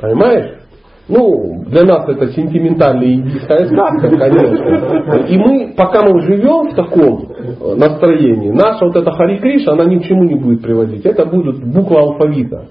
Понимаешь? Ну, для нас это сентиментальная индийская сказка, конечно. И мы, пока мы живем в таком настроении, наша вот эта Хари Криша, она ни к чему не будет приводить. Это будут буквы алфавита.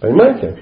Понимаете?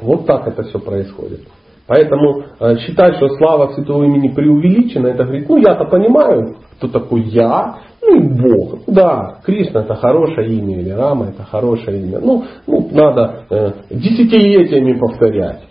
Вот так это все происходит. Поэтому э, считать, что слава святого имени преувеличена, это говорит, ну я-то понимаю, кто такой я, ну Бог. Да, Кришна это хорошее имя, или Рама это хорошее имя. Ну, ну надо э, десятилетиями повторять.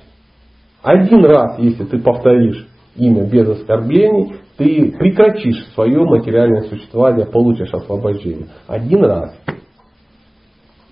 Один раз, если ты повторишь имя без оскорблений, ты прекратишь свое материальное существование, получишь освобождение. Один раз.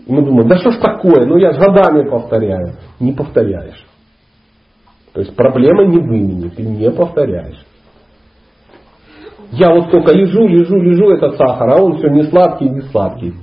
И мы думаем, да что ж такое, ну я с годами повторяю. Не повторяешь. То есть проблема не в имени, ты не повторяешь. Я вот только лежу, лежу, лежу, это сахар, а он все не сладкий, не сладкий.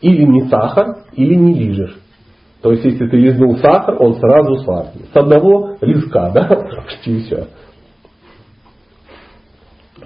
Или не сахар, или не лижешь. То есть, если ты лизнул сахар, он сразу сладкий. С одного лизка, да, почти все.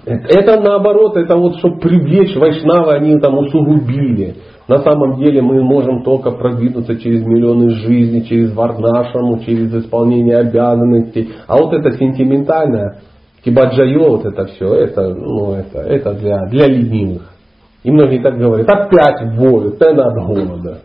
Это наоборот, это вот чтобы привлечь вайшнавы, они там усугубили. На самом деле мы можем только продвинуться через миллионы жизней, через варнашаму, через исполнение обязанностей. А вот это сентиментальное, Кибаджайо, вот это все, это, ну, это, это для, для ленивых. И многие так говорят, опять воют, это от голода.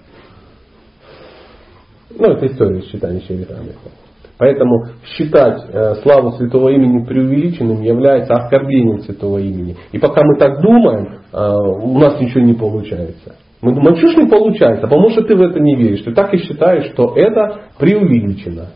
Ну, это история с читания Шеритамрита. Поэтому считать э, славу святого имени преувеличенным является оскорблением святого имени. И пока мы так думаем, э, у нас ничего не получается. Мы думаем, что ж не получается, потому что ты в это не веришь. Ты так и считаешь, что это преувеличено,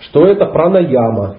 что это пранаяма,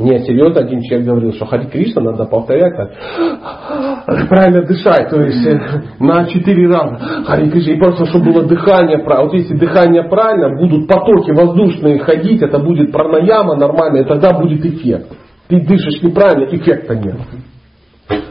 мне серьезно один человек говорил, что Хари Кришна надо повторять так, правильно дышать, то есть э, на четыре раза. Хари Кришна, и просто чтобы было дыхание правильно. Вот если дыхание правильно, будут потоки воздушные ходить, это будет пранаяма нормально, тогда будет эффект. Ты дышишь неправильно, эффекта нет.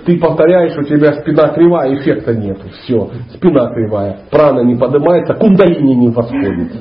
Ты повторяешь, у тебя спина кривая, эффекта нет. Все, спина кривая. Прана не поднимается, кундалини не восходит.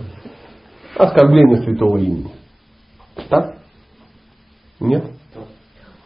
Оскорбление святого имени. Так? Нет?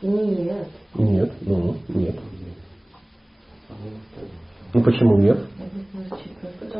Нет. Нет, ну, нет. Ну почему нет?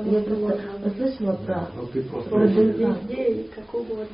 Я просто слышала про, про дыхание. как угодно.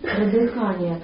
Про дыхание.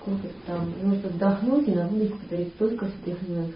Сколько там, нужно вдохнуть и на выдох повторить столько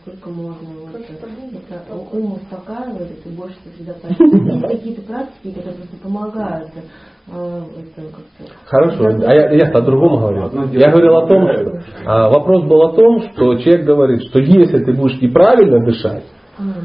сколько можно. Вот, это ум успокаивает, и ты больше сосредотачиваешься. Есть какие-то практики, которые просто помогают а, Хорошо, а я, я о другом говорил. Я говорил о том, что а, вопрос был о том, что человек говорит, что если ты будешь неправильно дышать,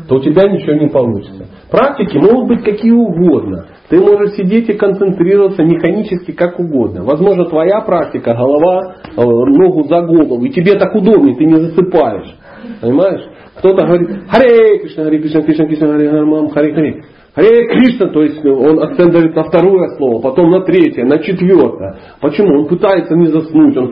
то у тебя ничего не получится. Практики могут быть какие угодно. Ты можешь сидеть и концентрироваться механически как угодно. Возможно, твоя практика, голова, э, ногу за голову, и тебе так удобнее, ты не засыпаешь. Понимаешь? Кто-то говорит Харе Кришна, Харе Кришна, Кришна, Кришна, Харе Харе, Харе Харе. Харе Кришна, то есть он акцент на второе слово, потом на третье, на четвертое. Почему? Он пытается не заснуть, он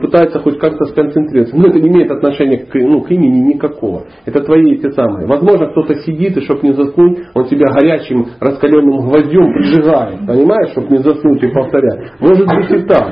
пытается хоть как-то сконцентрироваться. Но это не имеет отношения к, ну, к имени никакого. Это твои эти самые. Возможно, кто-то сидит, и чтобы не заснуть, он себя горячим раскаленным гвоздем прижигает. Понимаешь, чтобы не заснуть и повторять. Может быть и так.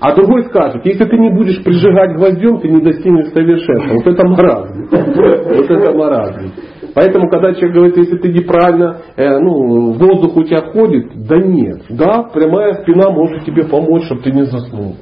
А другой скажет, если ты не будешь прижигать гвоздем, ты не достигнешь совершенства. Вот это маразм. Вот это маразм. Поэтому, когда человек говорит, если ты неправильно, э, ну, воздух у тебя ходит, да нет. Да, прямая спина может тебе помочь, чтобы ты не заснул.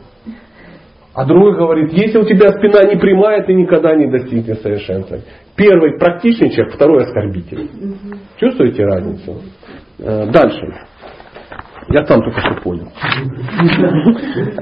А другой говорит, если у тебя спина не прямая, ты никогда не достигнешь совершенства. Первый практичный человек, второй оскорбитель. Чувствуете разницу? Э, дальше. Я сам только что понял.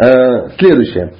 Э, следующее.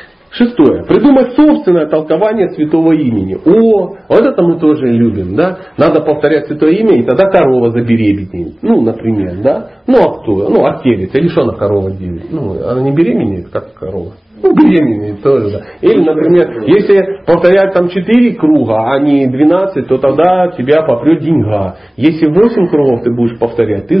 Шестое. Придумать собственное толкование святого имени. О, вот это мы тоже любим, да? Надо повторять святое имя, и тогда корова забеременеет. Ну, например, да? Ну, а кто? Ну, отелится. Или что она корова делает? Ну, она не беременеет, как корова. Ну, беременные тоже, да. Или, например, если повторять там 4 круга, а не 12, то тогда тебя попрет деньга. Если 8 кругов ты будешь повторять, ты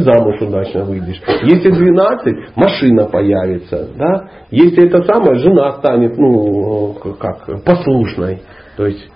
замуж удачно выйдешь. Если 12, машина появится, да. Если это самое, жена станет, ну, как, послушной. То есть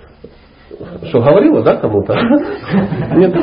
что, говорила, да, кому-то? Нет.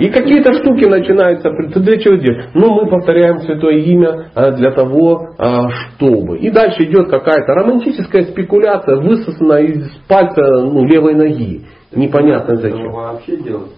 И какие-то штуки начинаются. Ты для чего делаешь? Ну, мы повторяем святое имя а, для того, а, чтобы. И дальше идет какая-то романтическая спекуляция, высосанная из пальца ну, левой ноги. Непонятно зачем. вообще делать?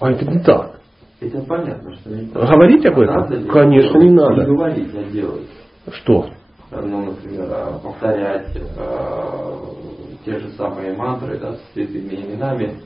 А это не так. Это понятно, что не так. Говорить об этом? Надо Конечно, не надо. Не говорить, а делать. Что? Ну, например, а, повторять те же самые мантры да, с святыми именами.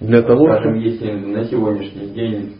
Для того, Скажем, если на сегодняшний день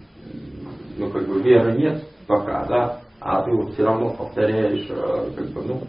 ну, как бы веры нет пока, да, а ты вот все равно повторяешь, э, как бы, ну.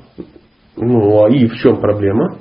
Ну, а и в чем проблема?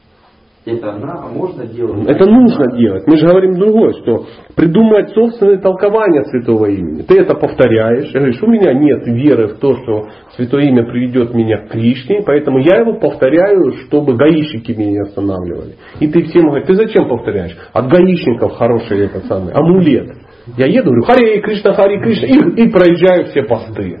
Это на, можно делать? Это нужно делать. Мы же говорим другое, что придумать собственное толкование святого имени. Ты это повторяешь. Говоришь, у меня нет веры в то, что святое имя приведет меня к Кришне, поэтому я его повторяю, чтобы гаишники меня не останавливали. И ты всем говоришь, ты зачем повторяешь? От гаишников хороший этот самый амулет. Я еду, говорю, Харе Кришна, Харе Кришна, и, и проезжаю все посты.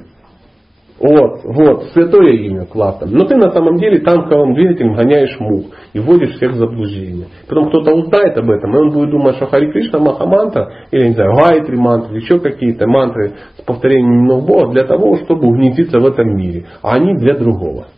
Вот, вот, святое имя, классно. Но ты на самом деле танковым двигателем гоняешь мух и вводишь всех в заблуждение. Потом кто-то узнает об этом, и он будет думать, что Хари Кришна Махамантра, или, не знаю, Гайтри мантры, еще какие-то мантры с повторением именов Бога для того, чтобы угнетиться в этом мире. А они для другого.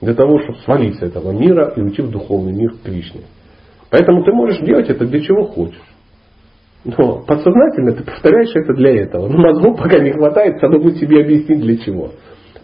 Для того, чтобы свалить с этого мира и уйти в духовный мир к Кришне. Поэтому ты можешь делать это для чего хочешь. Но подсознательно ты повторяешь это для этого. Но мозгу пока не хватает, будет себе объяснить для чего.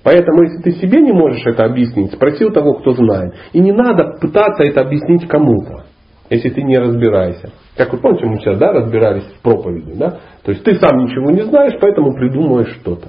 Поэтому, если ты себе не можешь это объяснить, спроси у того, кто знает. И не надо пытаться это объяснить кому-то, если ты не разбираешься. Как вы помните, мы сейчас да, разбирались в проповеди. Да? То есть ты сам ничего не знаешь, поэтому придумываешь что-то.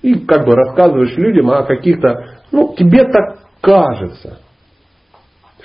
И как бы рассказываешь людям о каких-то, ну, тебе так кажется,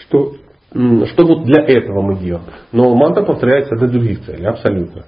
что, что вот для этого мы делаем. Но мантра повторяется для других целей, абсолютно.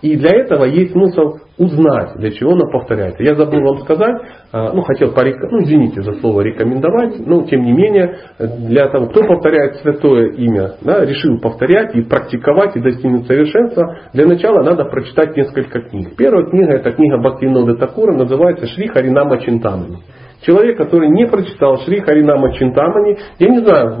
И для этого есть смысл узнать, для чего она повторяется. Я забыл вам сказать, а, ну хотел порек... ну извините за слово рекомендовать, но тем не менее, для того, кто повторяет святое имя, да, решил повторять и практиковать и достигнуть совершенства, для начала надо прочитать несколько книг. Первая книга, это книга Бхактивинода Такура, называется Шри Харинама Чинтамани. Человек, который не прочитал Шри Харинама Чинтамани, я не знаю,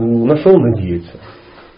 на что он надеется.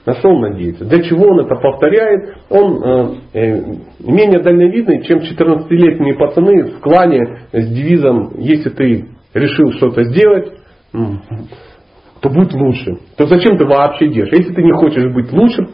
На что он надеется? Для чего он это повторяет? Он э, э, менее дальновидный, чем 14-летние пацаны в клане с девизом «Если ты решил что-то сделать, то будь лучше». То зачем ты вообще делаешь? Если ты не хочешь быть лучше,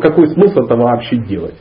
какой смысл это вообще делать?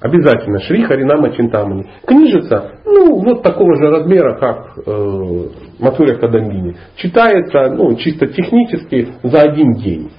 Обязательно. Шри Харинама Чинтамани. Книжица, ну, вот такого же размера, как э, Матуря Кадамбини. Читается, ну, чисто технически за один день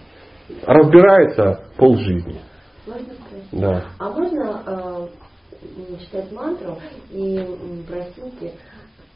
разбирается. Можно спросить? Да. А можно э, читать мантру и просить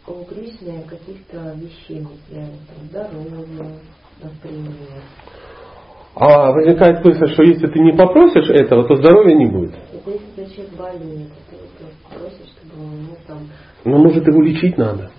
у Кришны каких-то вещей материальных, здоровья, например? А возникает мысль, что если ты не попросишь этого, то здоровья не будет. Это если человек болеет, ты просишь, чтобы он ну, там... Ну, может, его лечить надо.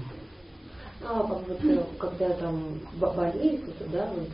А вот, э, когда там болеет, да, вот,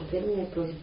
э, время просит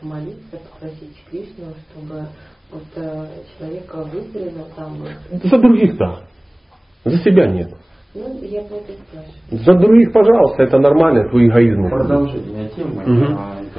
помолиться, попросить Кришну, чтобы вот э, человека выздоровел там. За других да. За себя нет. Ну, я про это спрашиваю. За других, пожалуйста, это нормально, твой эгоизм. Продолжительная тема. Угу.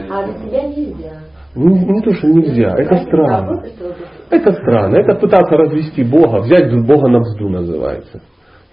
А за себя нельзя. Не, не то, что нельзя, это странно. Это странно. Это пытаться развести Бога, взять Бога на взду называется.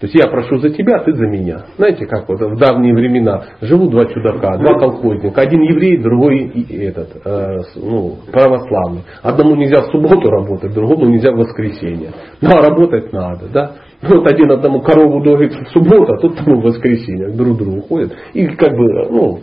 То есть я прошу за тебя, ты за меня. Знаете, как вот в давние времена живут два чудака, два колхозника. Один еврей, другой этот, э, ну, православный. Одному нельзя в субботу работать, другому нельзя в воскресенье. Но ну, а работать надо, да? Вот один одному корову доит в субботу, а тот тому в воскресенье друг другу ходят. И как бы, ну,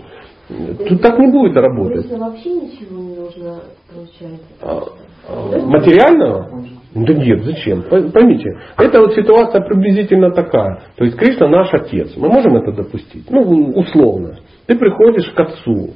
Тут так не будет работать. вообще ничего не нужно, получается. А, а, материального? Да нет, зачем? Поймите, это вот ситуация приблизительно такая. То есть Кришна наш отец. Мы можем это допустить? Ну, условно. Ты приходишь к отцу.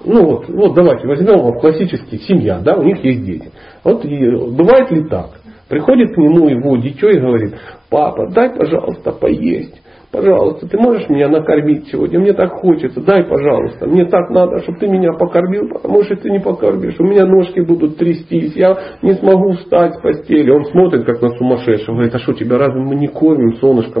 Ну вот, вот давайте возьмем вот классический семья, да, у них есть дети. Вот и бывает ли так? Приходит к нему его дитё и говорит, папа, дай, пожалуйста, поесть. Пожалуйста, ты можешь меня накормить сегодня? Мне так хочется. Дай, пожалуйста. Мне так надо, чтобы ты меня покормил, потому что ты не покормишь. У меня ножки будут трястись. Я не смогу встать с постели. Он смотрит, как на сумасшедшего. Говорит, а что, тебя разве мы не кормим, солнышко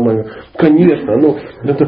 мое? Конечно. Но это...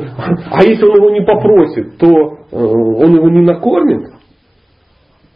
А если он его не попросит, то э, он его не накормит?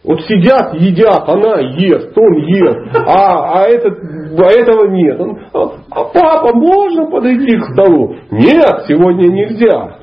Вот сидят, едят, она ест, он ест, а, а, этот, а этого нет. Он, а, а папа, можно подойти к столу? Нет, сегодня нельзя.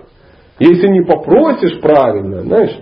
Если не попросишь правильно, знаешь,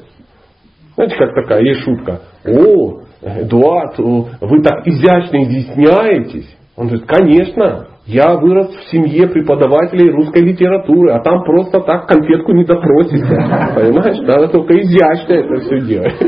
знаете, как такая есть шутка. О, Эдуард, вы так изящно изъясняетесь. Он говорит, конечно, я вырос в семье преподавателей русской литературы, а там просто так конфетку не допросишься. Понимаешь? Надо только изящно это все делать.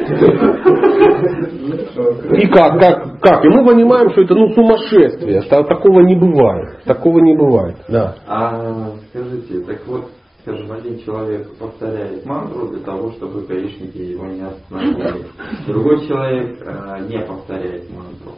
И как, как, как? И мы понимаем, что это ну сумасшествие, такого не бывает. Такого не бывает. Да. А скажите, так вот, скажем, один человек повторяет мантру для того, чтобы гаишники его не остановили. Другой человек э, не повторяет мантру.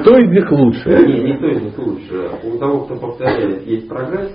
Кто из них лучше? Не, никто из них лучше. У того, кто повторяет, есть прогресс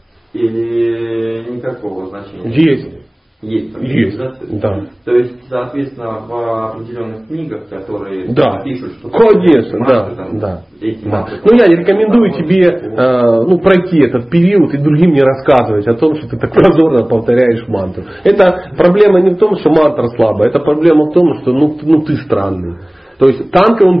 или никакого значения? Есть. Есть, есть, да. То есть, соответственно, в определенных книгах, которые да. пишут, что конечно, да, там, да, эти да. Ну я рекомендую тебе э, ну, пройти этот период и другим не рассказывать о том, что ты так прозорно повторяешь мантру. Это проблема не в том, что мантра слабая, это проблема в том, что ну, ну ты странный. То есть танковым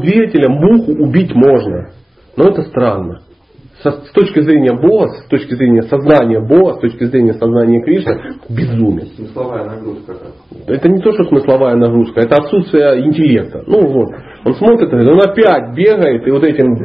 двигателем муху убить можно. Но это странно. Со, с точки зрения Бога, с точки зрения сознания Бога, с точки зрения сознания Кришны, безумие. Смысловая нагрузка. Это не то, что смысловая нагрузка, это отсутствие интеллекта. Ну вот, он смотрит, он опять бегает, и вот этим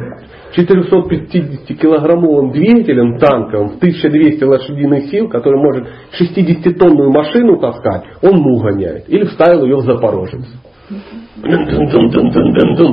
450-килограммовым двигателем танковым в 1200 лошадиных сил, который может 60-тонную машину таскать, он мух гоняет. Или вставил ее в Запорожец.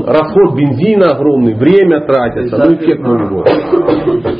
Расход бензина огромный, время тратится, ну эффект нулевой.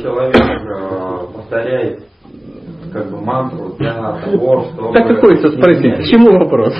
Человек э, повторяет как бы мантру для того, что... Так и хочется спросить, к чему вопрос?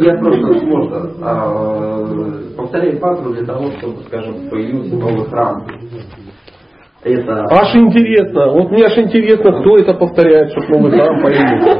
Я просто можно а, повторяет мантру для того, чтобы, скажем, появился новый храм. Это... Аж интересно. Вот мне аж интересно, кто это повторяет, чтобы новый храм появился.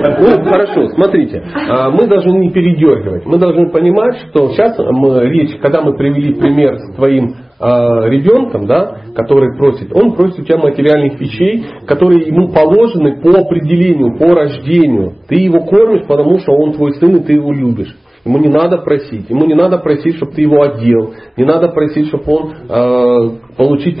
Ну, хорошо, смотрите. А, мы должны не передергивать. Мы должны понимать, что сейчас мы, речь, когда мы привели пример с твоим а, ребенком, да, который просит, он просит у тебя материальных вещей, которые ему положены по определению, по рождению. Ты его кормишь, потому что он твой сын, и ты его любишь. Ему не надо просить. Ему не надо просить, чтобы ты его одел. Не надо просить, чтобы он э, получить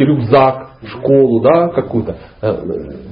рюкзак школу, да, какую-то. Э,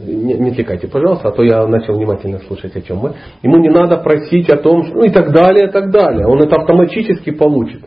не, не отвлекайте, пожалуйста, а то я начал внимательно слушать, о чем мы. Ему не надо просить о том, ну и так далее, и так далее. Он это автоматически получит.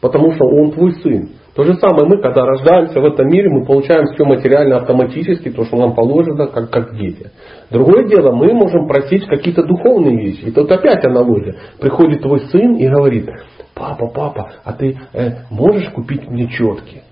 Потому что он твой сын. То же самое мы, когда рождаемся в этом мире, мы получаем все материально автоматически, то, что нам положено, как, как дети. Другое дело, мы можем просить какие-то духовные вещи. И тут опять аналогия. Приходит твой сын и говорит, папа, папа, а ты э, можешь купить мне четки?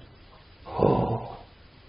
О,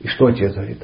и что отец говорит?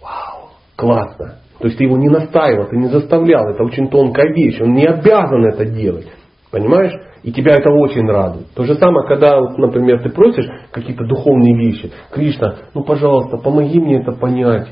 Вау, классно. То есть ты его не настаивал, ты не заставлял, это очень тонкая вещь, он не обязан это делать. Понимаешь? И тебя это очень радует. То же самое, когда, например, ты просишь какие-то духовные вещи. Кришна, ну пожалуйста, помоги мне это понять.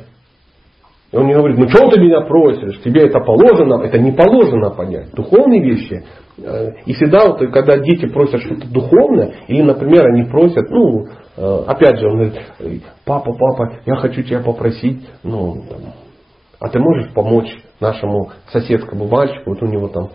И он не говорит, ну что ты меня просишь, тебе это положено, это не положено понять. Духовные вещи. Э, и всегда, вот, когда дети просят что-то духовное, или, например, они просят, ну, э, опять же, он говорит, папа, папа, я хочу тебя попросить, ну, там, а ты можешь помочь нашему соседскому мальчику, вот у него там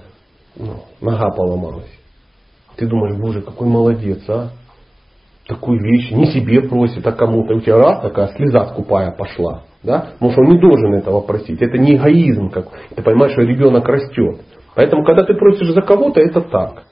ну, нога поломалась. Ты думаешь, боже, какой молодец, а? Такую вещь не себе просит, а кому-то. У тебя раз такая слеза скупая пошла. Да? Что он не должен этого просить. Это не эгоизм. Как... Ты понимаешь, что ребенок растет. Поэтому, когда ты просишь за кого-то, это так.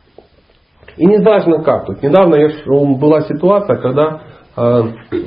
И не важно как. Тут недавно я, была ситуация, когда э, э,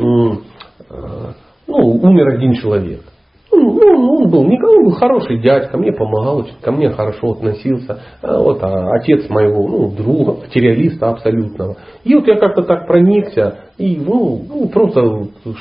ну, умер один человек. Ну, ну, он был, никого, он был хороший дядька, мне помогал, ко мне хорошо относился. А вот а, отец моего ну, друга, материалиста абсолютного. И вот я как-то так проникся и ну, ну, просто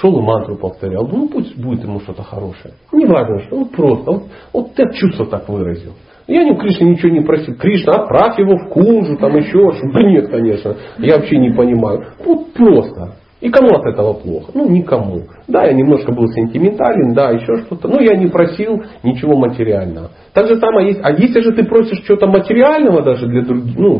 шел и мантру повторял. Ну пусть будет ему что-то хорошее. Не важно, что, ну просто. Вот, вот я чувство так выразил. Я не у Кришны ничего не просил. Кришна, отправь его в кунжу, там еще что-то. Да нет, конечно. Я вообще не понимаю. Вот просто. И кому от этого плохо? Ну, никому. Да, я немножко был сентиментален, да, еще что-то. Но я не просил ничего материального. Так же самое есть. А если же ты просишь чего-то материального даже для, других, ну,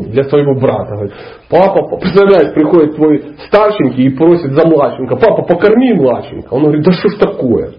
для своего брата, говорит, папа, представляешь, приходит твой старшенький и просит за младшенька, папа, покорми младшенька. Он говорит, да что ж такое?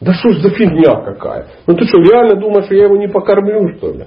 Да что ж за фигня какая? Ну ты что, реально думаешь, что я его не покормлю, что ли?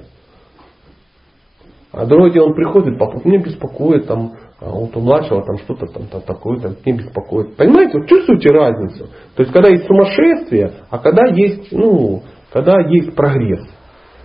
А день он приходит, папа, мне беспокоит там а вот у младшего там что-то там, там такое там не беспокоит. Понимаете, вот чувствуете разницу? То есть когда есть сумасшествие, а когда есть, ну, когда есть прогресс.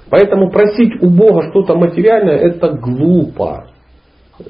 Поэтому просить у Бога что-то материальное это глупо.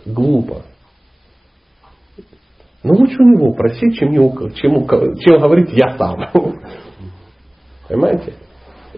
Глупо. Но лучше у него просить, чем, чем, чем говорить я сам. Понимаете?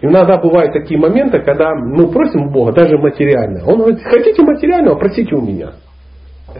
Иногда бывают такие моменты, когда мы просим у Бога даже материально. Он говорит, хотите материального, просите у меня.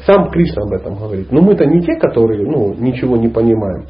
Сам Кришна об этом говорит. Но мы-то не те, которые ну, ничего не понимаем.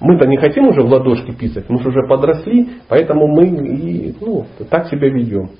Мы-то не хотим уже в ладошки писать, мы же уже подросли, поэтому мы и, ну, так себя ведем.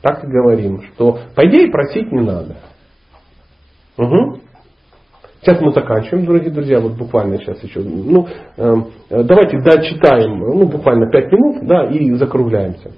Так и говорим, что по идее просить не надо. Угу. Сейчас мы заканчиваем, дорогие друзья, вот буквально сейчас еще. Ну, э, давайте дочитаем, ну, буквально 5 минут, да, и закругляемся.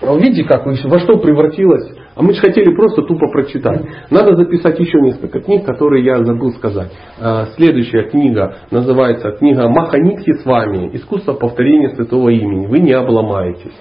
Видите, как во что превратилось а мы же хотели просто тупо прочитать. Надо записать еще несколько книг, которые я забыл сказать. А, следующая книга называется книга Маханикхи с вами. Искусство повторения святого имени. Вы не обломаетесь.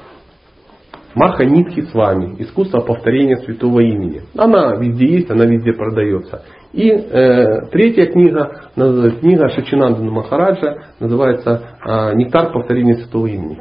Маха Нитхи с вами. Искусство повторения святого имени. Она везде есть, она везде продается. И э, третья книга, книга Шачинандана Махараджа, называется э, «Нектар повторения святого имени».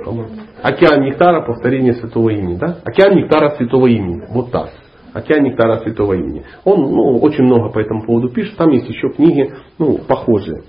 Океан нектара повторения святого имени. Да? Океан нектара святого имени. Вот так. Океан нектара святого имени. Он ну, очень много по этому поводу пишет. Там есть еще книги ну, похожие.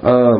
А,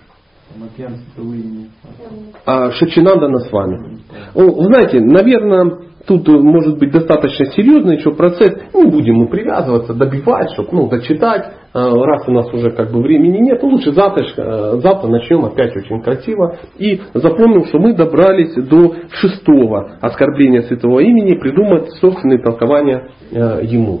а, Шачинандана с вами. Вы знаете, наверное, тут может быть достаточно серьезный еще процесс. Не будем мы привязываться, добивать, чтобы ну, дочитать. А, раз у нас уже как бы времени нет, лучше завтра, э, завтра начнем опять очень красиво. И запомним, что мы добрались до шестого оскорбления святого имени, придумать собственные толкования э, ему.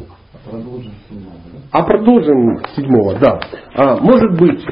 А продолжим седьмого, да. А, может быть,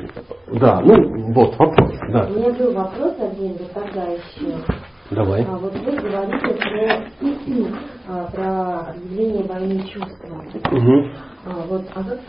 да, ну вот вопрос. Да. У меня был вопрос один, еще. Давай. А, вот вы говорите про, а, про объявление войны чувства. Угу. А, вот, а как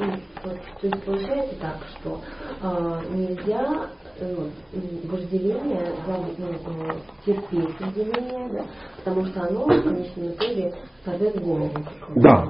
вот, то есть получается так, что а, нельзя ну, вожделение, ну, терпеть вожделение, да, потому что оно в конечном итоге сорвет голову. Да.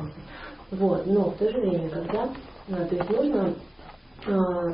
Вот, но в то же время, когда, а, то есть нужно а,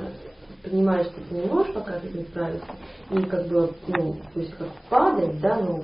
понимаешь, что ты не можешь пока с этим справиться, и как бы, ну, то есть как падать, да, ну,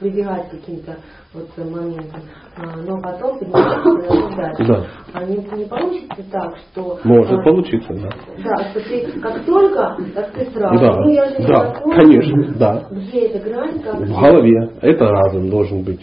прибегать к каким-то вот моментам, а, но потом подниматься дальше. Да. А не, не получится так, что... Может а, получиться, да. Да, что ты как только, так ты сразу. Да, ну, я же да, закончу, конечно, да. Где эта грань? Как В голове. Это разум должен быть.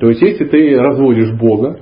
То есть, если ты разводишь Бога,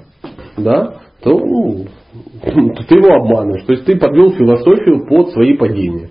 да, то ну, ты его обманываешь. То есть ты подвел философию под свои падения.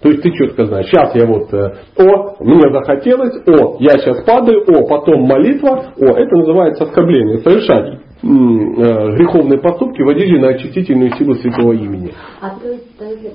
То есть ты четко знаешь, сейчас я вот, э, о, мне захотелось, о, я сейчас падаю, о, потом молитва, о, это называется оскорбление. Совершать греховные поступки водили на очистительную силу святого имени. А то есть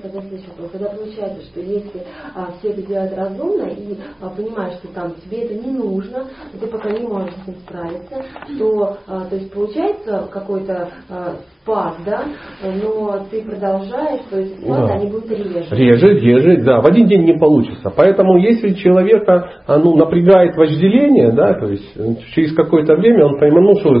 подожди, когда получается, что если а, все это делать разумно и а, понимаешь, что там тебе это не нужно, ты пока не можешь с этим справиться, то, а, то есть получается какой-то а, спад, да, но ты продолжаешь, то есть спад, да. они будут реже. Реже, реже, да, в один день не получится. Поэтому если человека а, ну, напрягает вожделение, да, то есть э, через какое-то время он поймет, ну что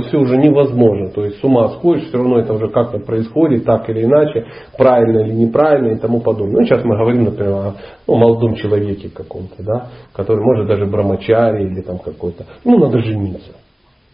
все уже невозможно, то есть с ума сходишь, все равно это уже как-то происходит, так или иначе, правильно или неправильно и тому подобное. Ну, сейчас мы говорим, например, о ну, молодом человеке каком-то, да, который может даже брамачари или там какой-то, ну, надо жениться.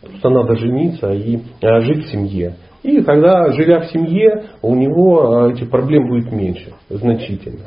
Просто надо жениться и а, жить в семье. И тогда, живя в семье, у него а, этих проблем будет меньше, значительно.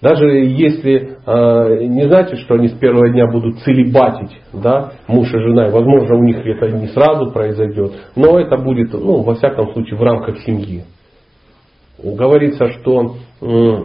Даже если э, не значит, что они с первого дня будут целебатить да, муж и жена, возможно, у них это не сразу произойдет, но это будет, ну, во всяком случае, в рамках семьи. Говорится, что э,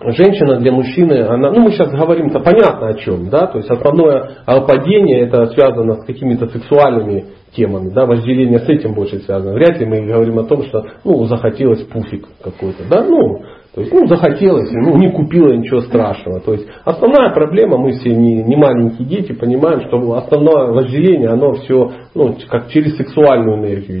женщина для мужчины, она, ну мы сейчас говорим-то понятно о чем, да, то есть основное падение это связано с какими-то сексуальными темами, да, вожделение с этим больше связано. Вряд ли мы говорим о том, что, ну, захотелось пуфик какой-то, да, ну, то есть, ну, захотелось, ну, не купила ничего страшного. То есть, основная проблема, мы все не, не маленькие дети, понимаем, что основное вожделение, оно все, ну, как через сексуальную энергию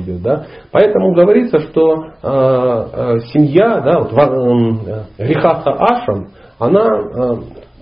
идет, да. Поэтому говорится, что э, э, семья, да, вот, э, Рихаса Ашам, она э,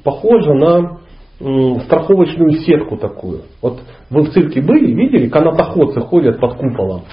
похожа на э, страховочную сетку такую. Вот вы в цирке были, видели, канатоходцы ходят под куполом.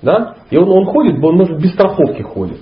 Да? И он, он ходит, он может без страховки ходит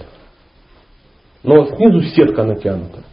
но снизу сетка натянута.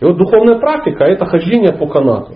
И вот духовная практика это хождение по канату.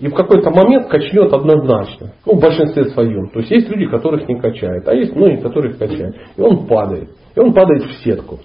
И в какой-то момент качнет однозначно. Ну, в большинстве своем. То есть есть люди, которых не качает, а есть многие, которых качает. И он падает. И он падает в сетку.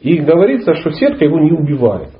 И говорится, что сетка его не убивает.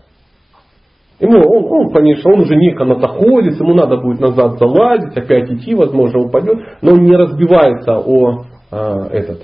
Ему, он, он, конечно, он уже не канатоходец, ему надо будет назад залазить, опять идти, возможно, упадет, но он не разбивается о а, этот,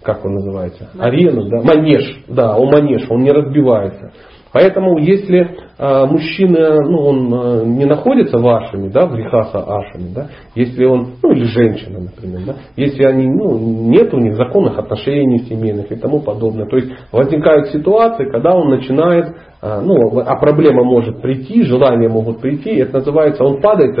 как он называется, арену, да, манеж, да, он манеж, он не разбивается. Поэтому если э, мужчина, ну, он э, не находится вашими, да, в рихаса ашами, да, если он, ну, или женщина, например, да, если они, ну, нет у них законных отношений семейных и тому подобное, то есть возникают ситуации, когда он начинает, э, ну, а проблема может прийти, желания могут прийти, это называется, он падает и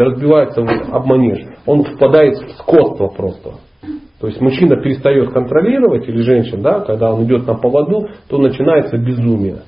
разбивается об манеж, он впадает в скотство просто. То есть мужчина перестает контролировать, или женщина, да, когда он идет на поводу, то начинается безумие.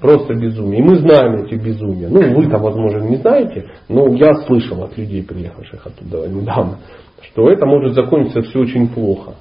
Просто безумие. И мы знаем эти безумия. Ну, вы там, возможно, не знаете, но я слышал от людей, приехавших оттуда недавно, что это может закончиться все очень плохо.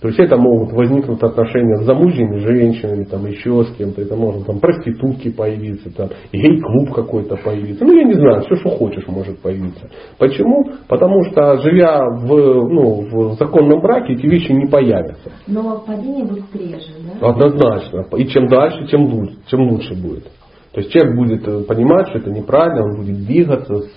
То есть это могут возникнуть отношения с замужними женщинами, там еще с кем-то, это может там проститутки появиться, там гей-клуб какой-то появиться. Ну я не знаю, все, что хочешь может появиться. Почему? Потому что живя в, ну, в законном браке, эти вещи не появятся. Но падение будет реже, да? Однозначно. И чем дальше, тем лучше, тем лучше будет. То есть человек будет э, понимать, что это неправильно, он будет двигаться,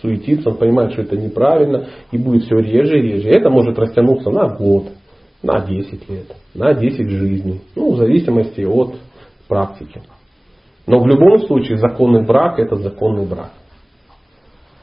суетиться, он понимает, что это неправильно, и будет все реже и реже. И это может растянуться на год, на 10 лет, на 10 жизней. Ну, в зависимости от практики. Но в любом случае законный брак это законный брак.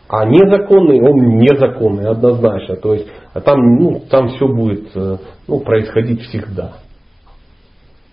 А незаконный, он незаконный, однозначно. То есть а там, ну, там все будет э, ну, происходить всегда.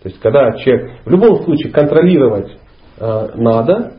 То есть когда человек, в любом случае контролировать э, надо,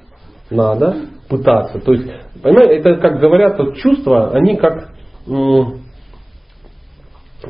надо пытаться. То есть, понимаете, это как говорят, вот чувства, они как,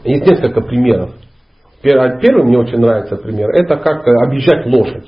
есть несколько примеров. А первый мне очень нравится пример. Это как объезжать лошадь.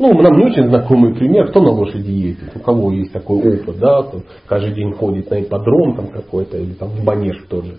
Ну, нам не очень знакомый пример, кто на лошади ездит, у кого есть такой опыт, да, кто каждый день ходит на ипподром там какой-то, или там в манеж тоже.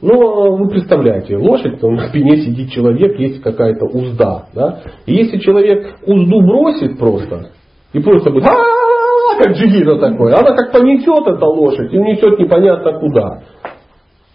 Но вы представляете, лошадь, там, на спине сидит человек, есть какая-то узда, да, и если человек узду бросит просто, и просто будет, а как джигита такой, она как понесет эта лошадь и унесет непонятно куда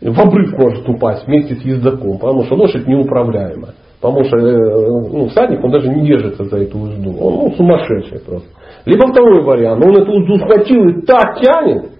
в обрыв может упасть вместе с ездаком, потому что лошадь неуправляема. Потому что э, ну, всадник, он даже не держится за эту узду. Он ну, сумасшедший просто. Либо второй вариант. Он эту узду схватил и так тянет,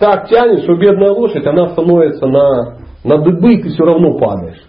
так тянет, что бедная лошадь, она становится на, на дыбы, и ты все равно падаешь.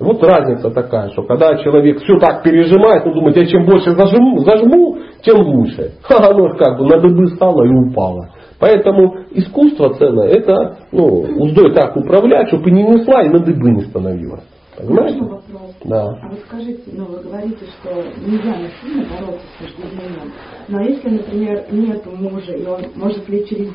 Вот разница такая, что когда человек все так пережимает, он думает, я чем больше зажму, зажму тем лучше. А оно как бы на дыбы стало и упало. Поэтому искусство ценное, это ну, уздой так управлять, чтобы не несла и на дыбы не становилась. Понимаете? Вопрос? Да. А вы скажите, ну вы говорите, что нельзя насильно бороться с вожделением. Но если, например, нет мужа, и он может ли через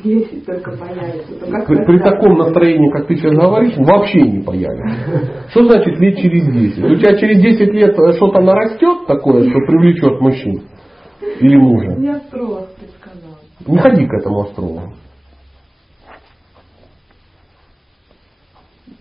10 только появится, то как При, при таком настроении, как ты сейчас говоришь, вообще не появится. Что значит лет через 10? У тебя через 10 лет что-то нарастет такое, что привлечет мужчин? Или мужа? Я предсказал. Не ходи к этому астрологу.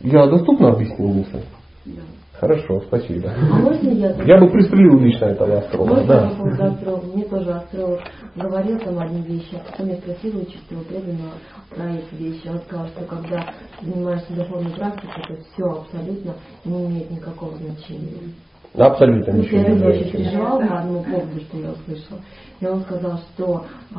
Я доступно объяснил мысль? Да. Хорошо, спасибо. А можно я... Я бы пристрелил лично этого астролога. Можно Да. по поводу астролога? Мне тоже астролог говорил там одни вещи, а потом я спросила у чистого преданного про эти вещи. Он сказал, что когда занимаешься духовной практикой, то все абсолютно не имеет никакого значения. Абсолютно Ну, ничего я не очень переживала по одному поводу, что я услышала. И он сказал, что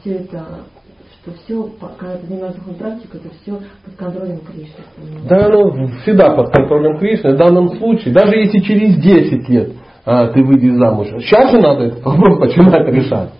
все это, что все, когда ты занимаешься духовной практикой, это все под контролем Кришны. Да, оно всегда под контролем Кришны. В данном случае, даже если через 10 лет а, ты выйдешь замуж, сейчас же надо этот вопрос начинать решать.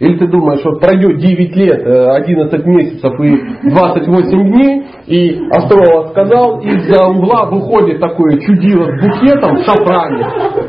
Или ты думаешь, вот пройдет 9 лет, э, 11 месяцев и 28 дней, и астролог сказал, из-за угла выходит такое чудило с букетом в шафране.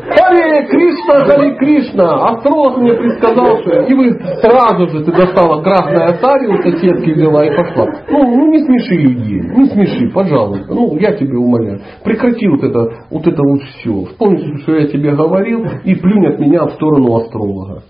Харе Кришна, Харе Кришна! Астролог мне предсказал, что... И вы сразу же ты достала красное сари у соседки взяла и пошла. Ну, ну не смеши людей, не смеши, пожалуйста. Ну, я тебе умоляю. Прекрати вот это, вот это вот все. Вспомни, что я тебе говорил, и плюнь от меня в сторону астролога.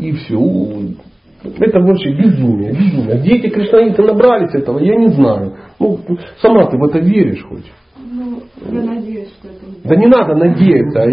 И все. Это больше безумие, безумие. Дети кришнаиты набрались этого, я не знаю. Ну, сама ты в это веришь хоть? Я надеюсь, что это Да не надо надеяться. а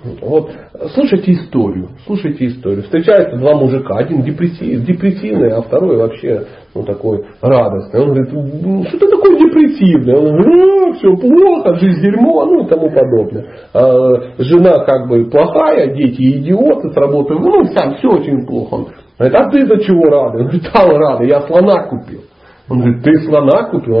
Вот, слушайте историю, слушайте историю. Встречаются два мужика, один депрессив, депрессивный, а второй вообще ну, такой радостный. Он говорит, «Ну, что ты такой депрессивный? Он говорит, все плохо, жизнь дерьмо, ну и тому подобное. А жена как бы плохая, дети идиоты с работы, ну сам все очень плохо. Он говорит, а ты за чего рада? Он говорит, да, рада, я слона купил. Он говорит, ты слона купил?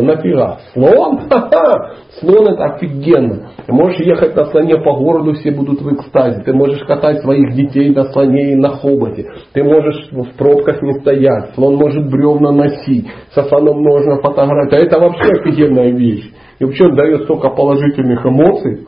Нафига? Слон? Ха-ха! Слон это офигенно. Ты можешь ехать на слоне по городу, все будут в экстазе. Ты можешь катать своих детей на слоне и на хоботе. Ты можешь в пробках не стоять. Слон может бревна носить. Со слоном можно фотографировать. А это вообще офигенная вещь. И вообще он дает столько положительных эмоций.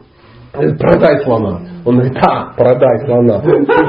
Продай слона. Он говорит, да, продай слона.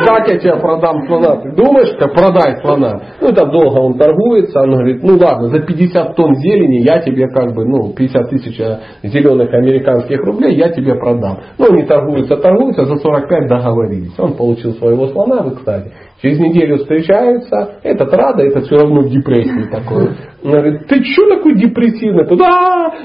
Как я тебе продам слона? Ты думаешь, что продай слона? Ну, там долго он торгуется. Он говорит, ну ладно, за 50 тонн зелени я тебе как бы, ну, 50 тысяч зеленых американских рублей я тебе продам. Ну, они торгуются, торгуются, за 45 договорились. Он получил своего слона в экстазе. Через неделю встречаются, этот рада, этот все равно в депрессии такой. Он говорит, ты что такой депрессивный? Тут, а,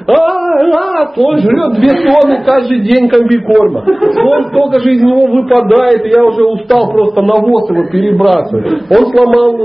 а, а, слон жрет две тонны каждый день комбикорма. Слон столько же из него выпадает, и я уже устал просто навоз его перебрасывать. Он сломал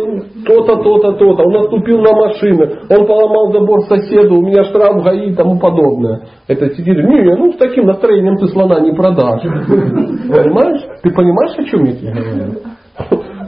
то-то, то-то, то-то, он наступил на машины, он поломал забор соседу, у меня штраф ГАИ и тому подобное. Это сидит, не, ну с таким настроением ты слона не продашь. Понимаешь? Ты понимаешь, о чем я тебе говорю?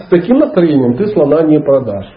С таким настроением ты слона не продашь.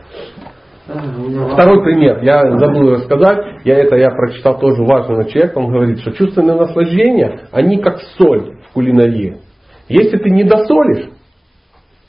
Второй пример, я забыл рассказать, я это я прочитал тоже важного человека, он говорит, что чувственные наслаждения, они как соль в кулинарии. Если ты не досолишь,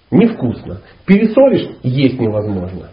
невкусно. Пересолишь, есть невозможно.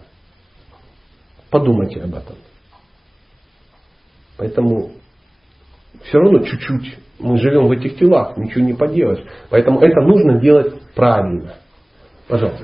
Подумайте об этом. Поэтому все равно чуть-чуть мы живем в этих телах, ничего не поделаешь. Поэтому это нужно делать правильно. Пожалуйста.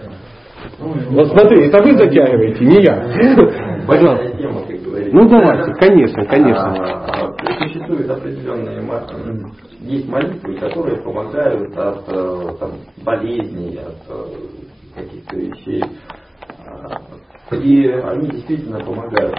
Вот смотри, это вы затягиваете, не я. Пожалуйста. Тема, как говорится. Ну давайте, конечно, конечно. А, а, Существуют определенные есть молитвы, которые помогают от э, там, болезней, от э, каких-то вещей. А, И они действительно помогают.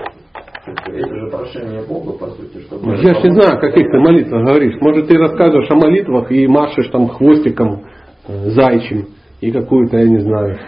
Это же прошение Бога, по сути, чтобы... Я же не знаю, о каких ты молитвах говоришь. Может, ты рассказываешь о молитвах и машешь там хвостиком э, зайчим и какую-то, я не знаю,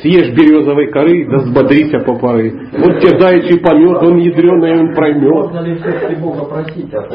съешь березовой коры, да взбодрися по поры. Вот тебе заячий помет, он ядреный, он проймет. Можно ли все-таки Бога просить о?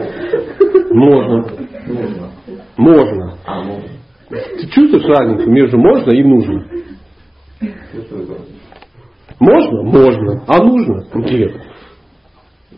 Можно. Нужно. Можно. А, можно. Ты чувствуешь разницу между можно и нужно? Можно? Можно. А нужно? Нет.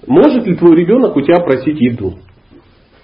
Может ли твой ребенок у тебя просить еду?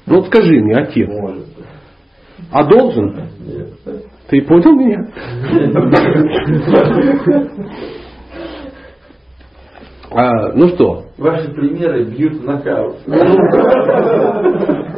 Ну вот скажи мне, отец. Может. А должен? Нет. Ты понял меня? А, ну что? Ваши примеры бьют в нокаут.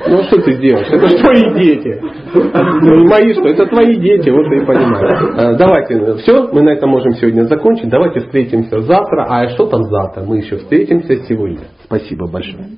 Ну что ты делаешь? Это же твои дети. Ну, мои что? Это твои дети, вот ты и понимаешь. А, давайте, все, мы на этом можем сегодня закончить. Давайте встретимся завтра. А что там завтра? Мы еще встретимся сегодня. Спасибо большое.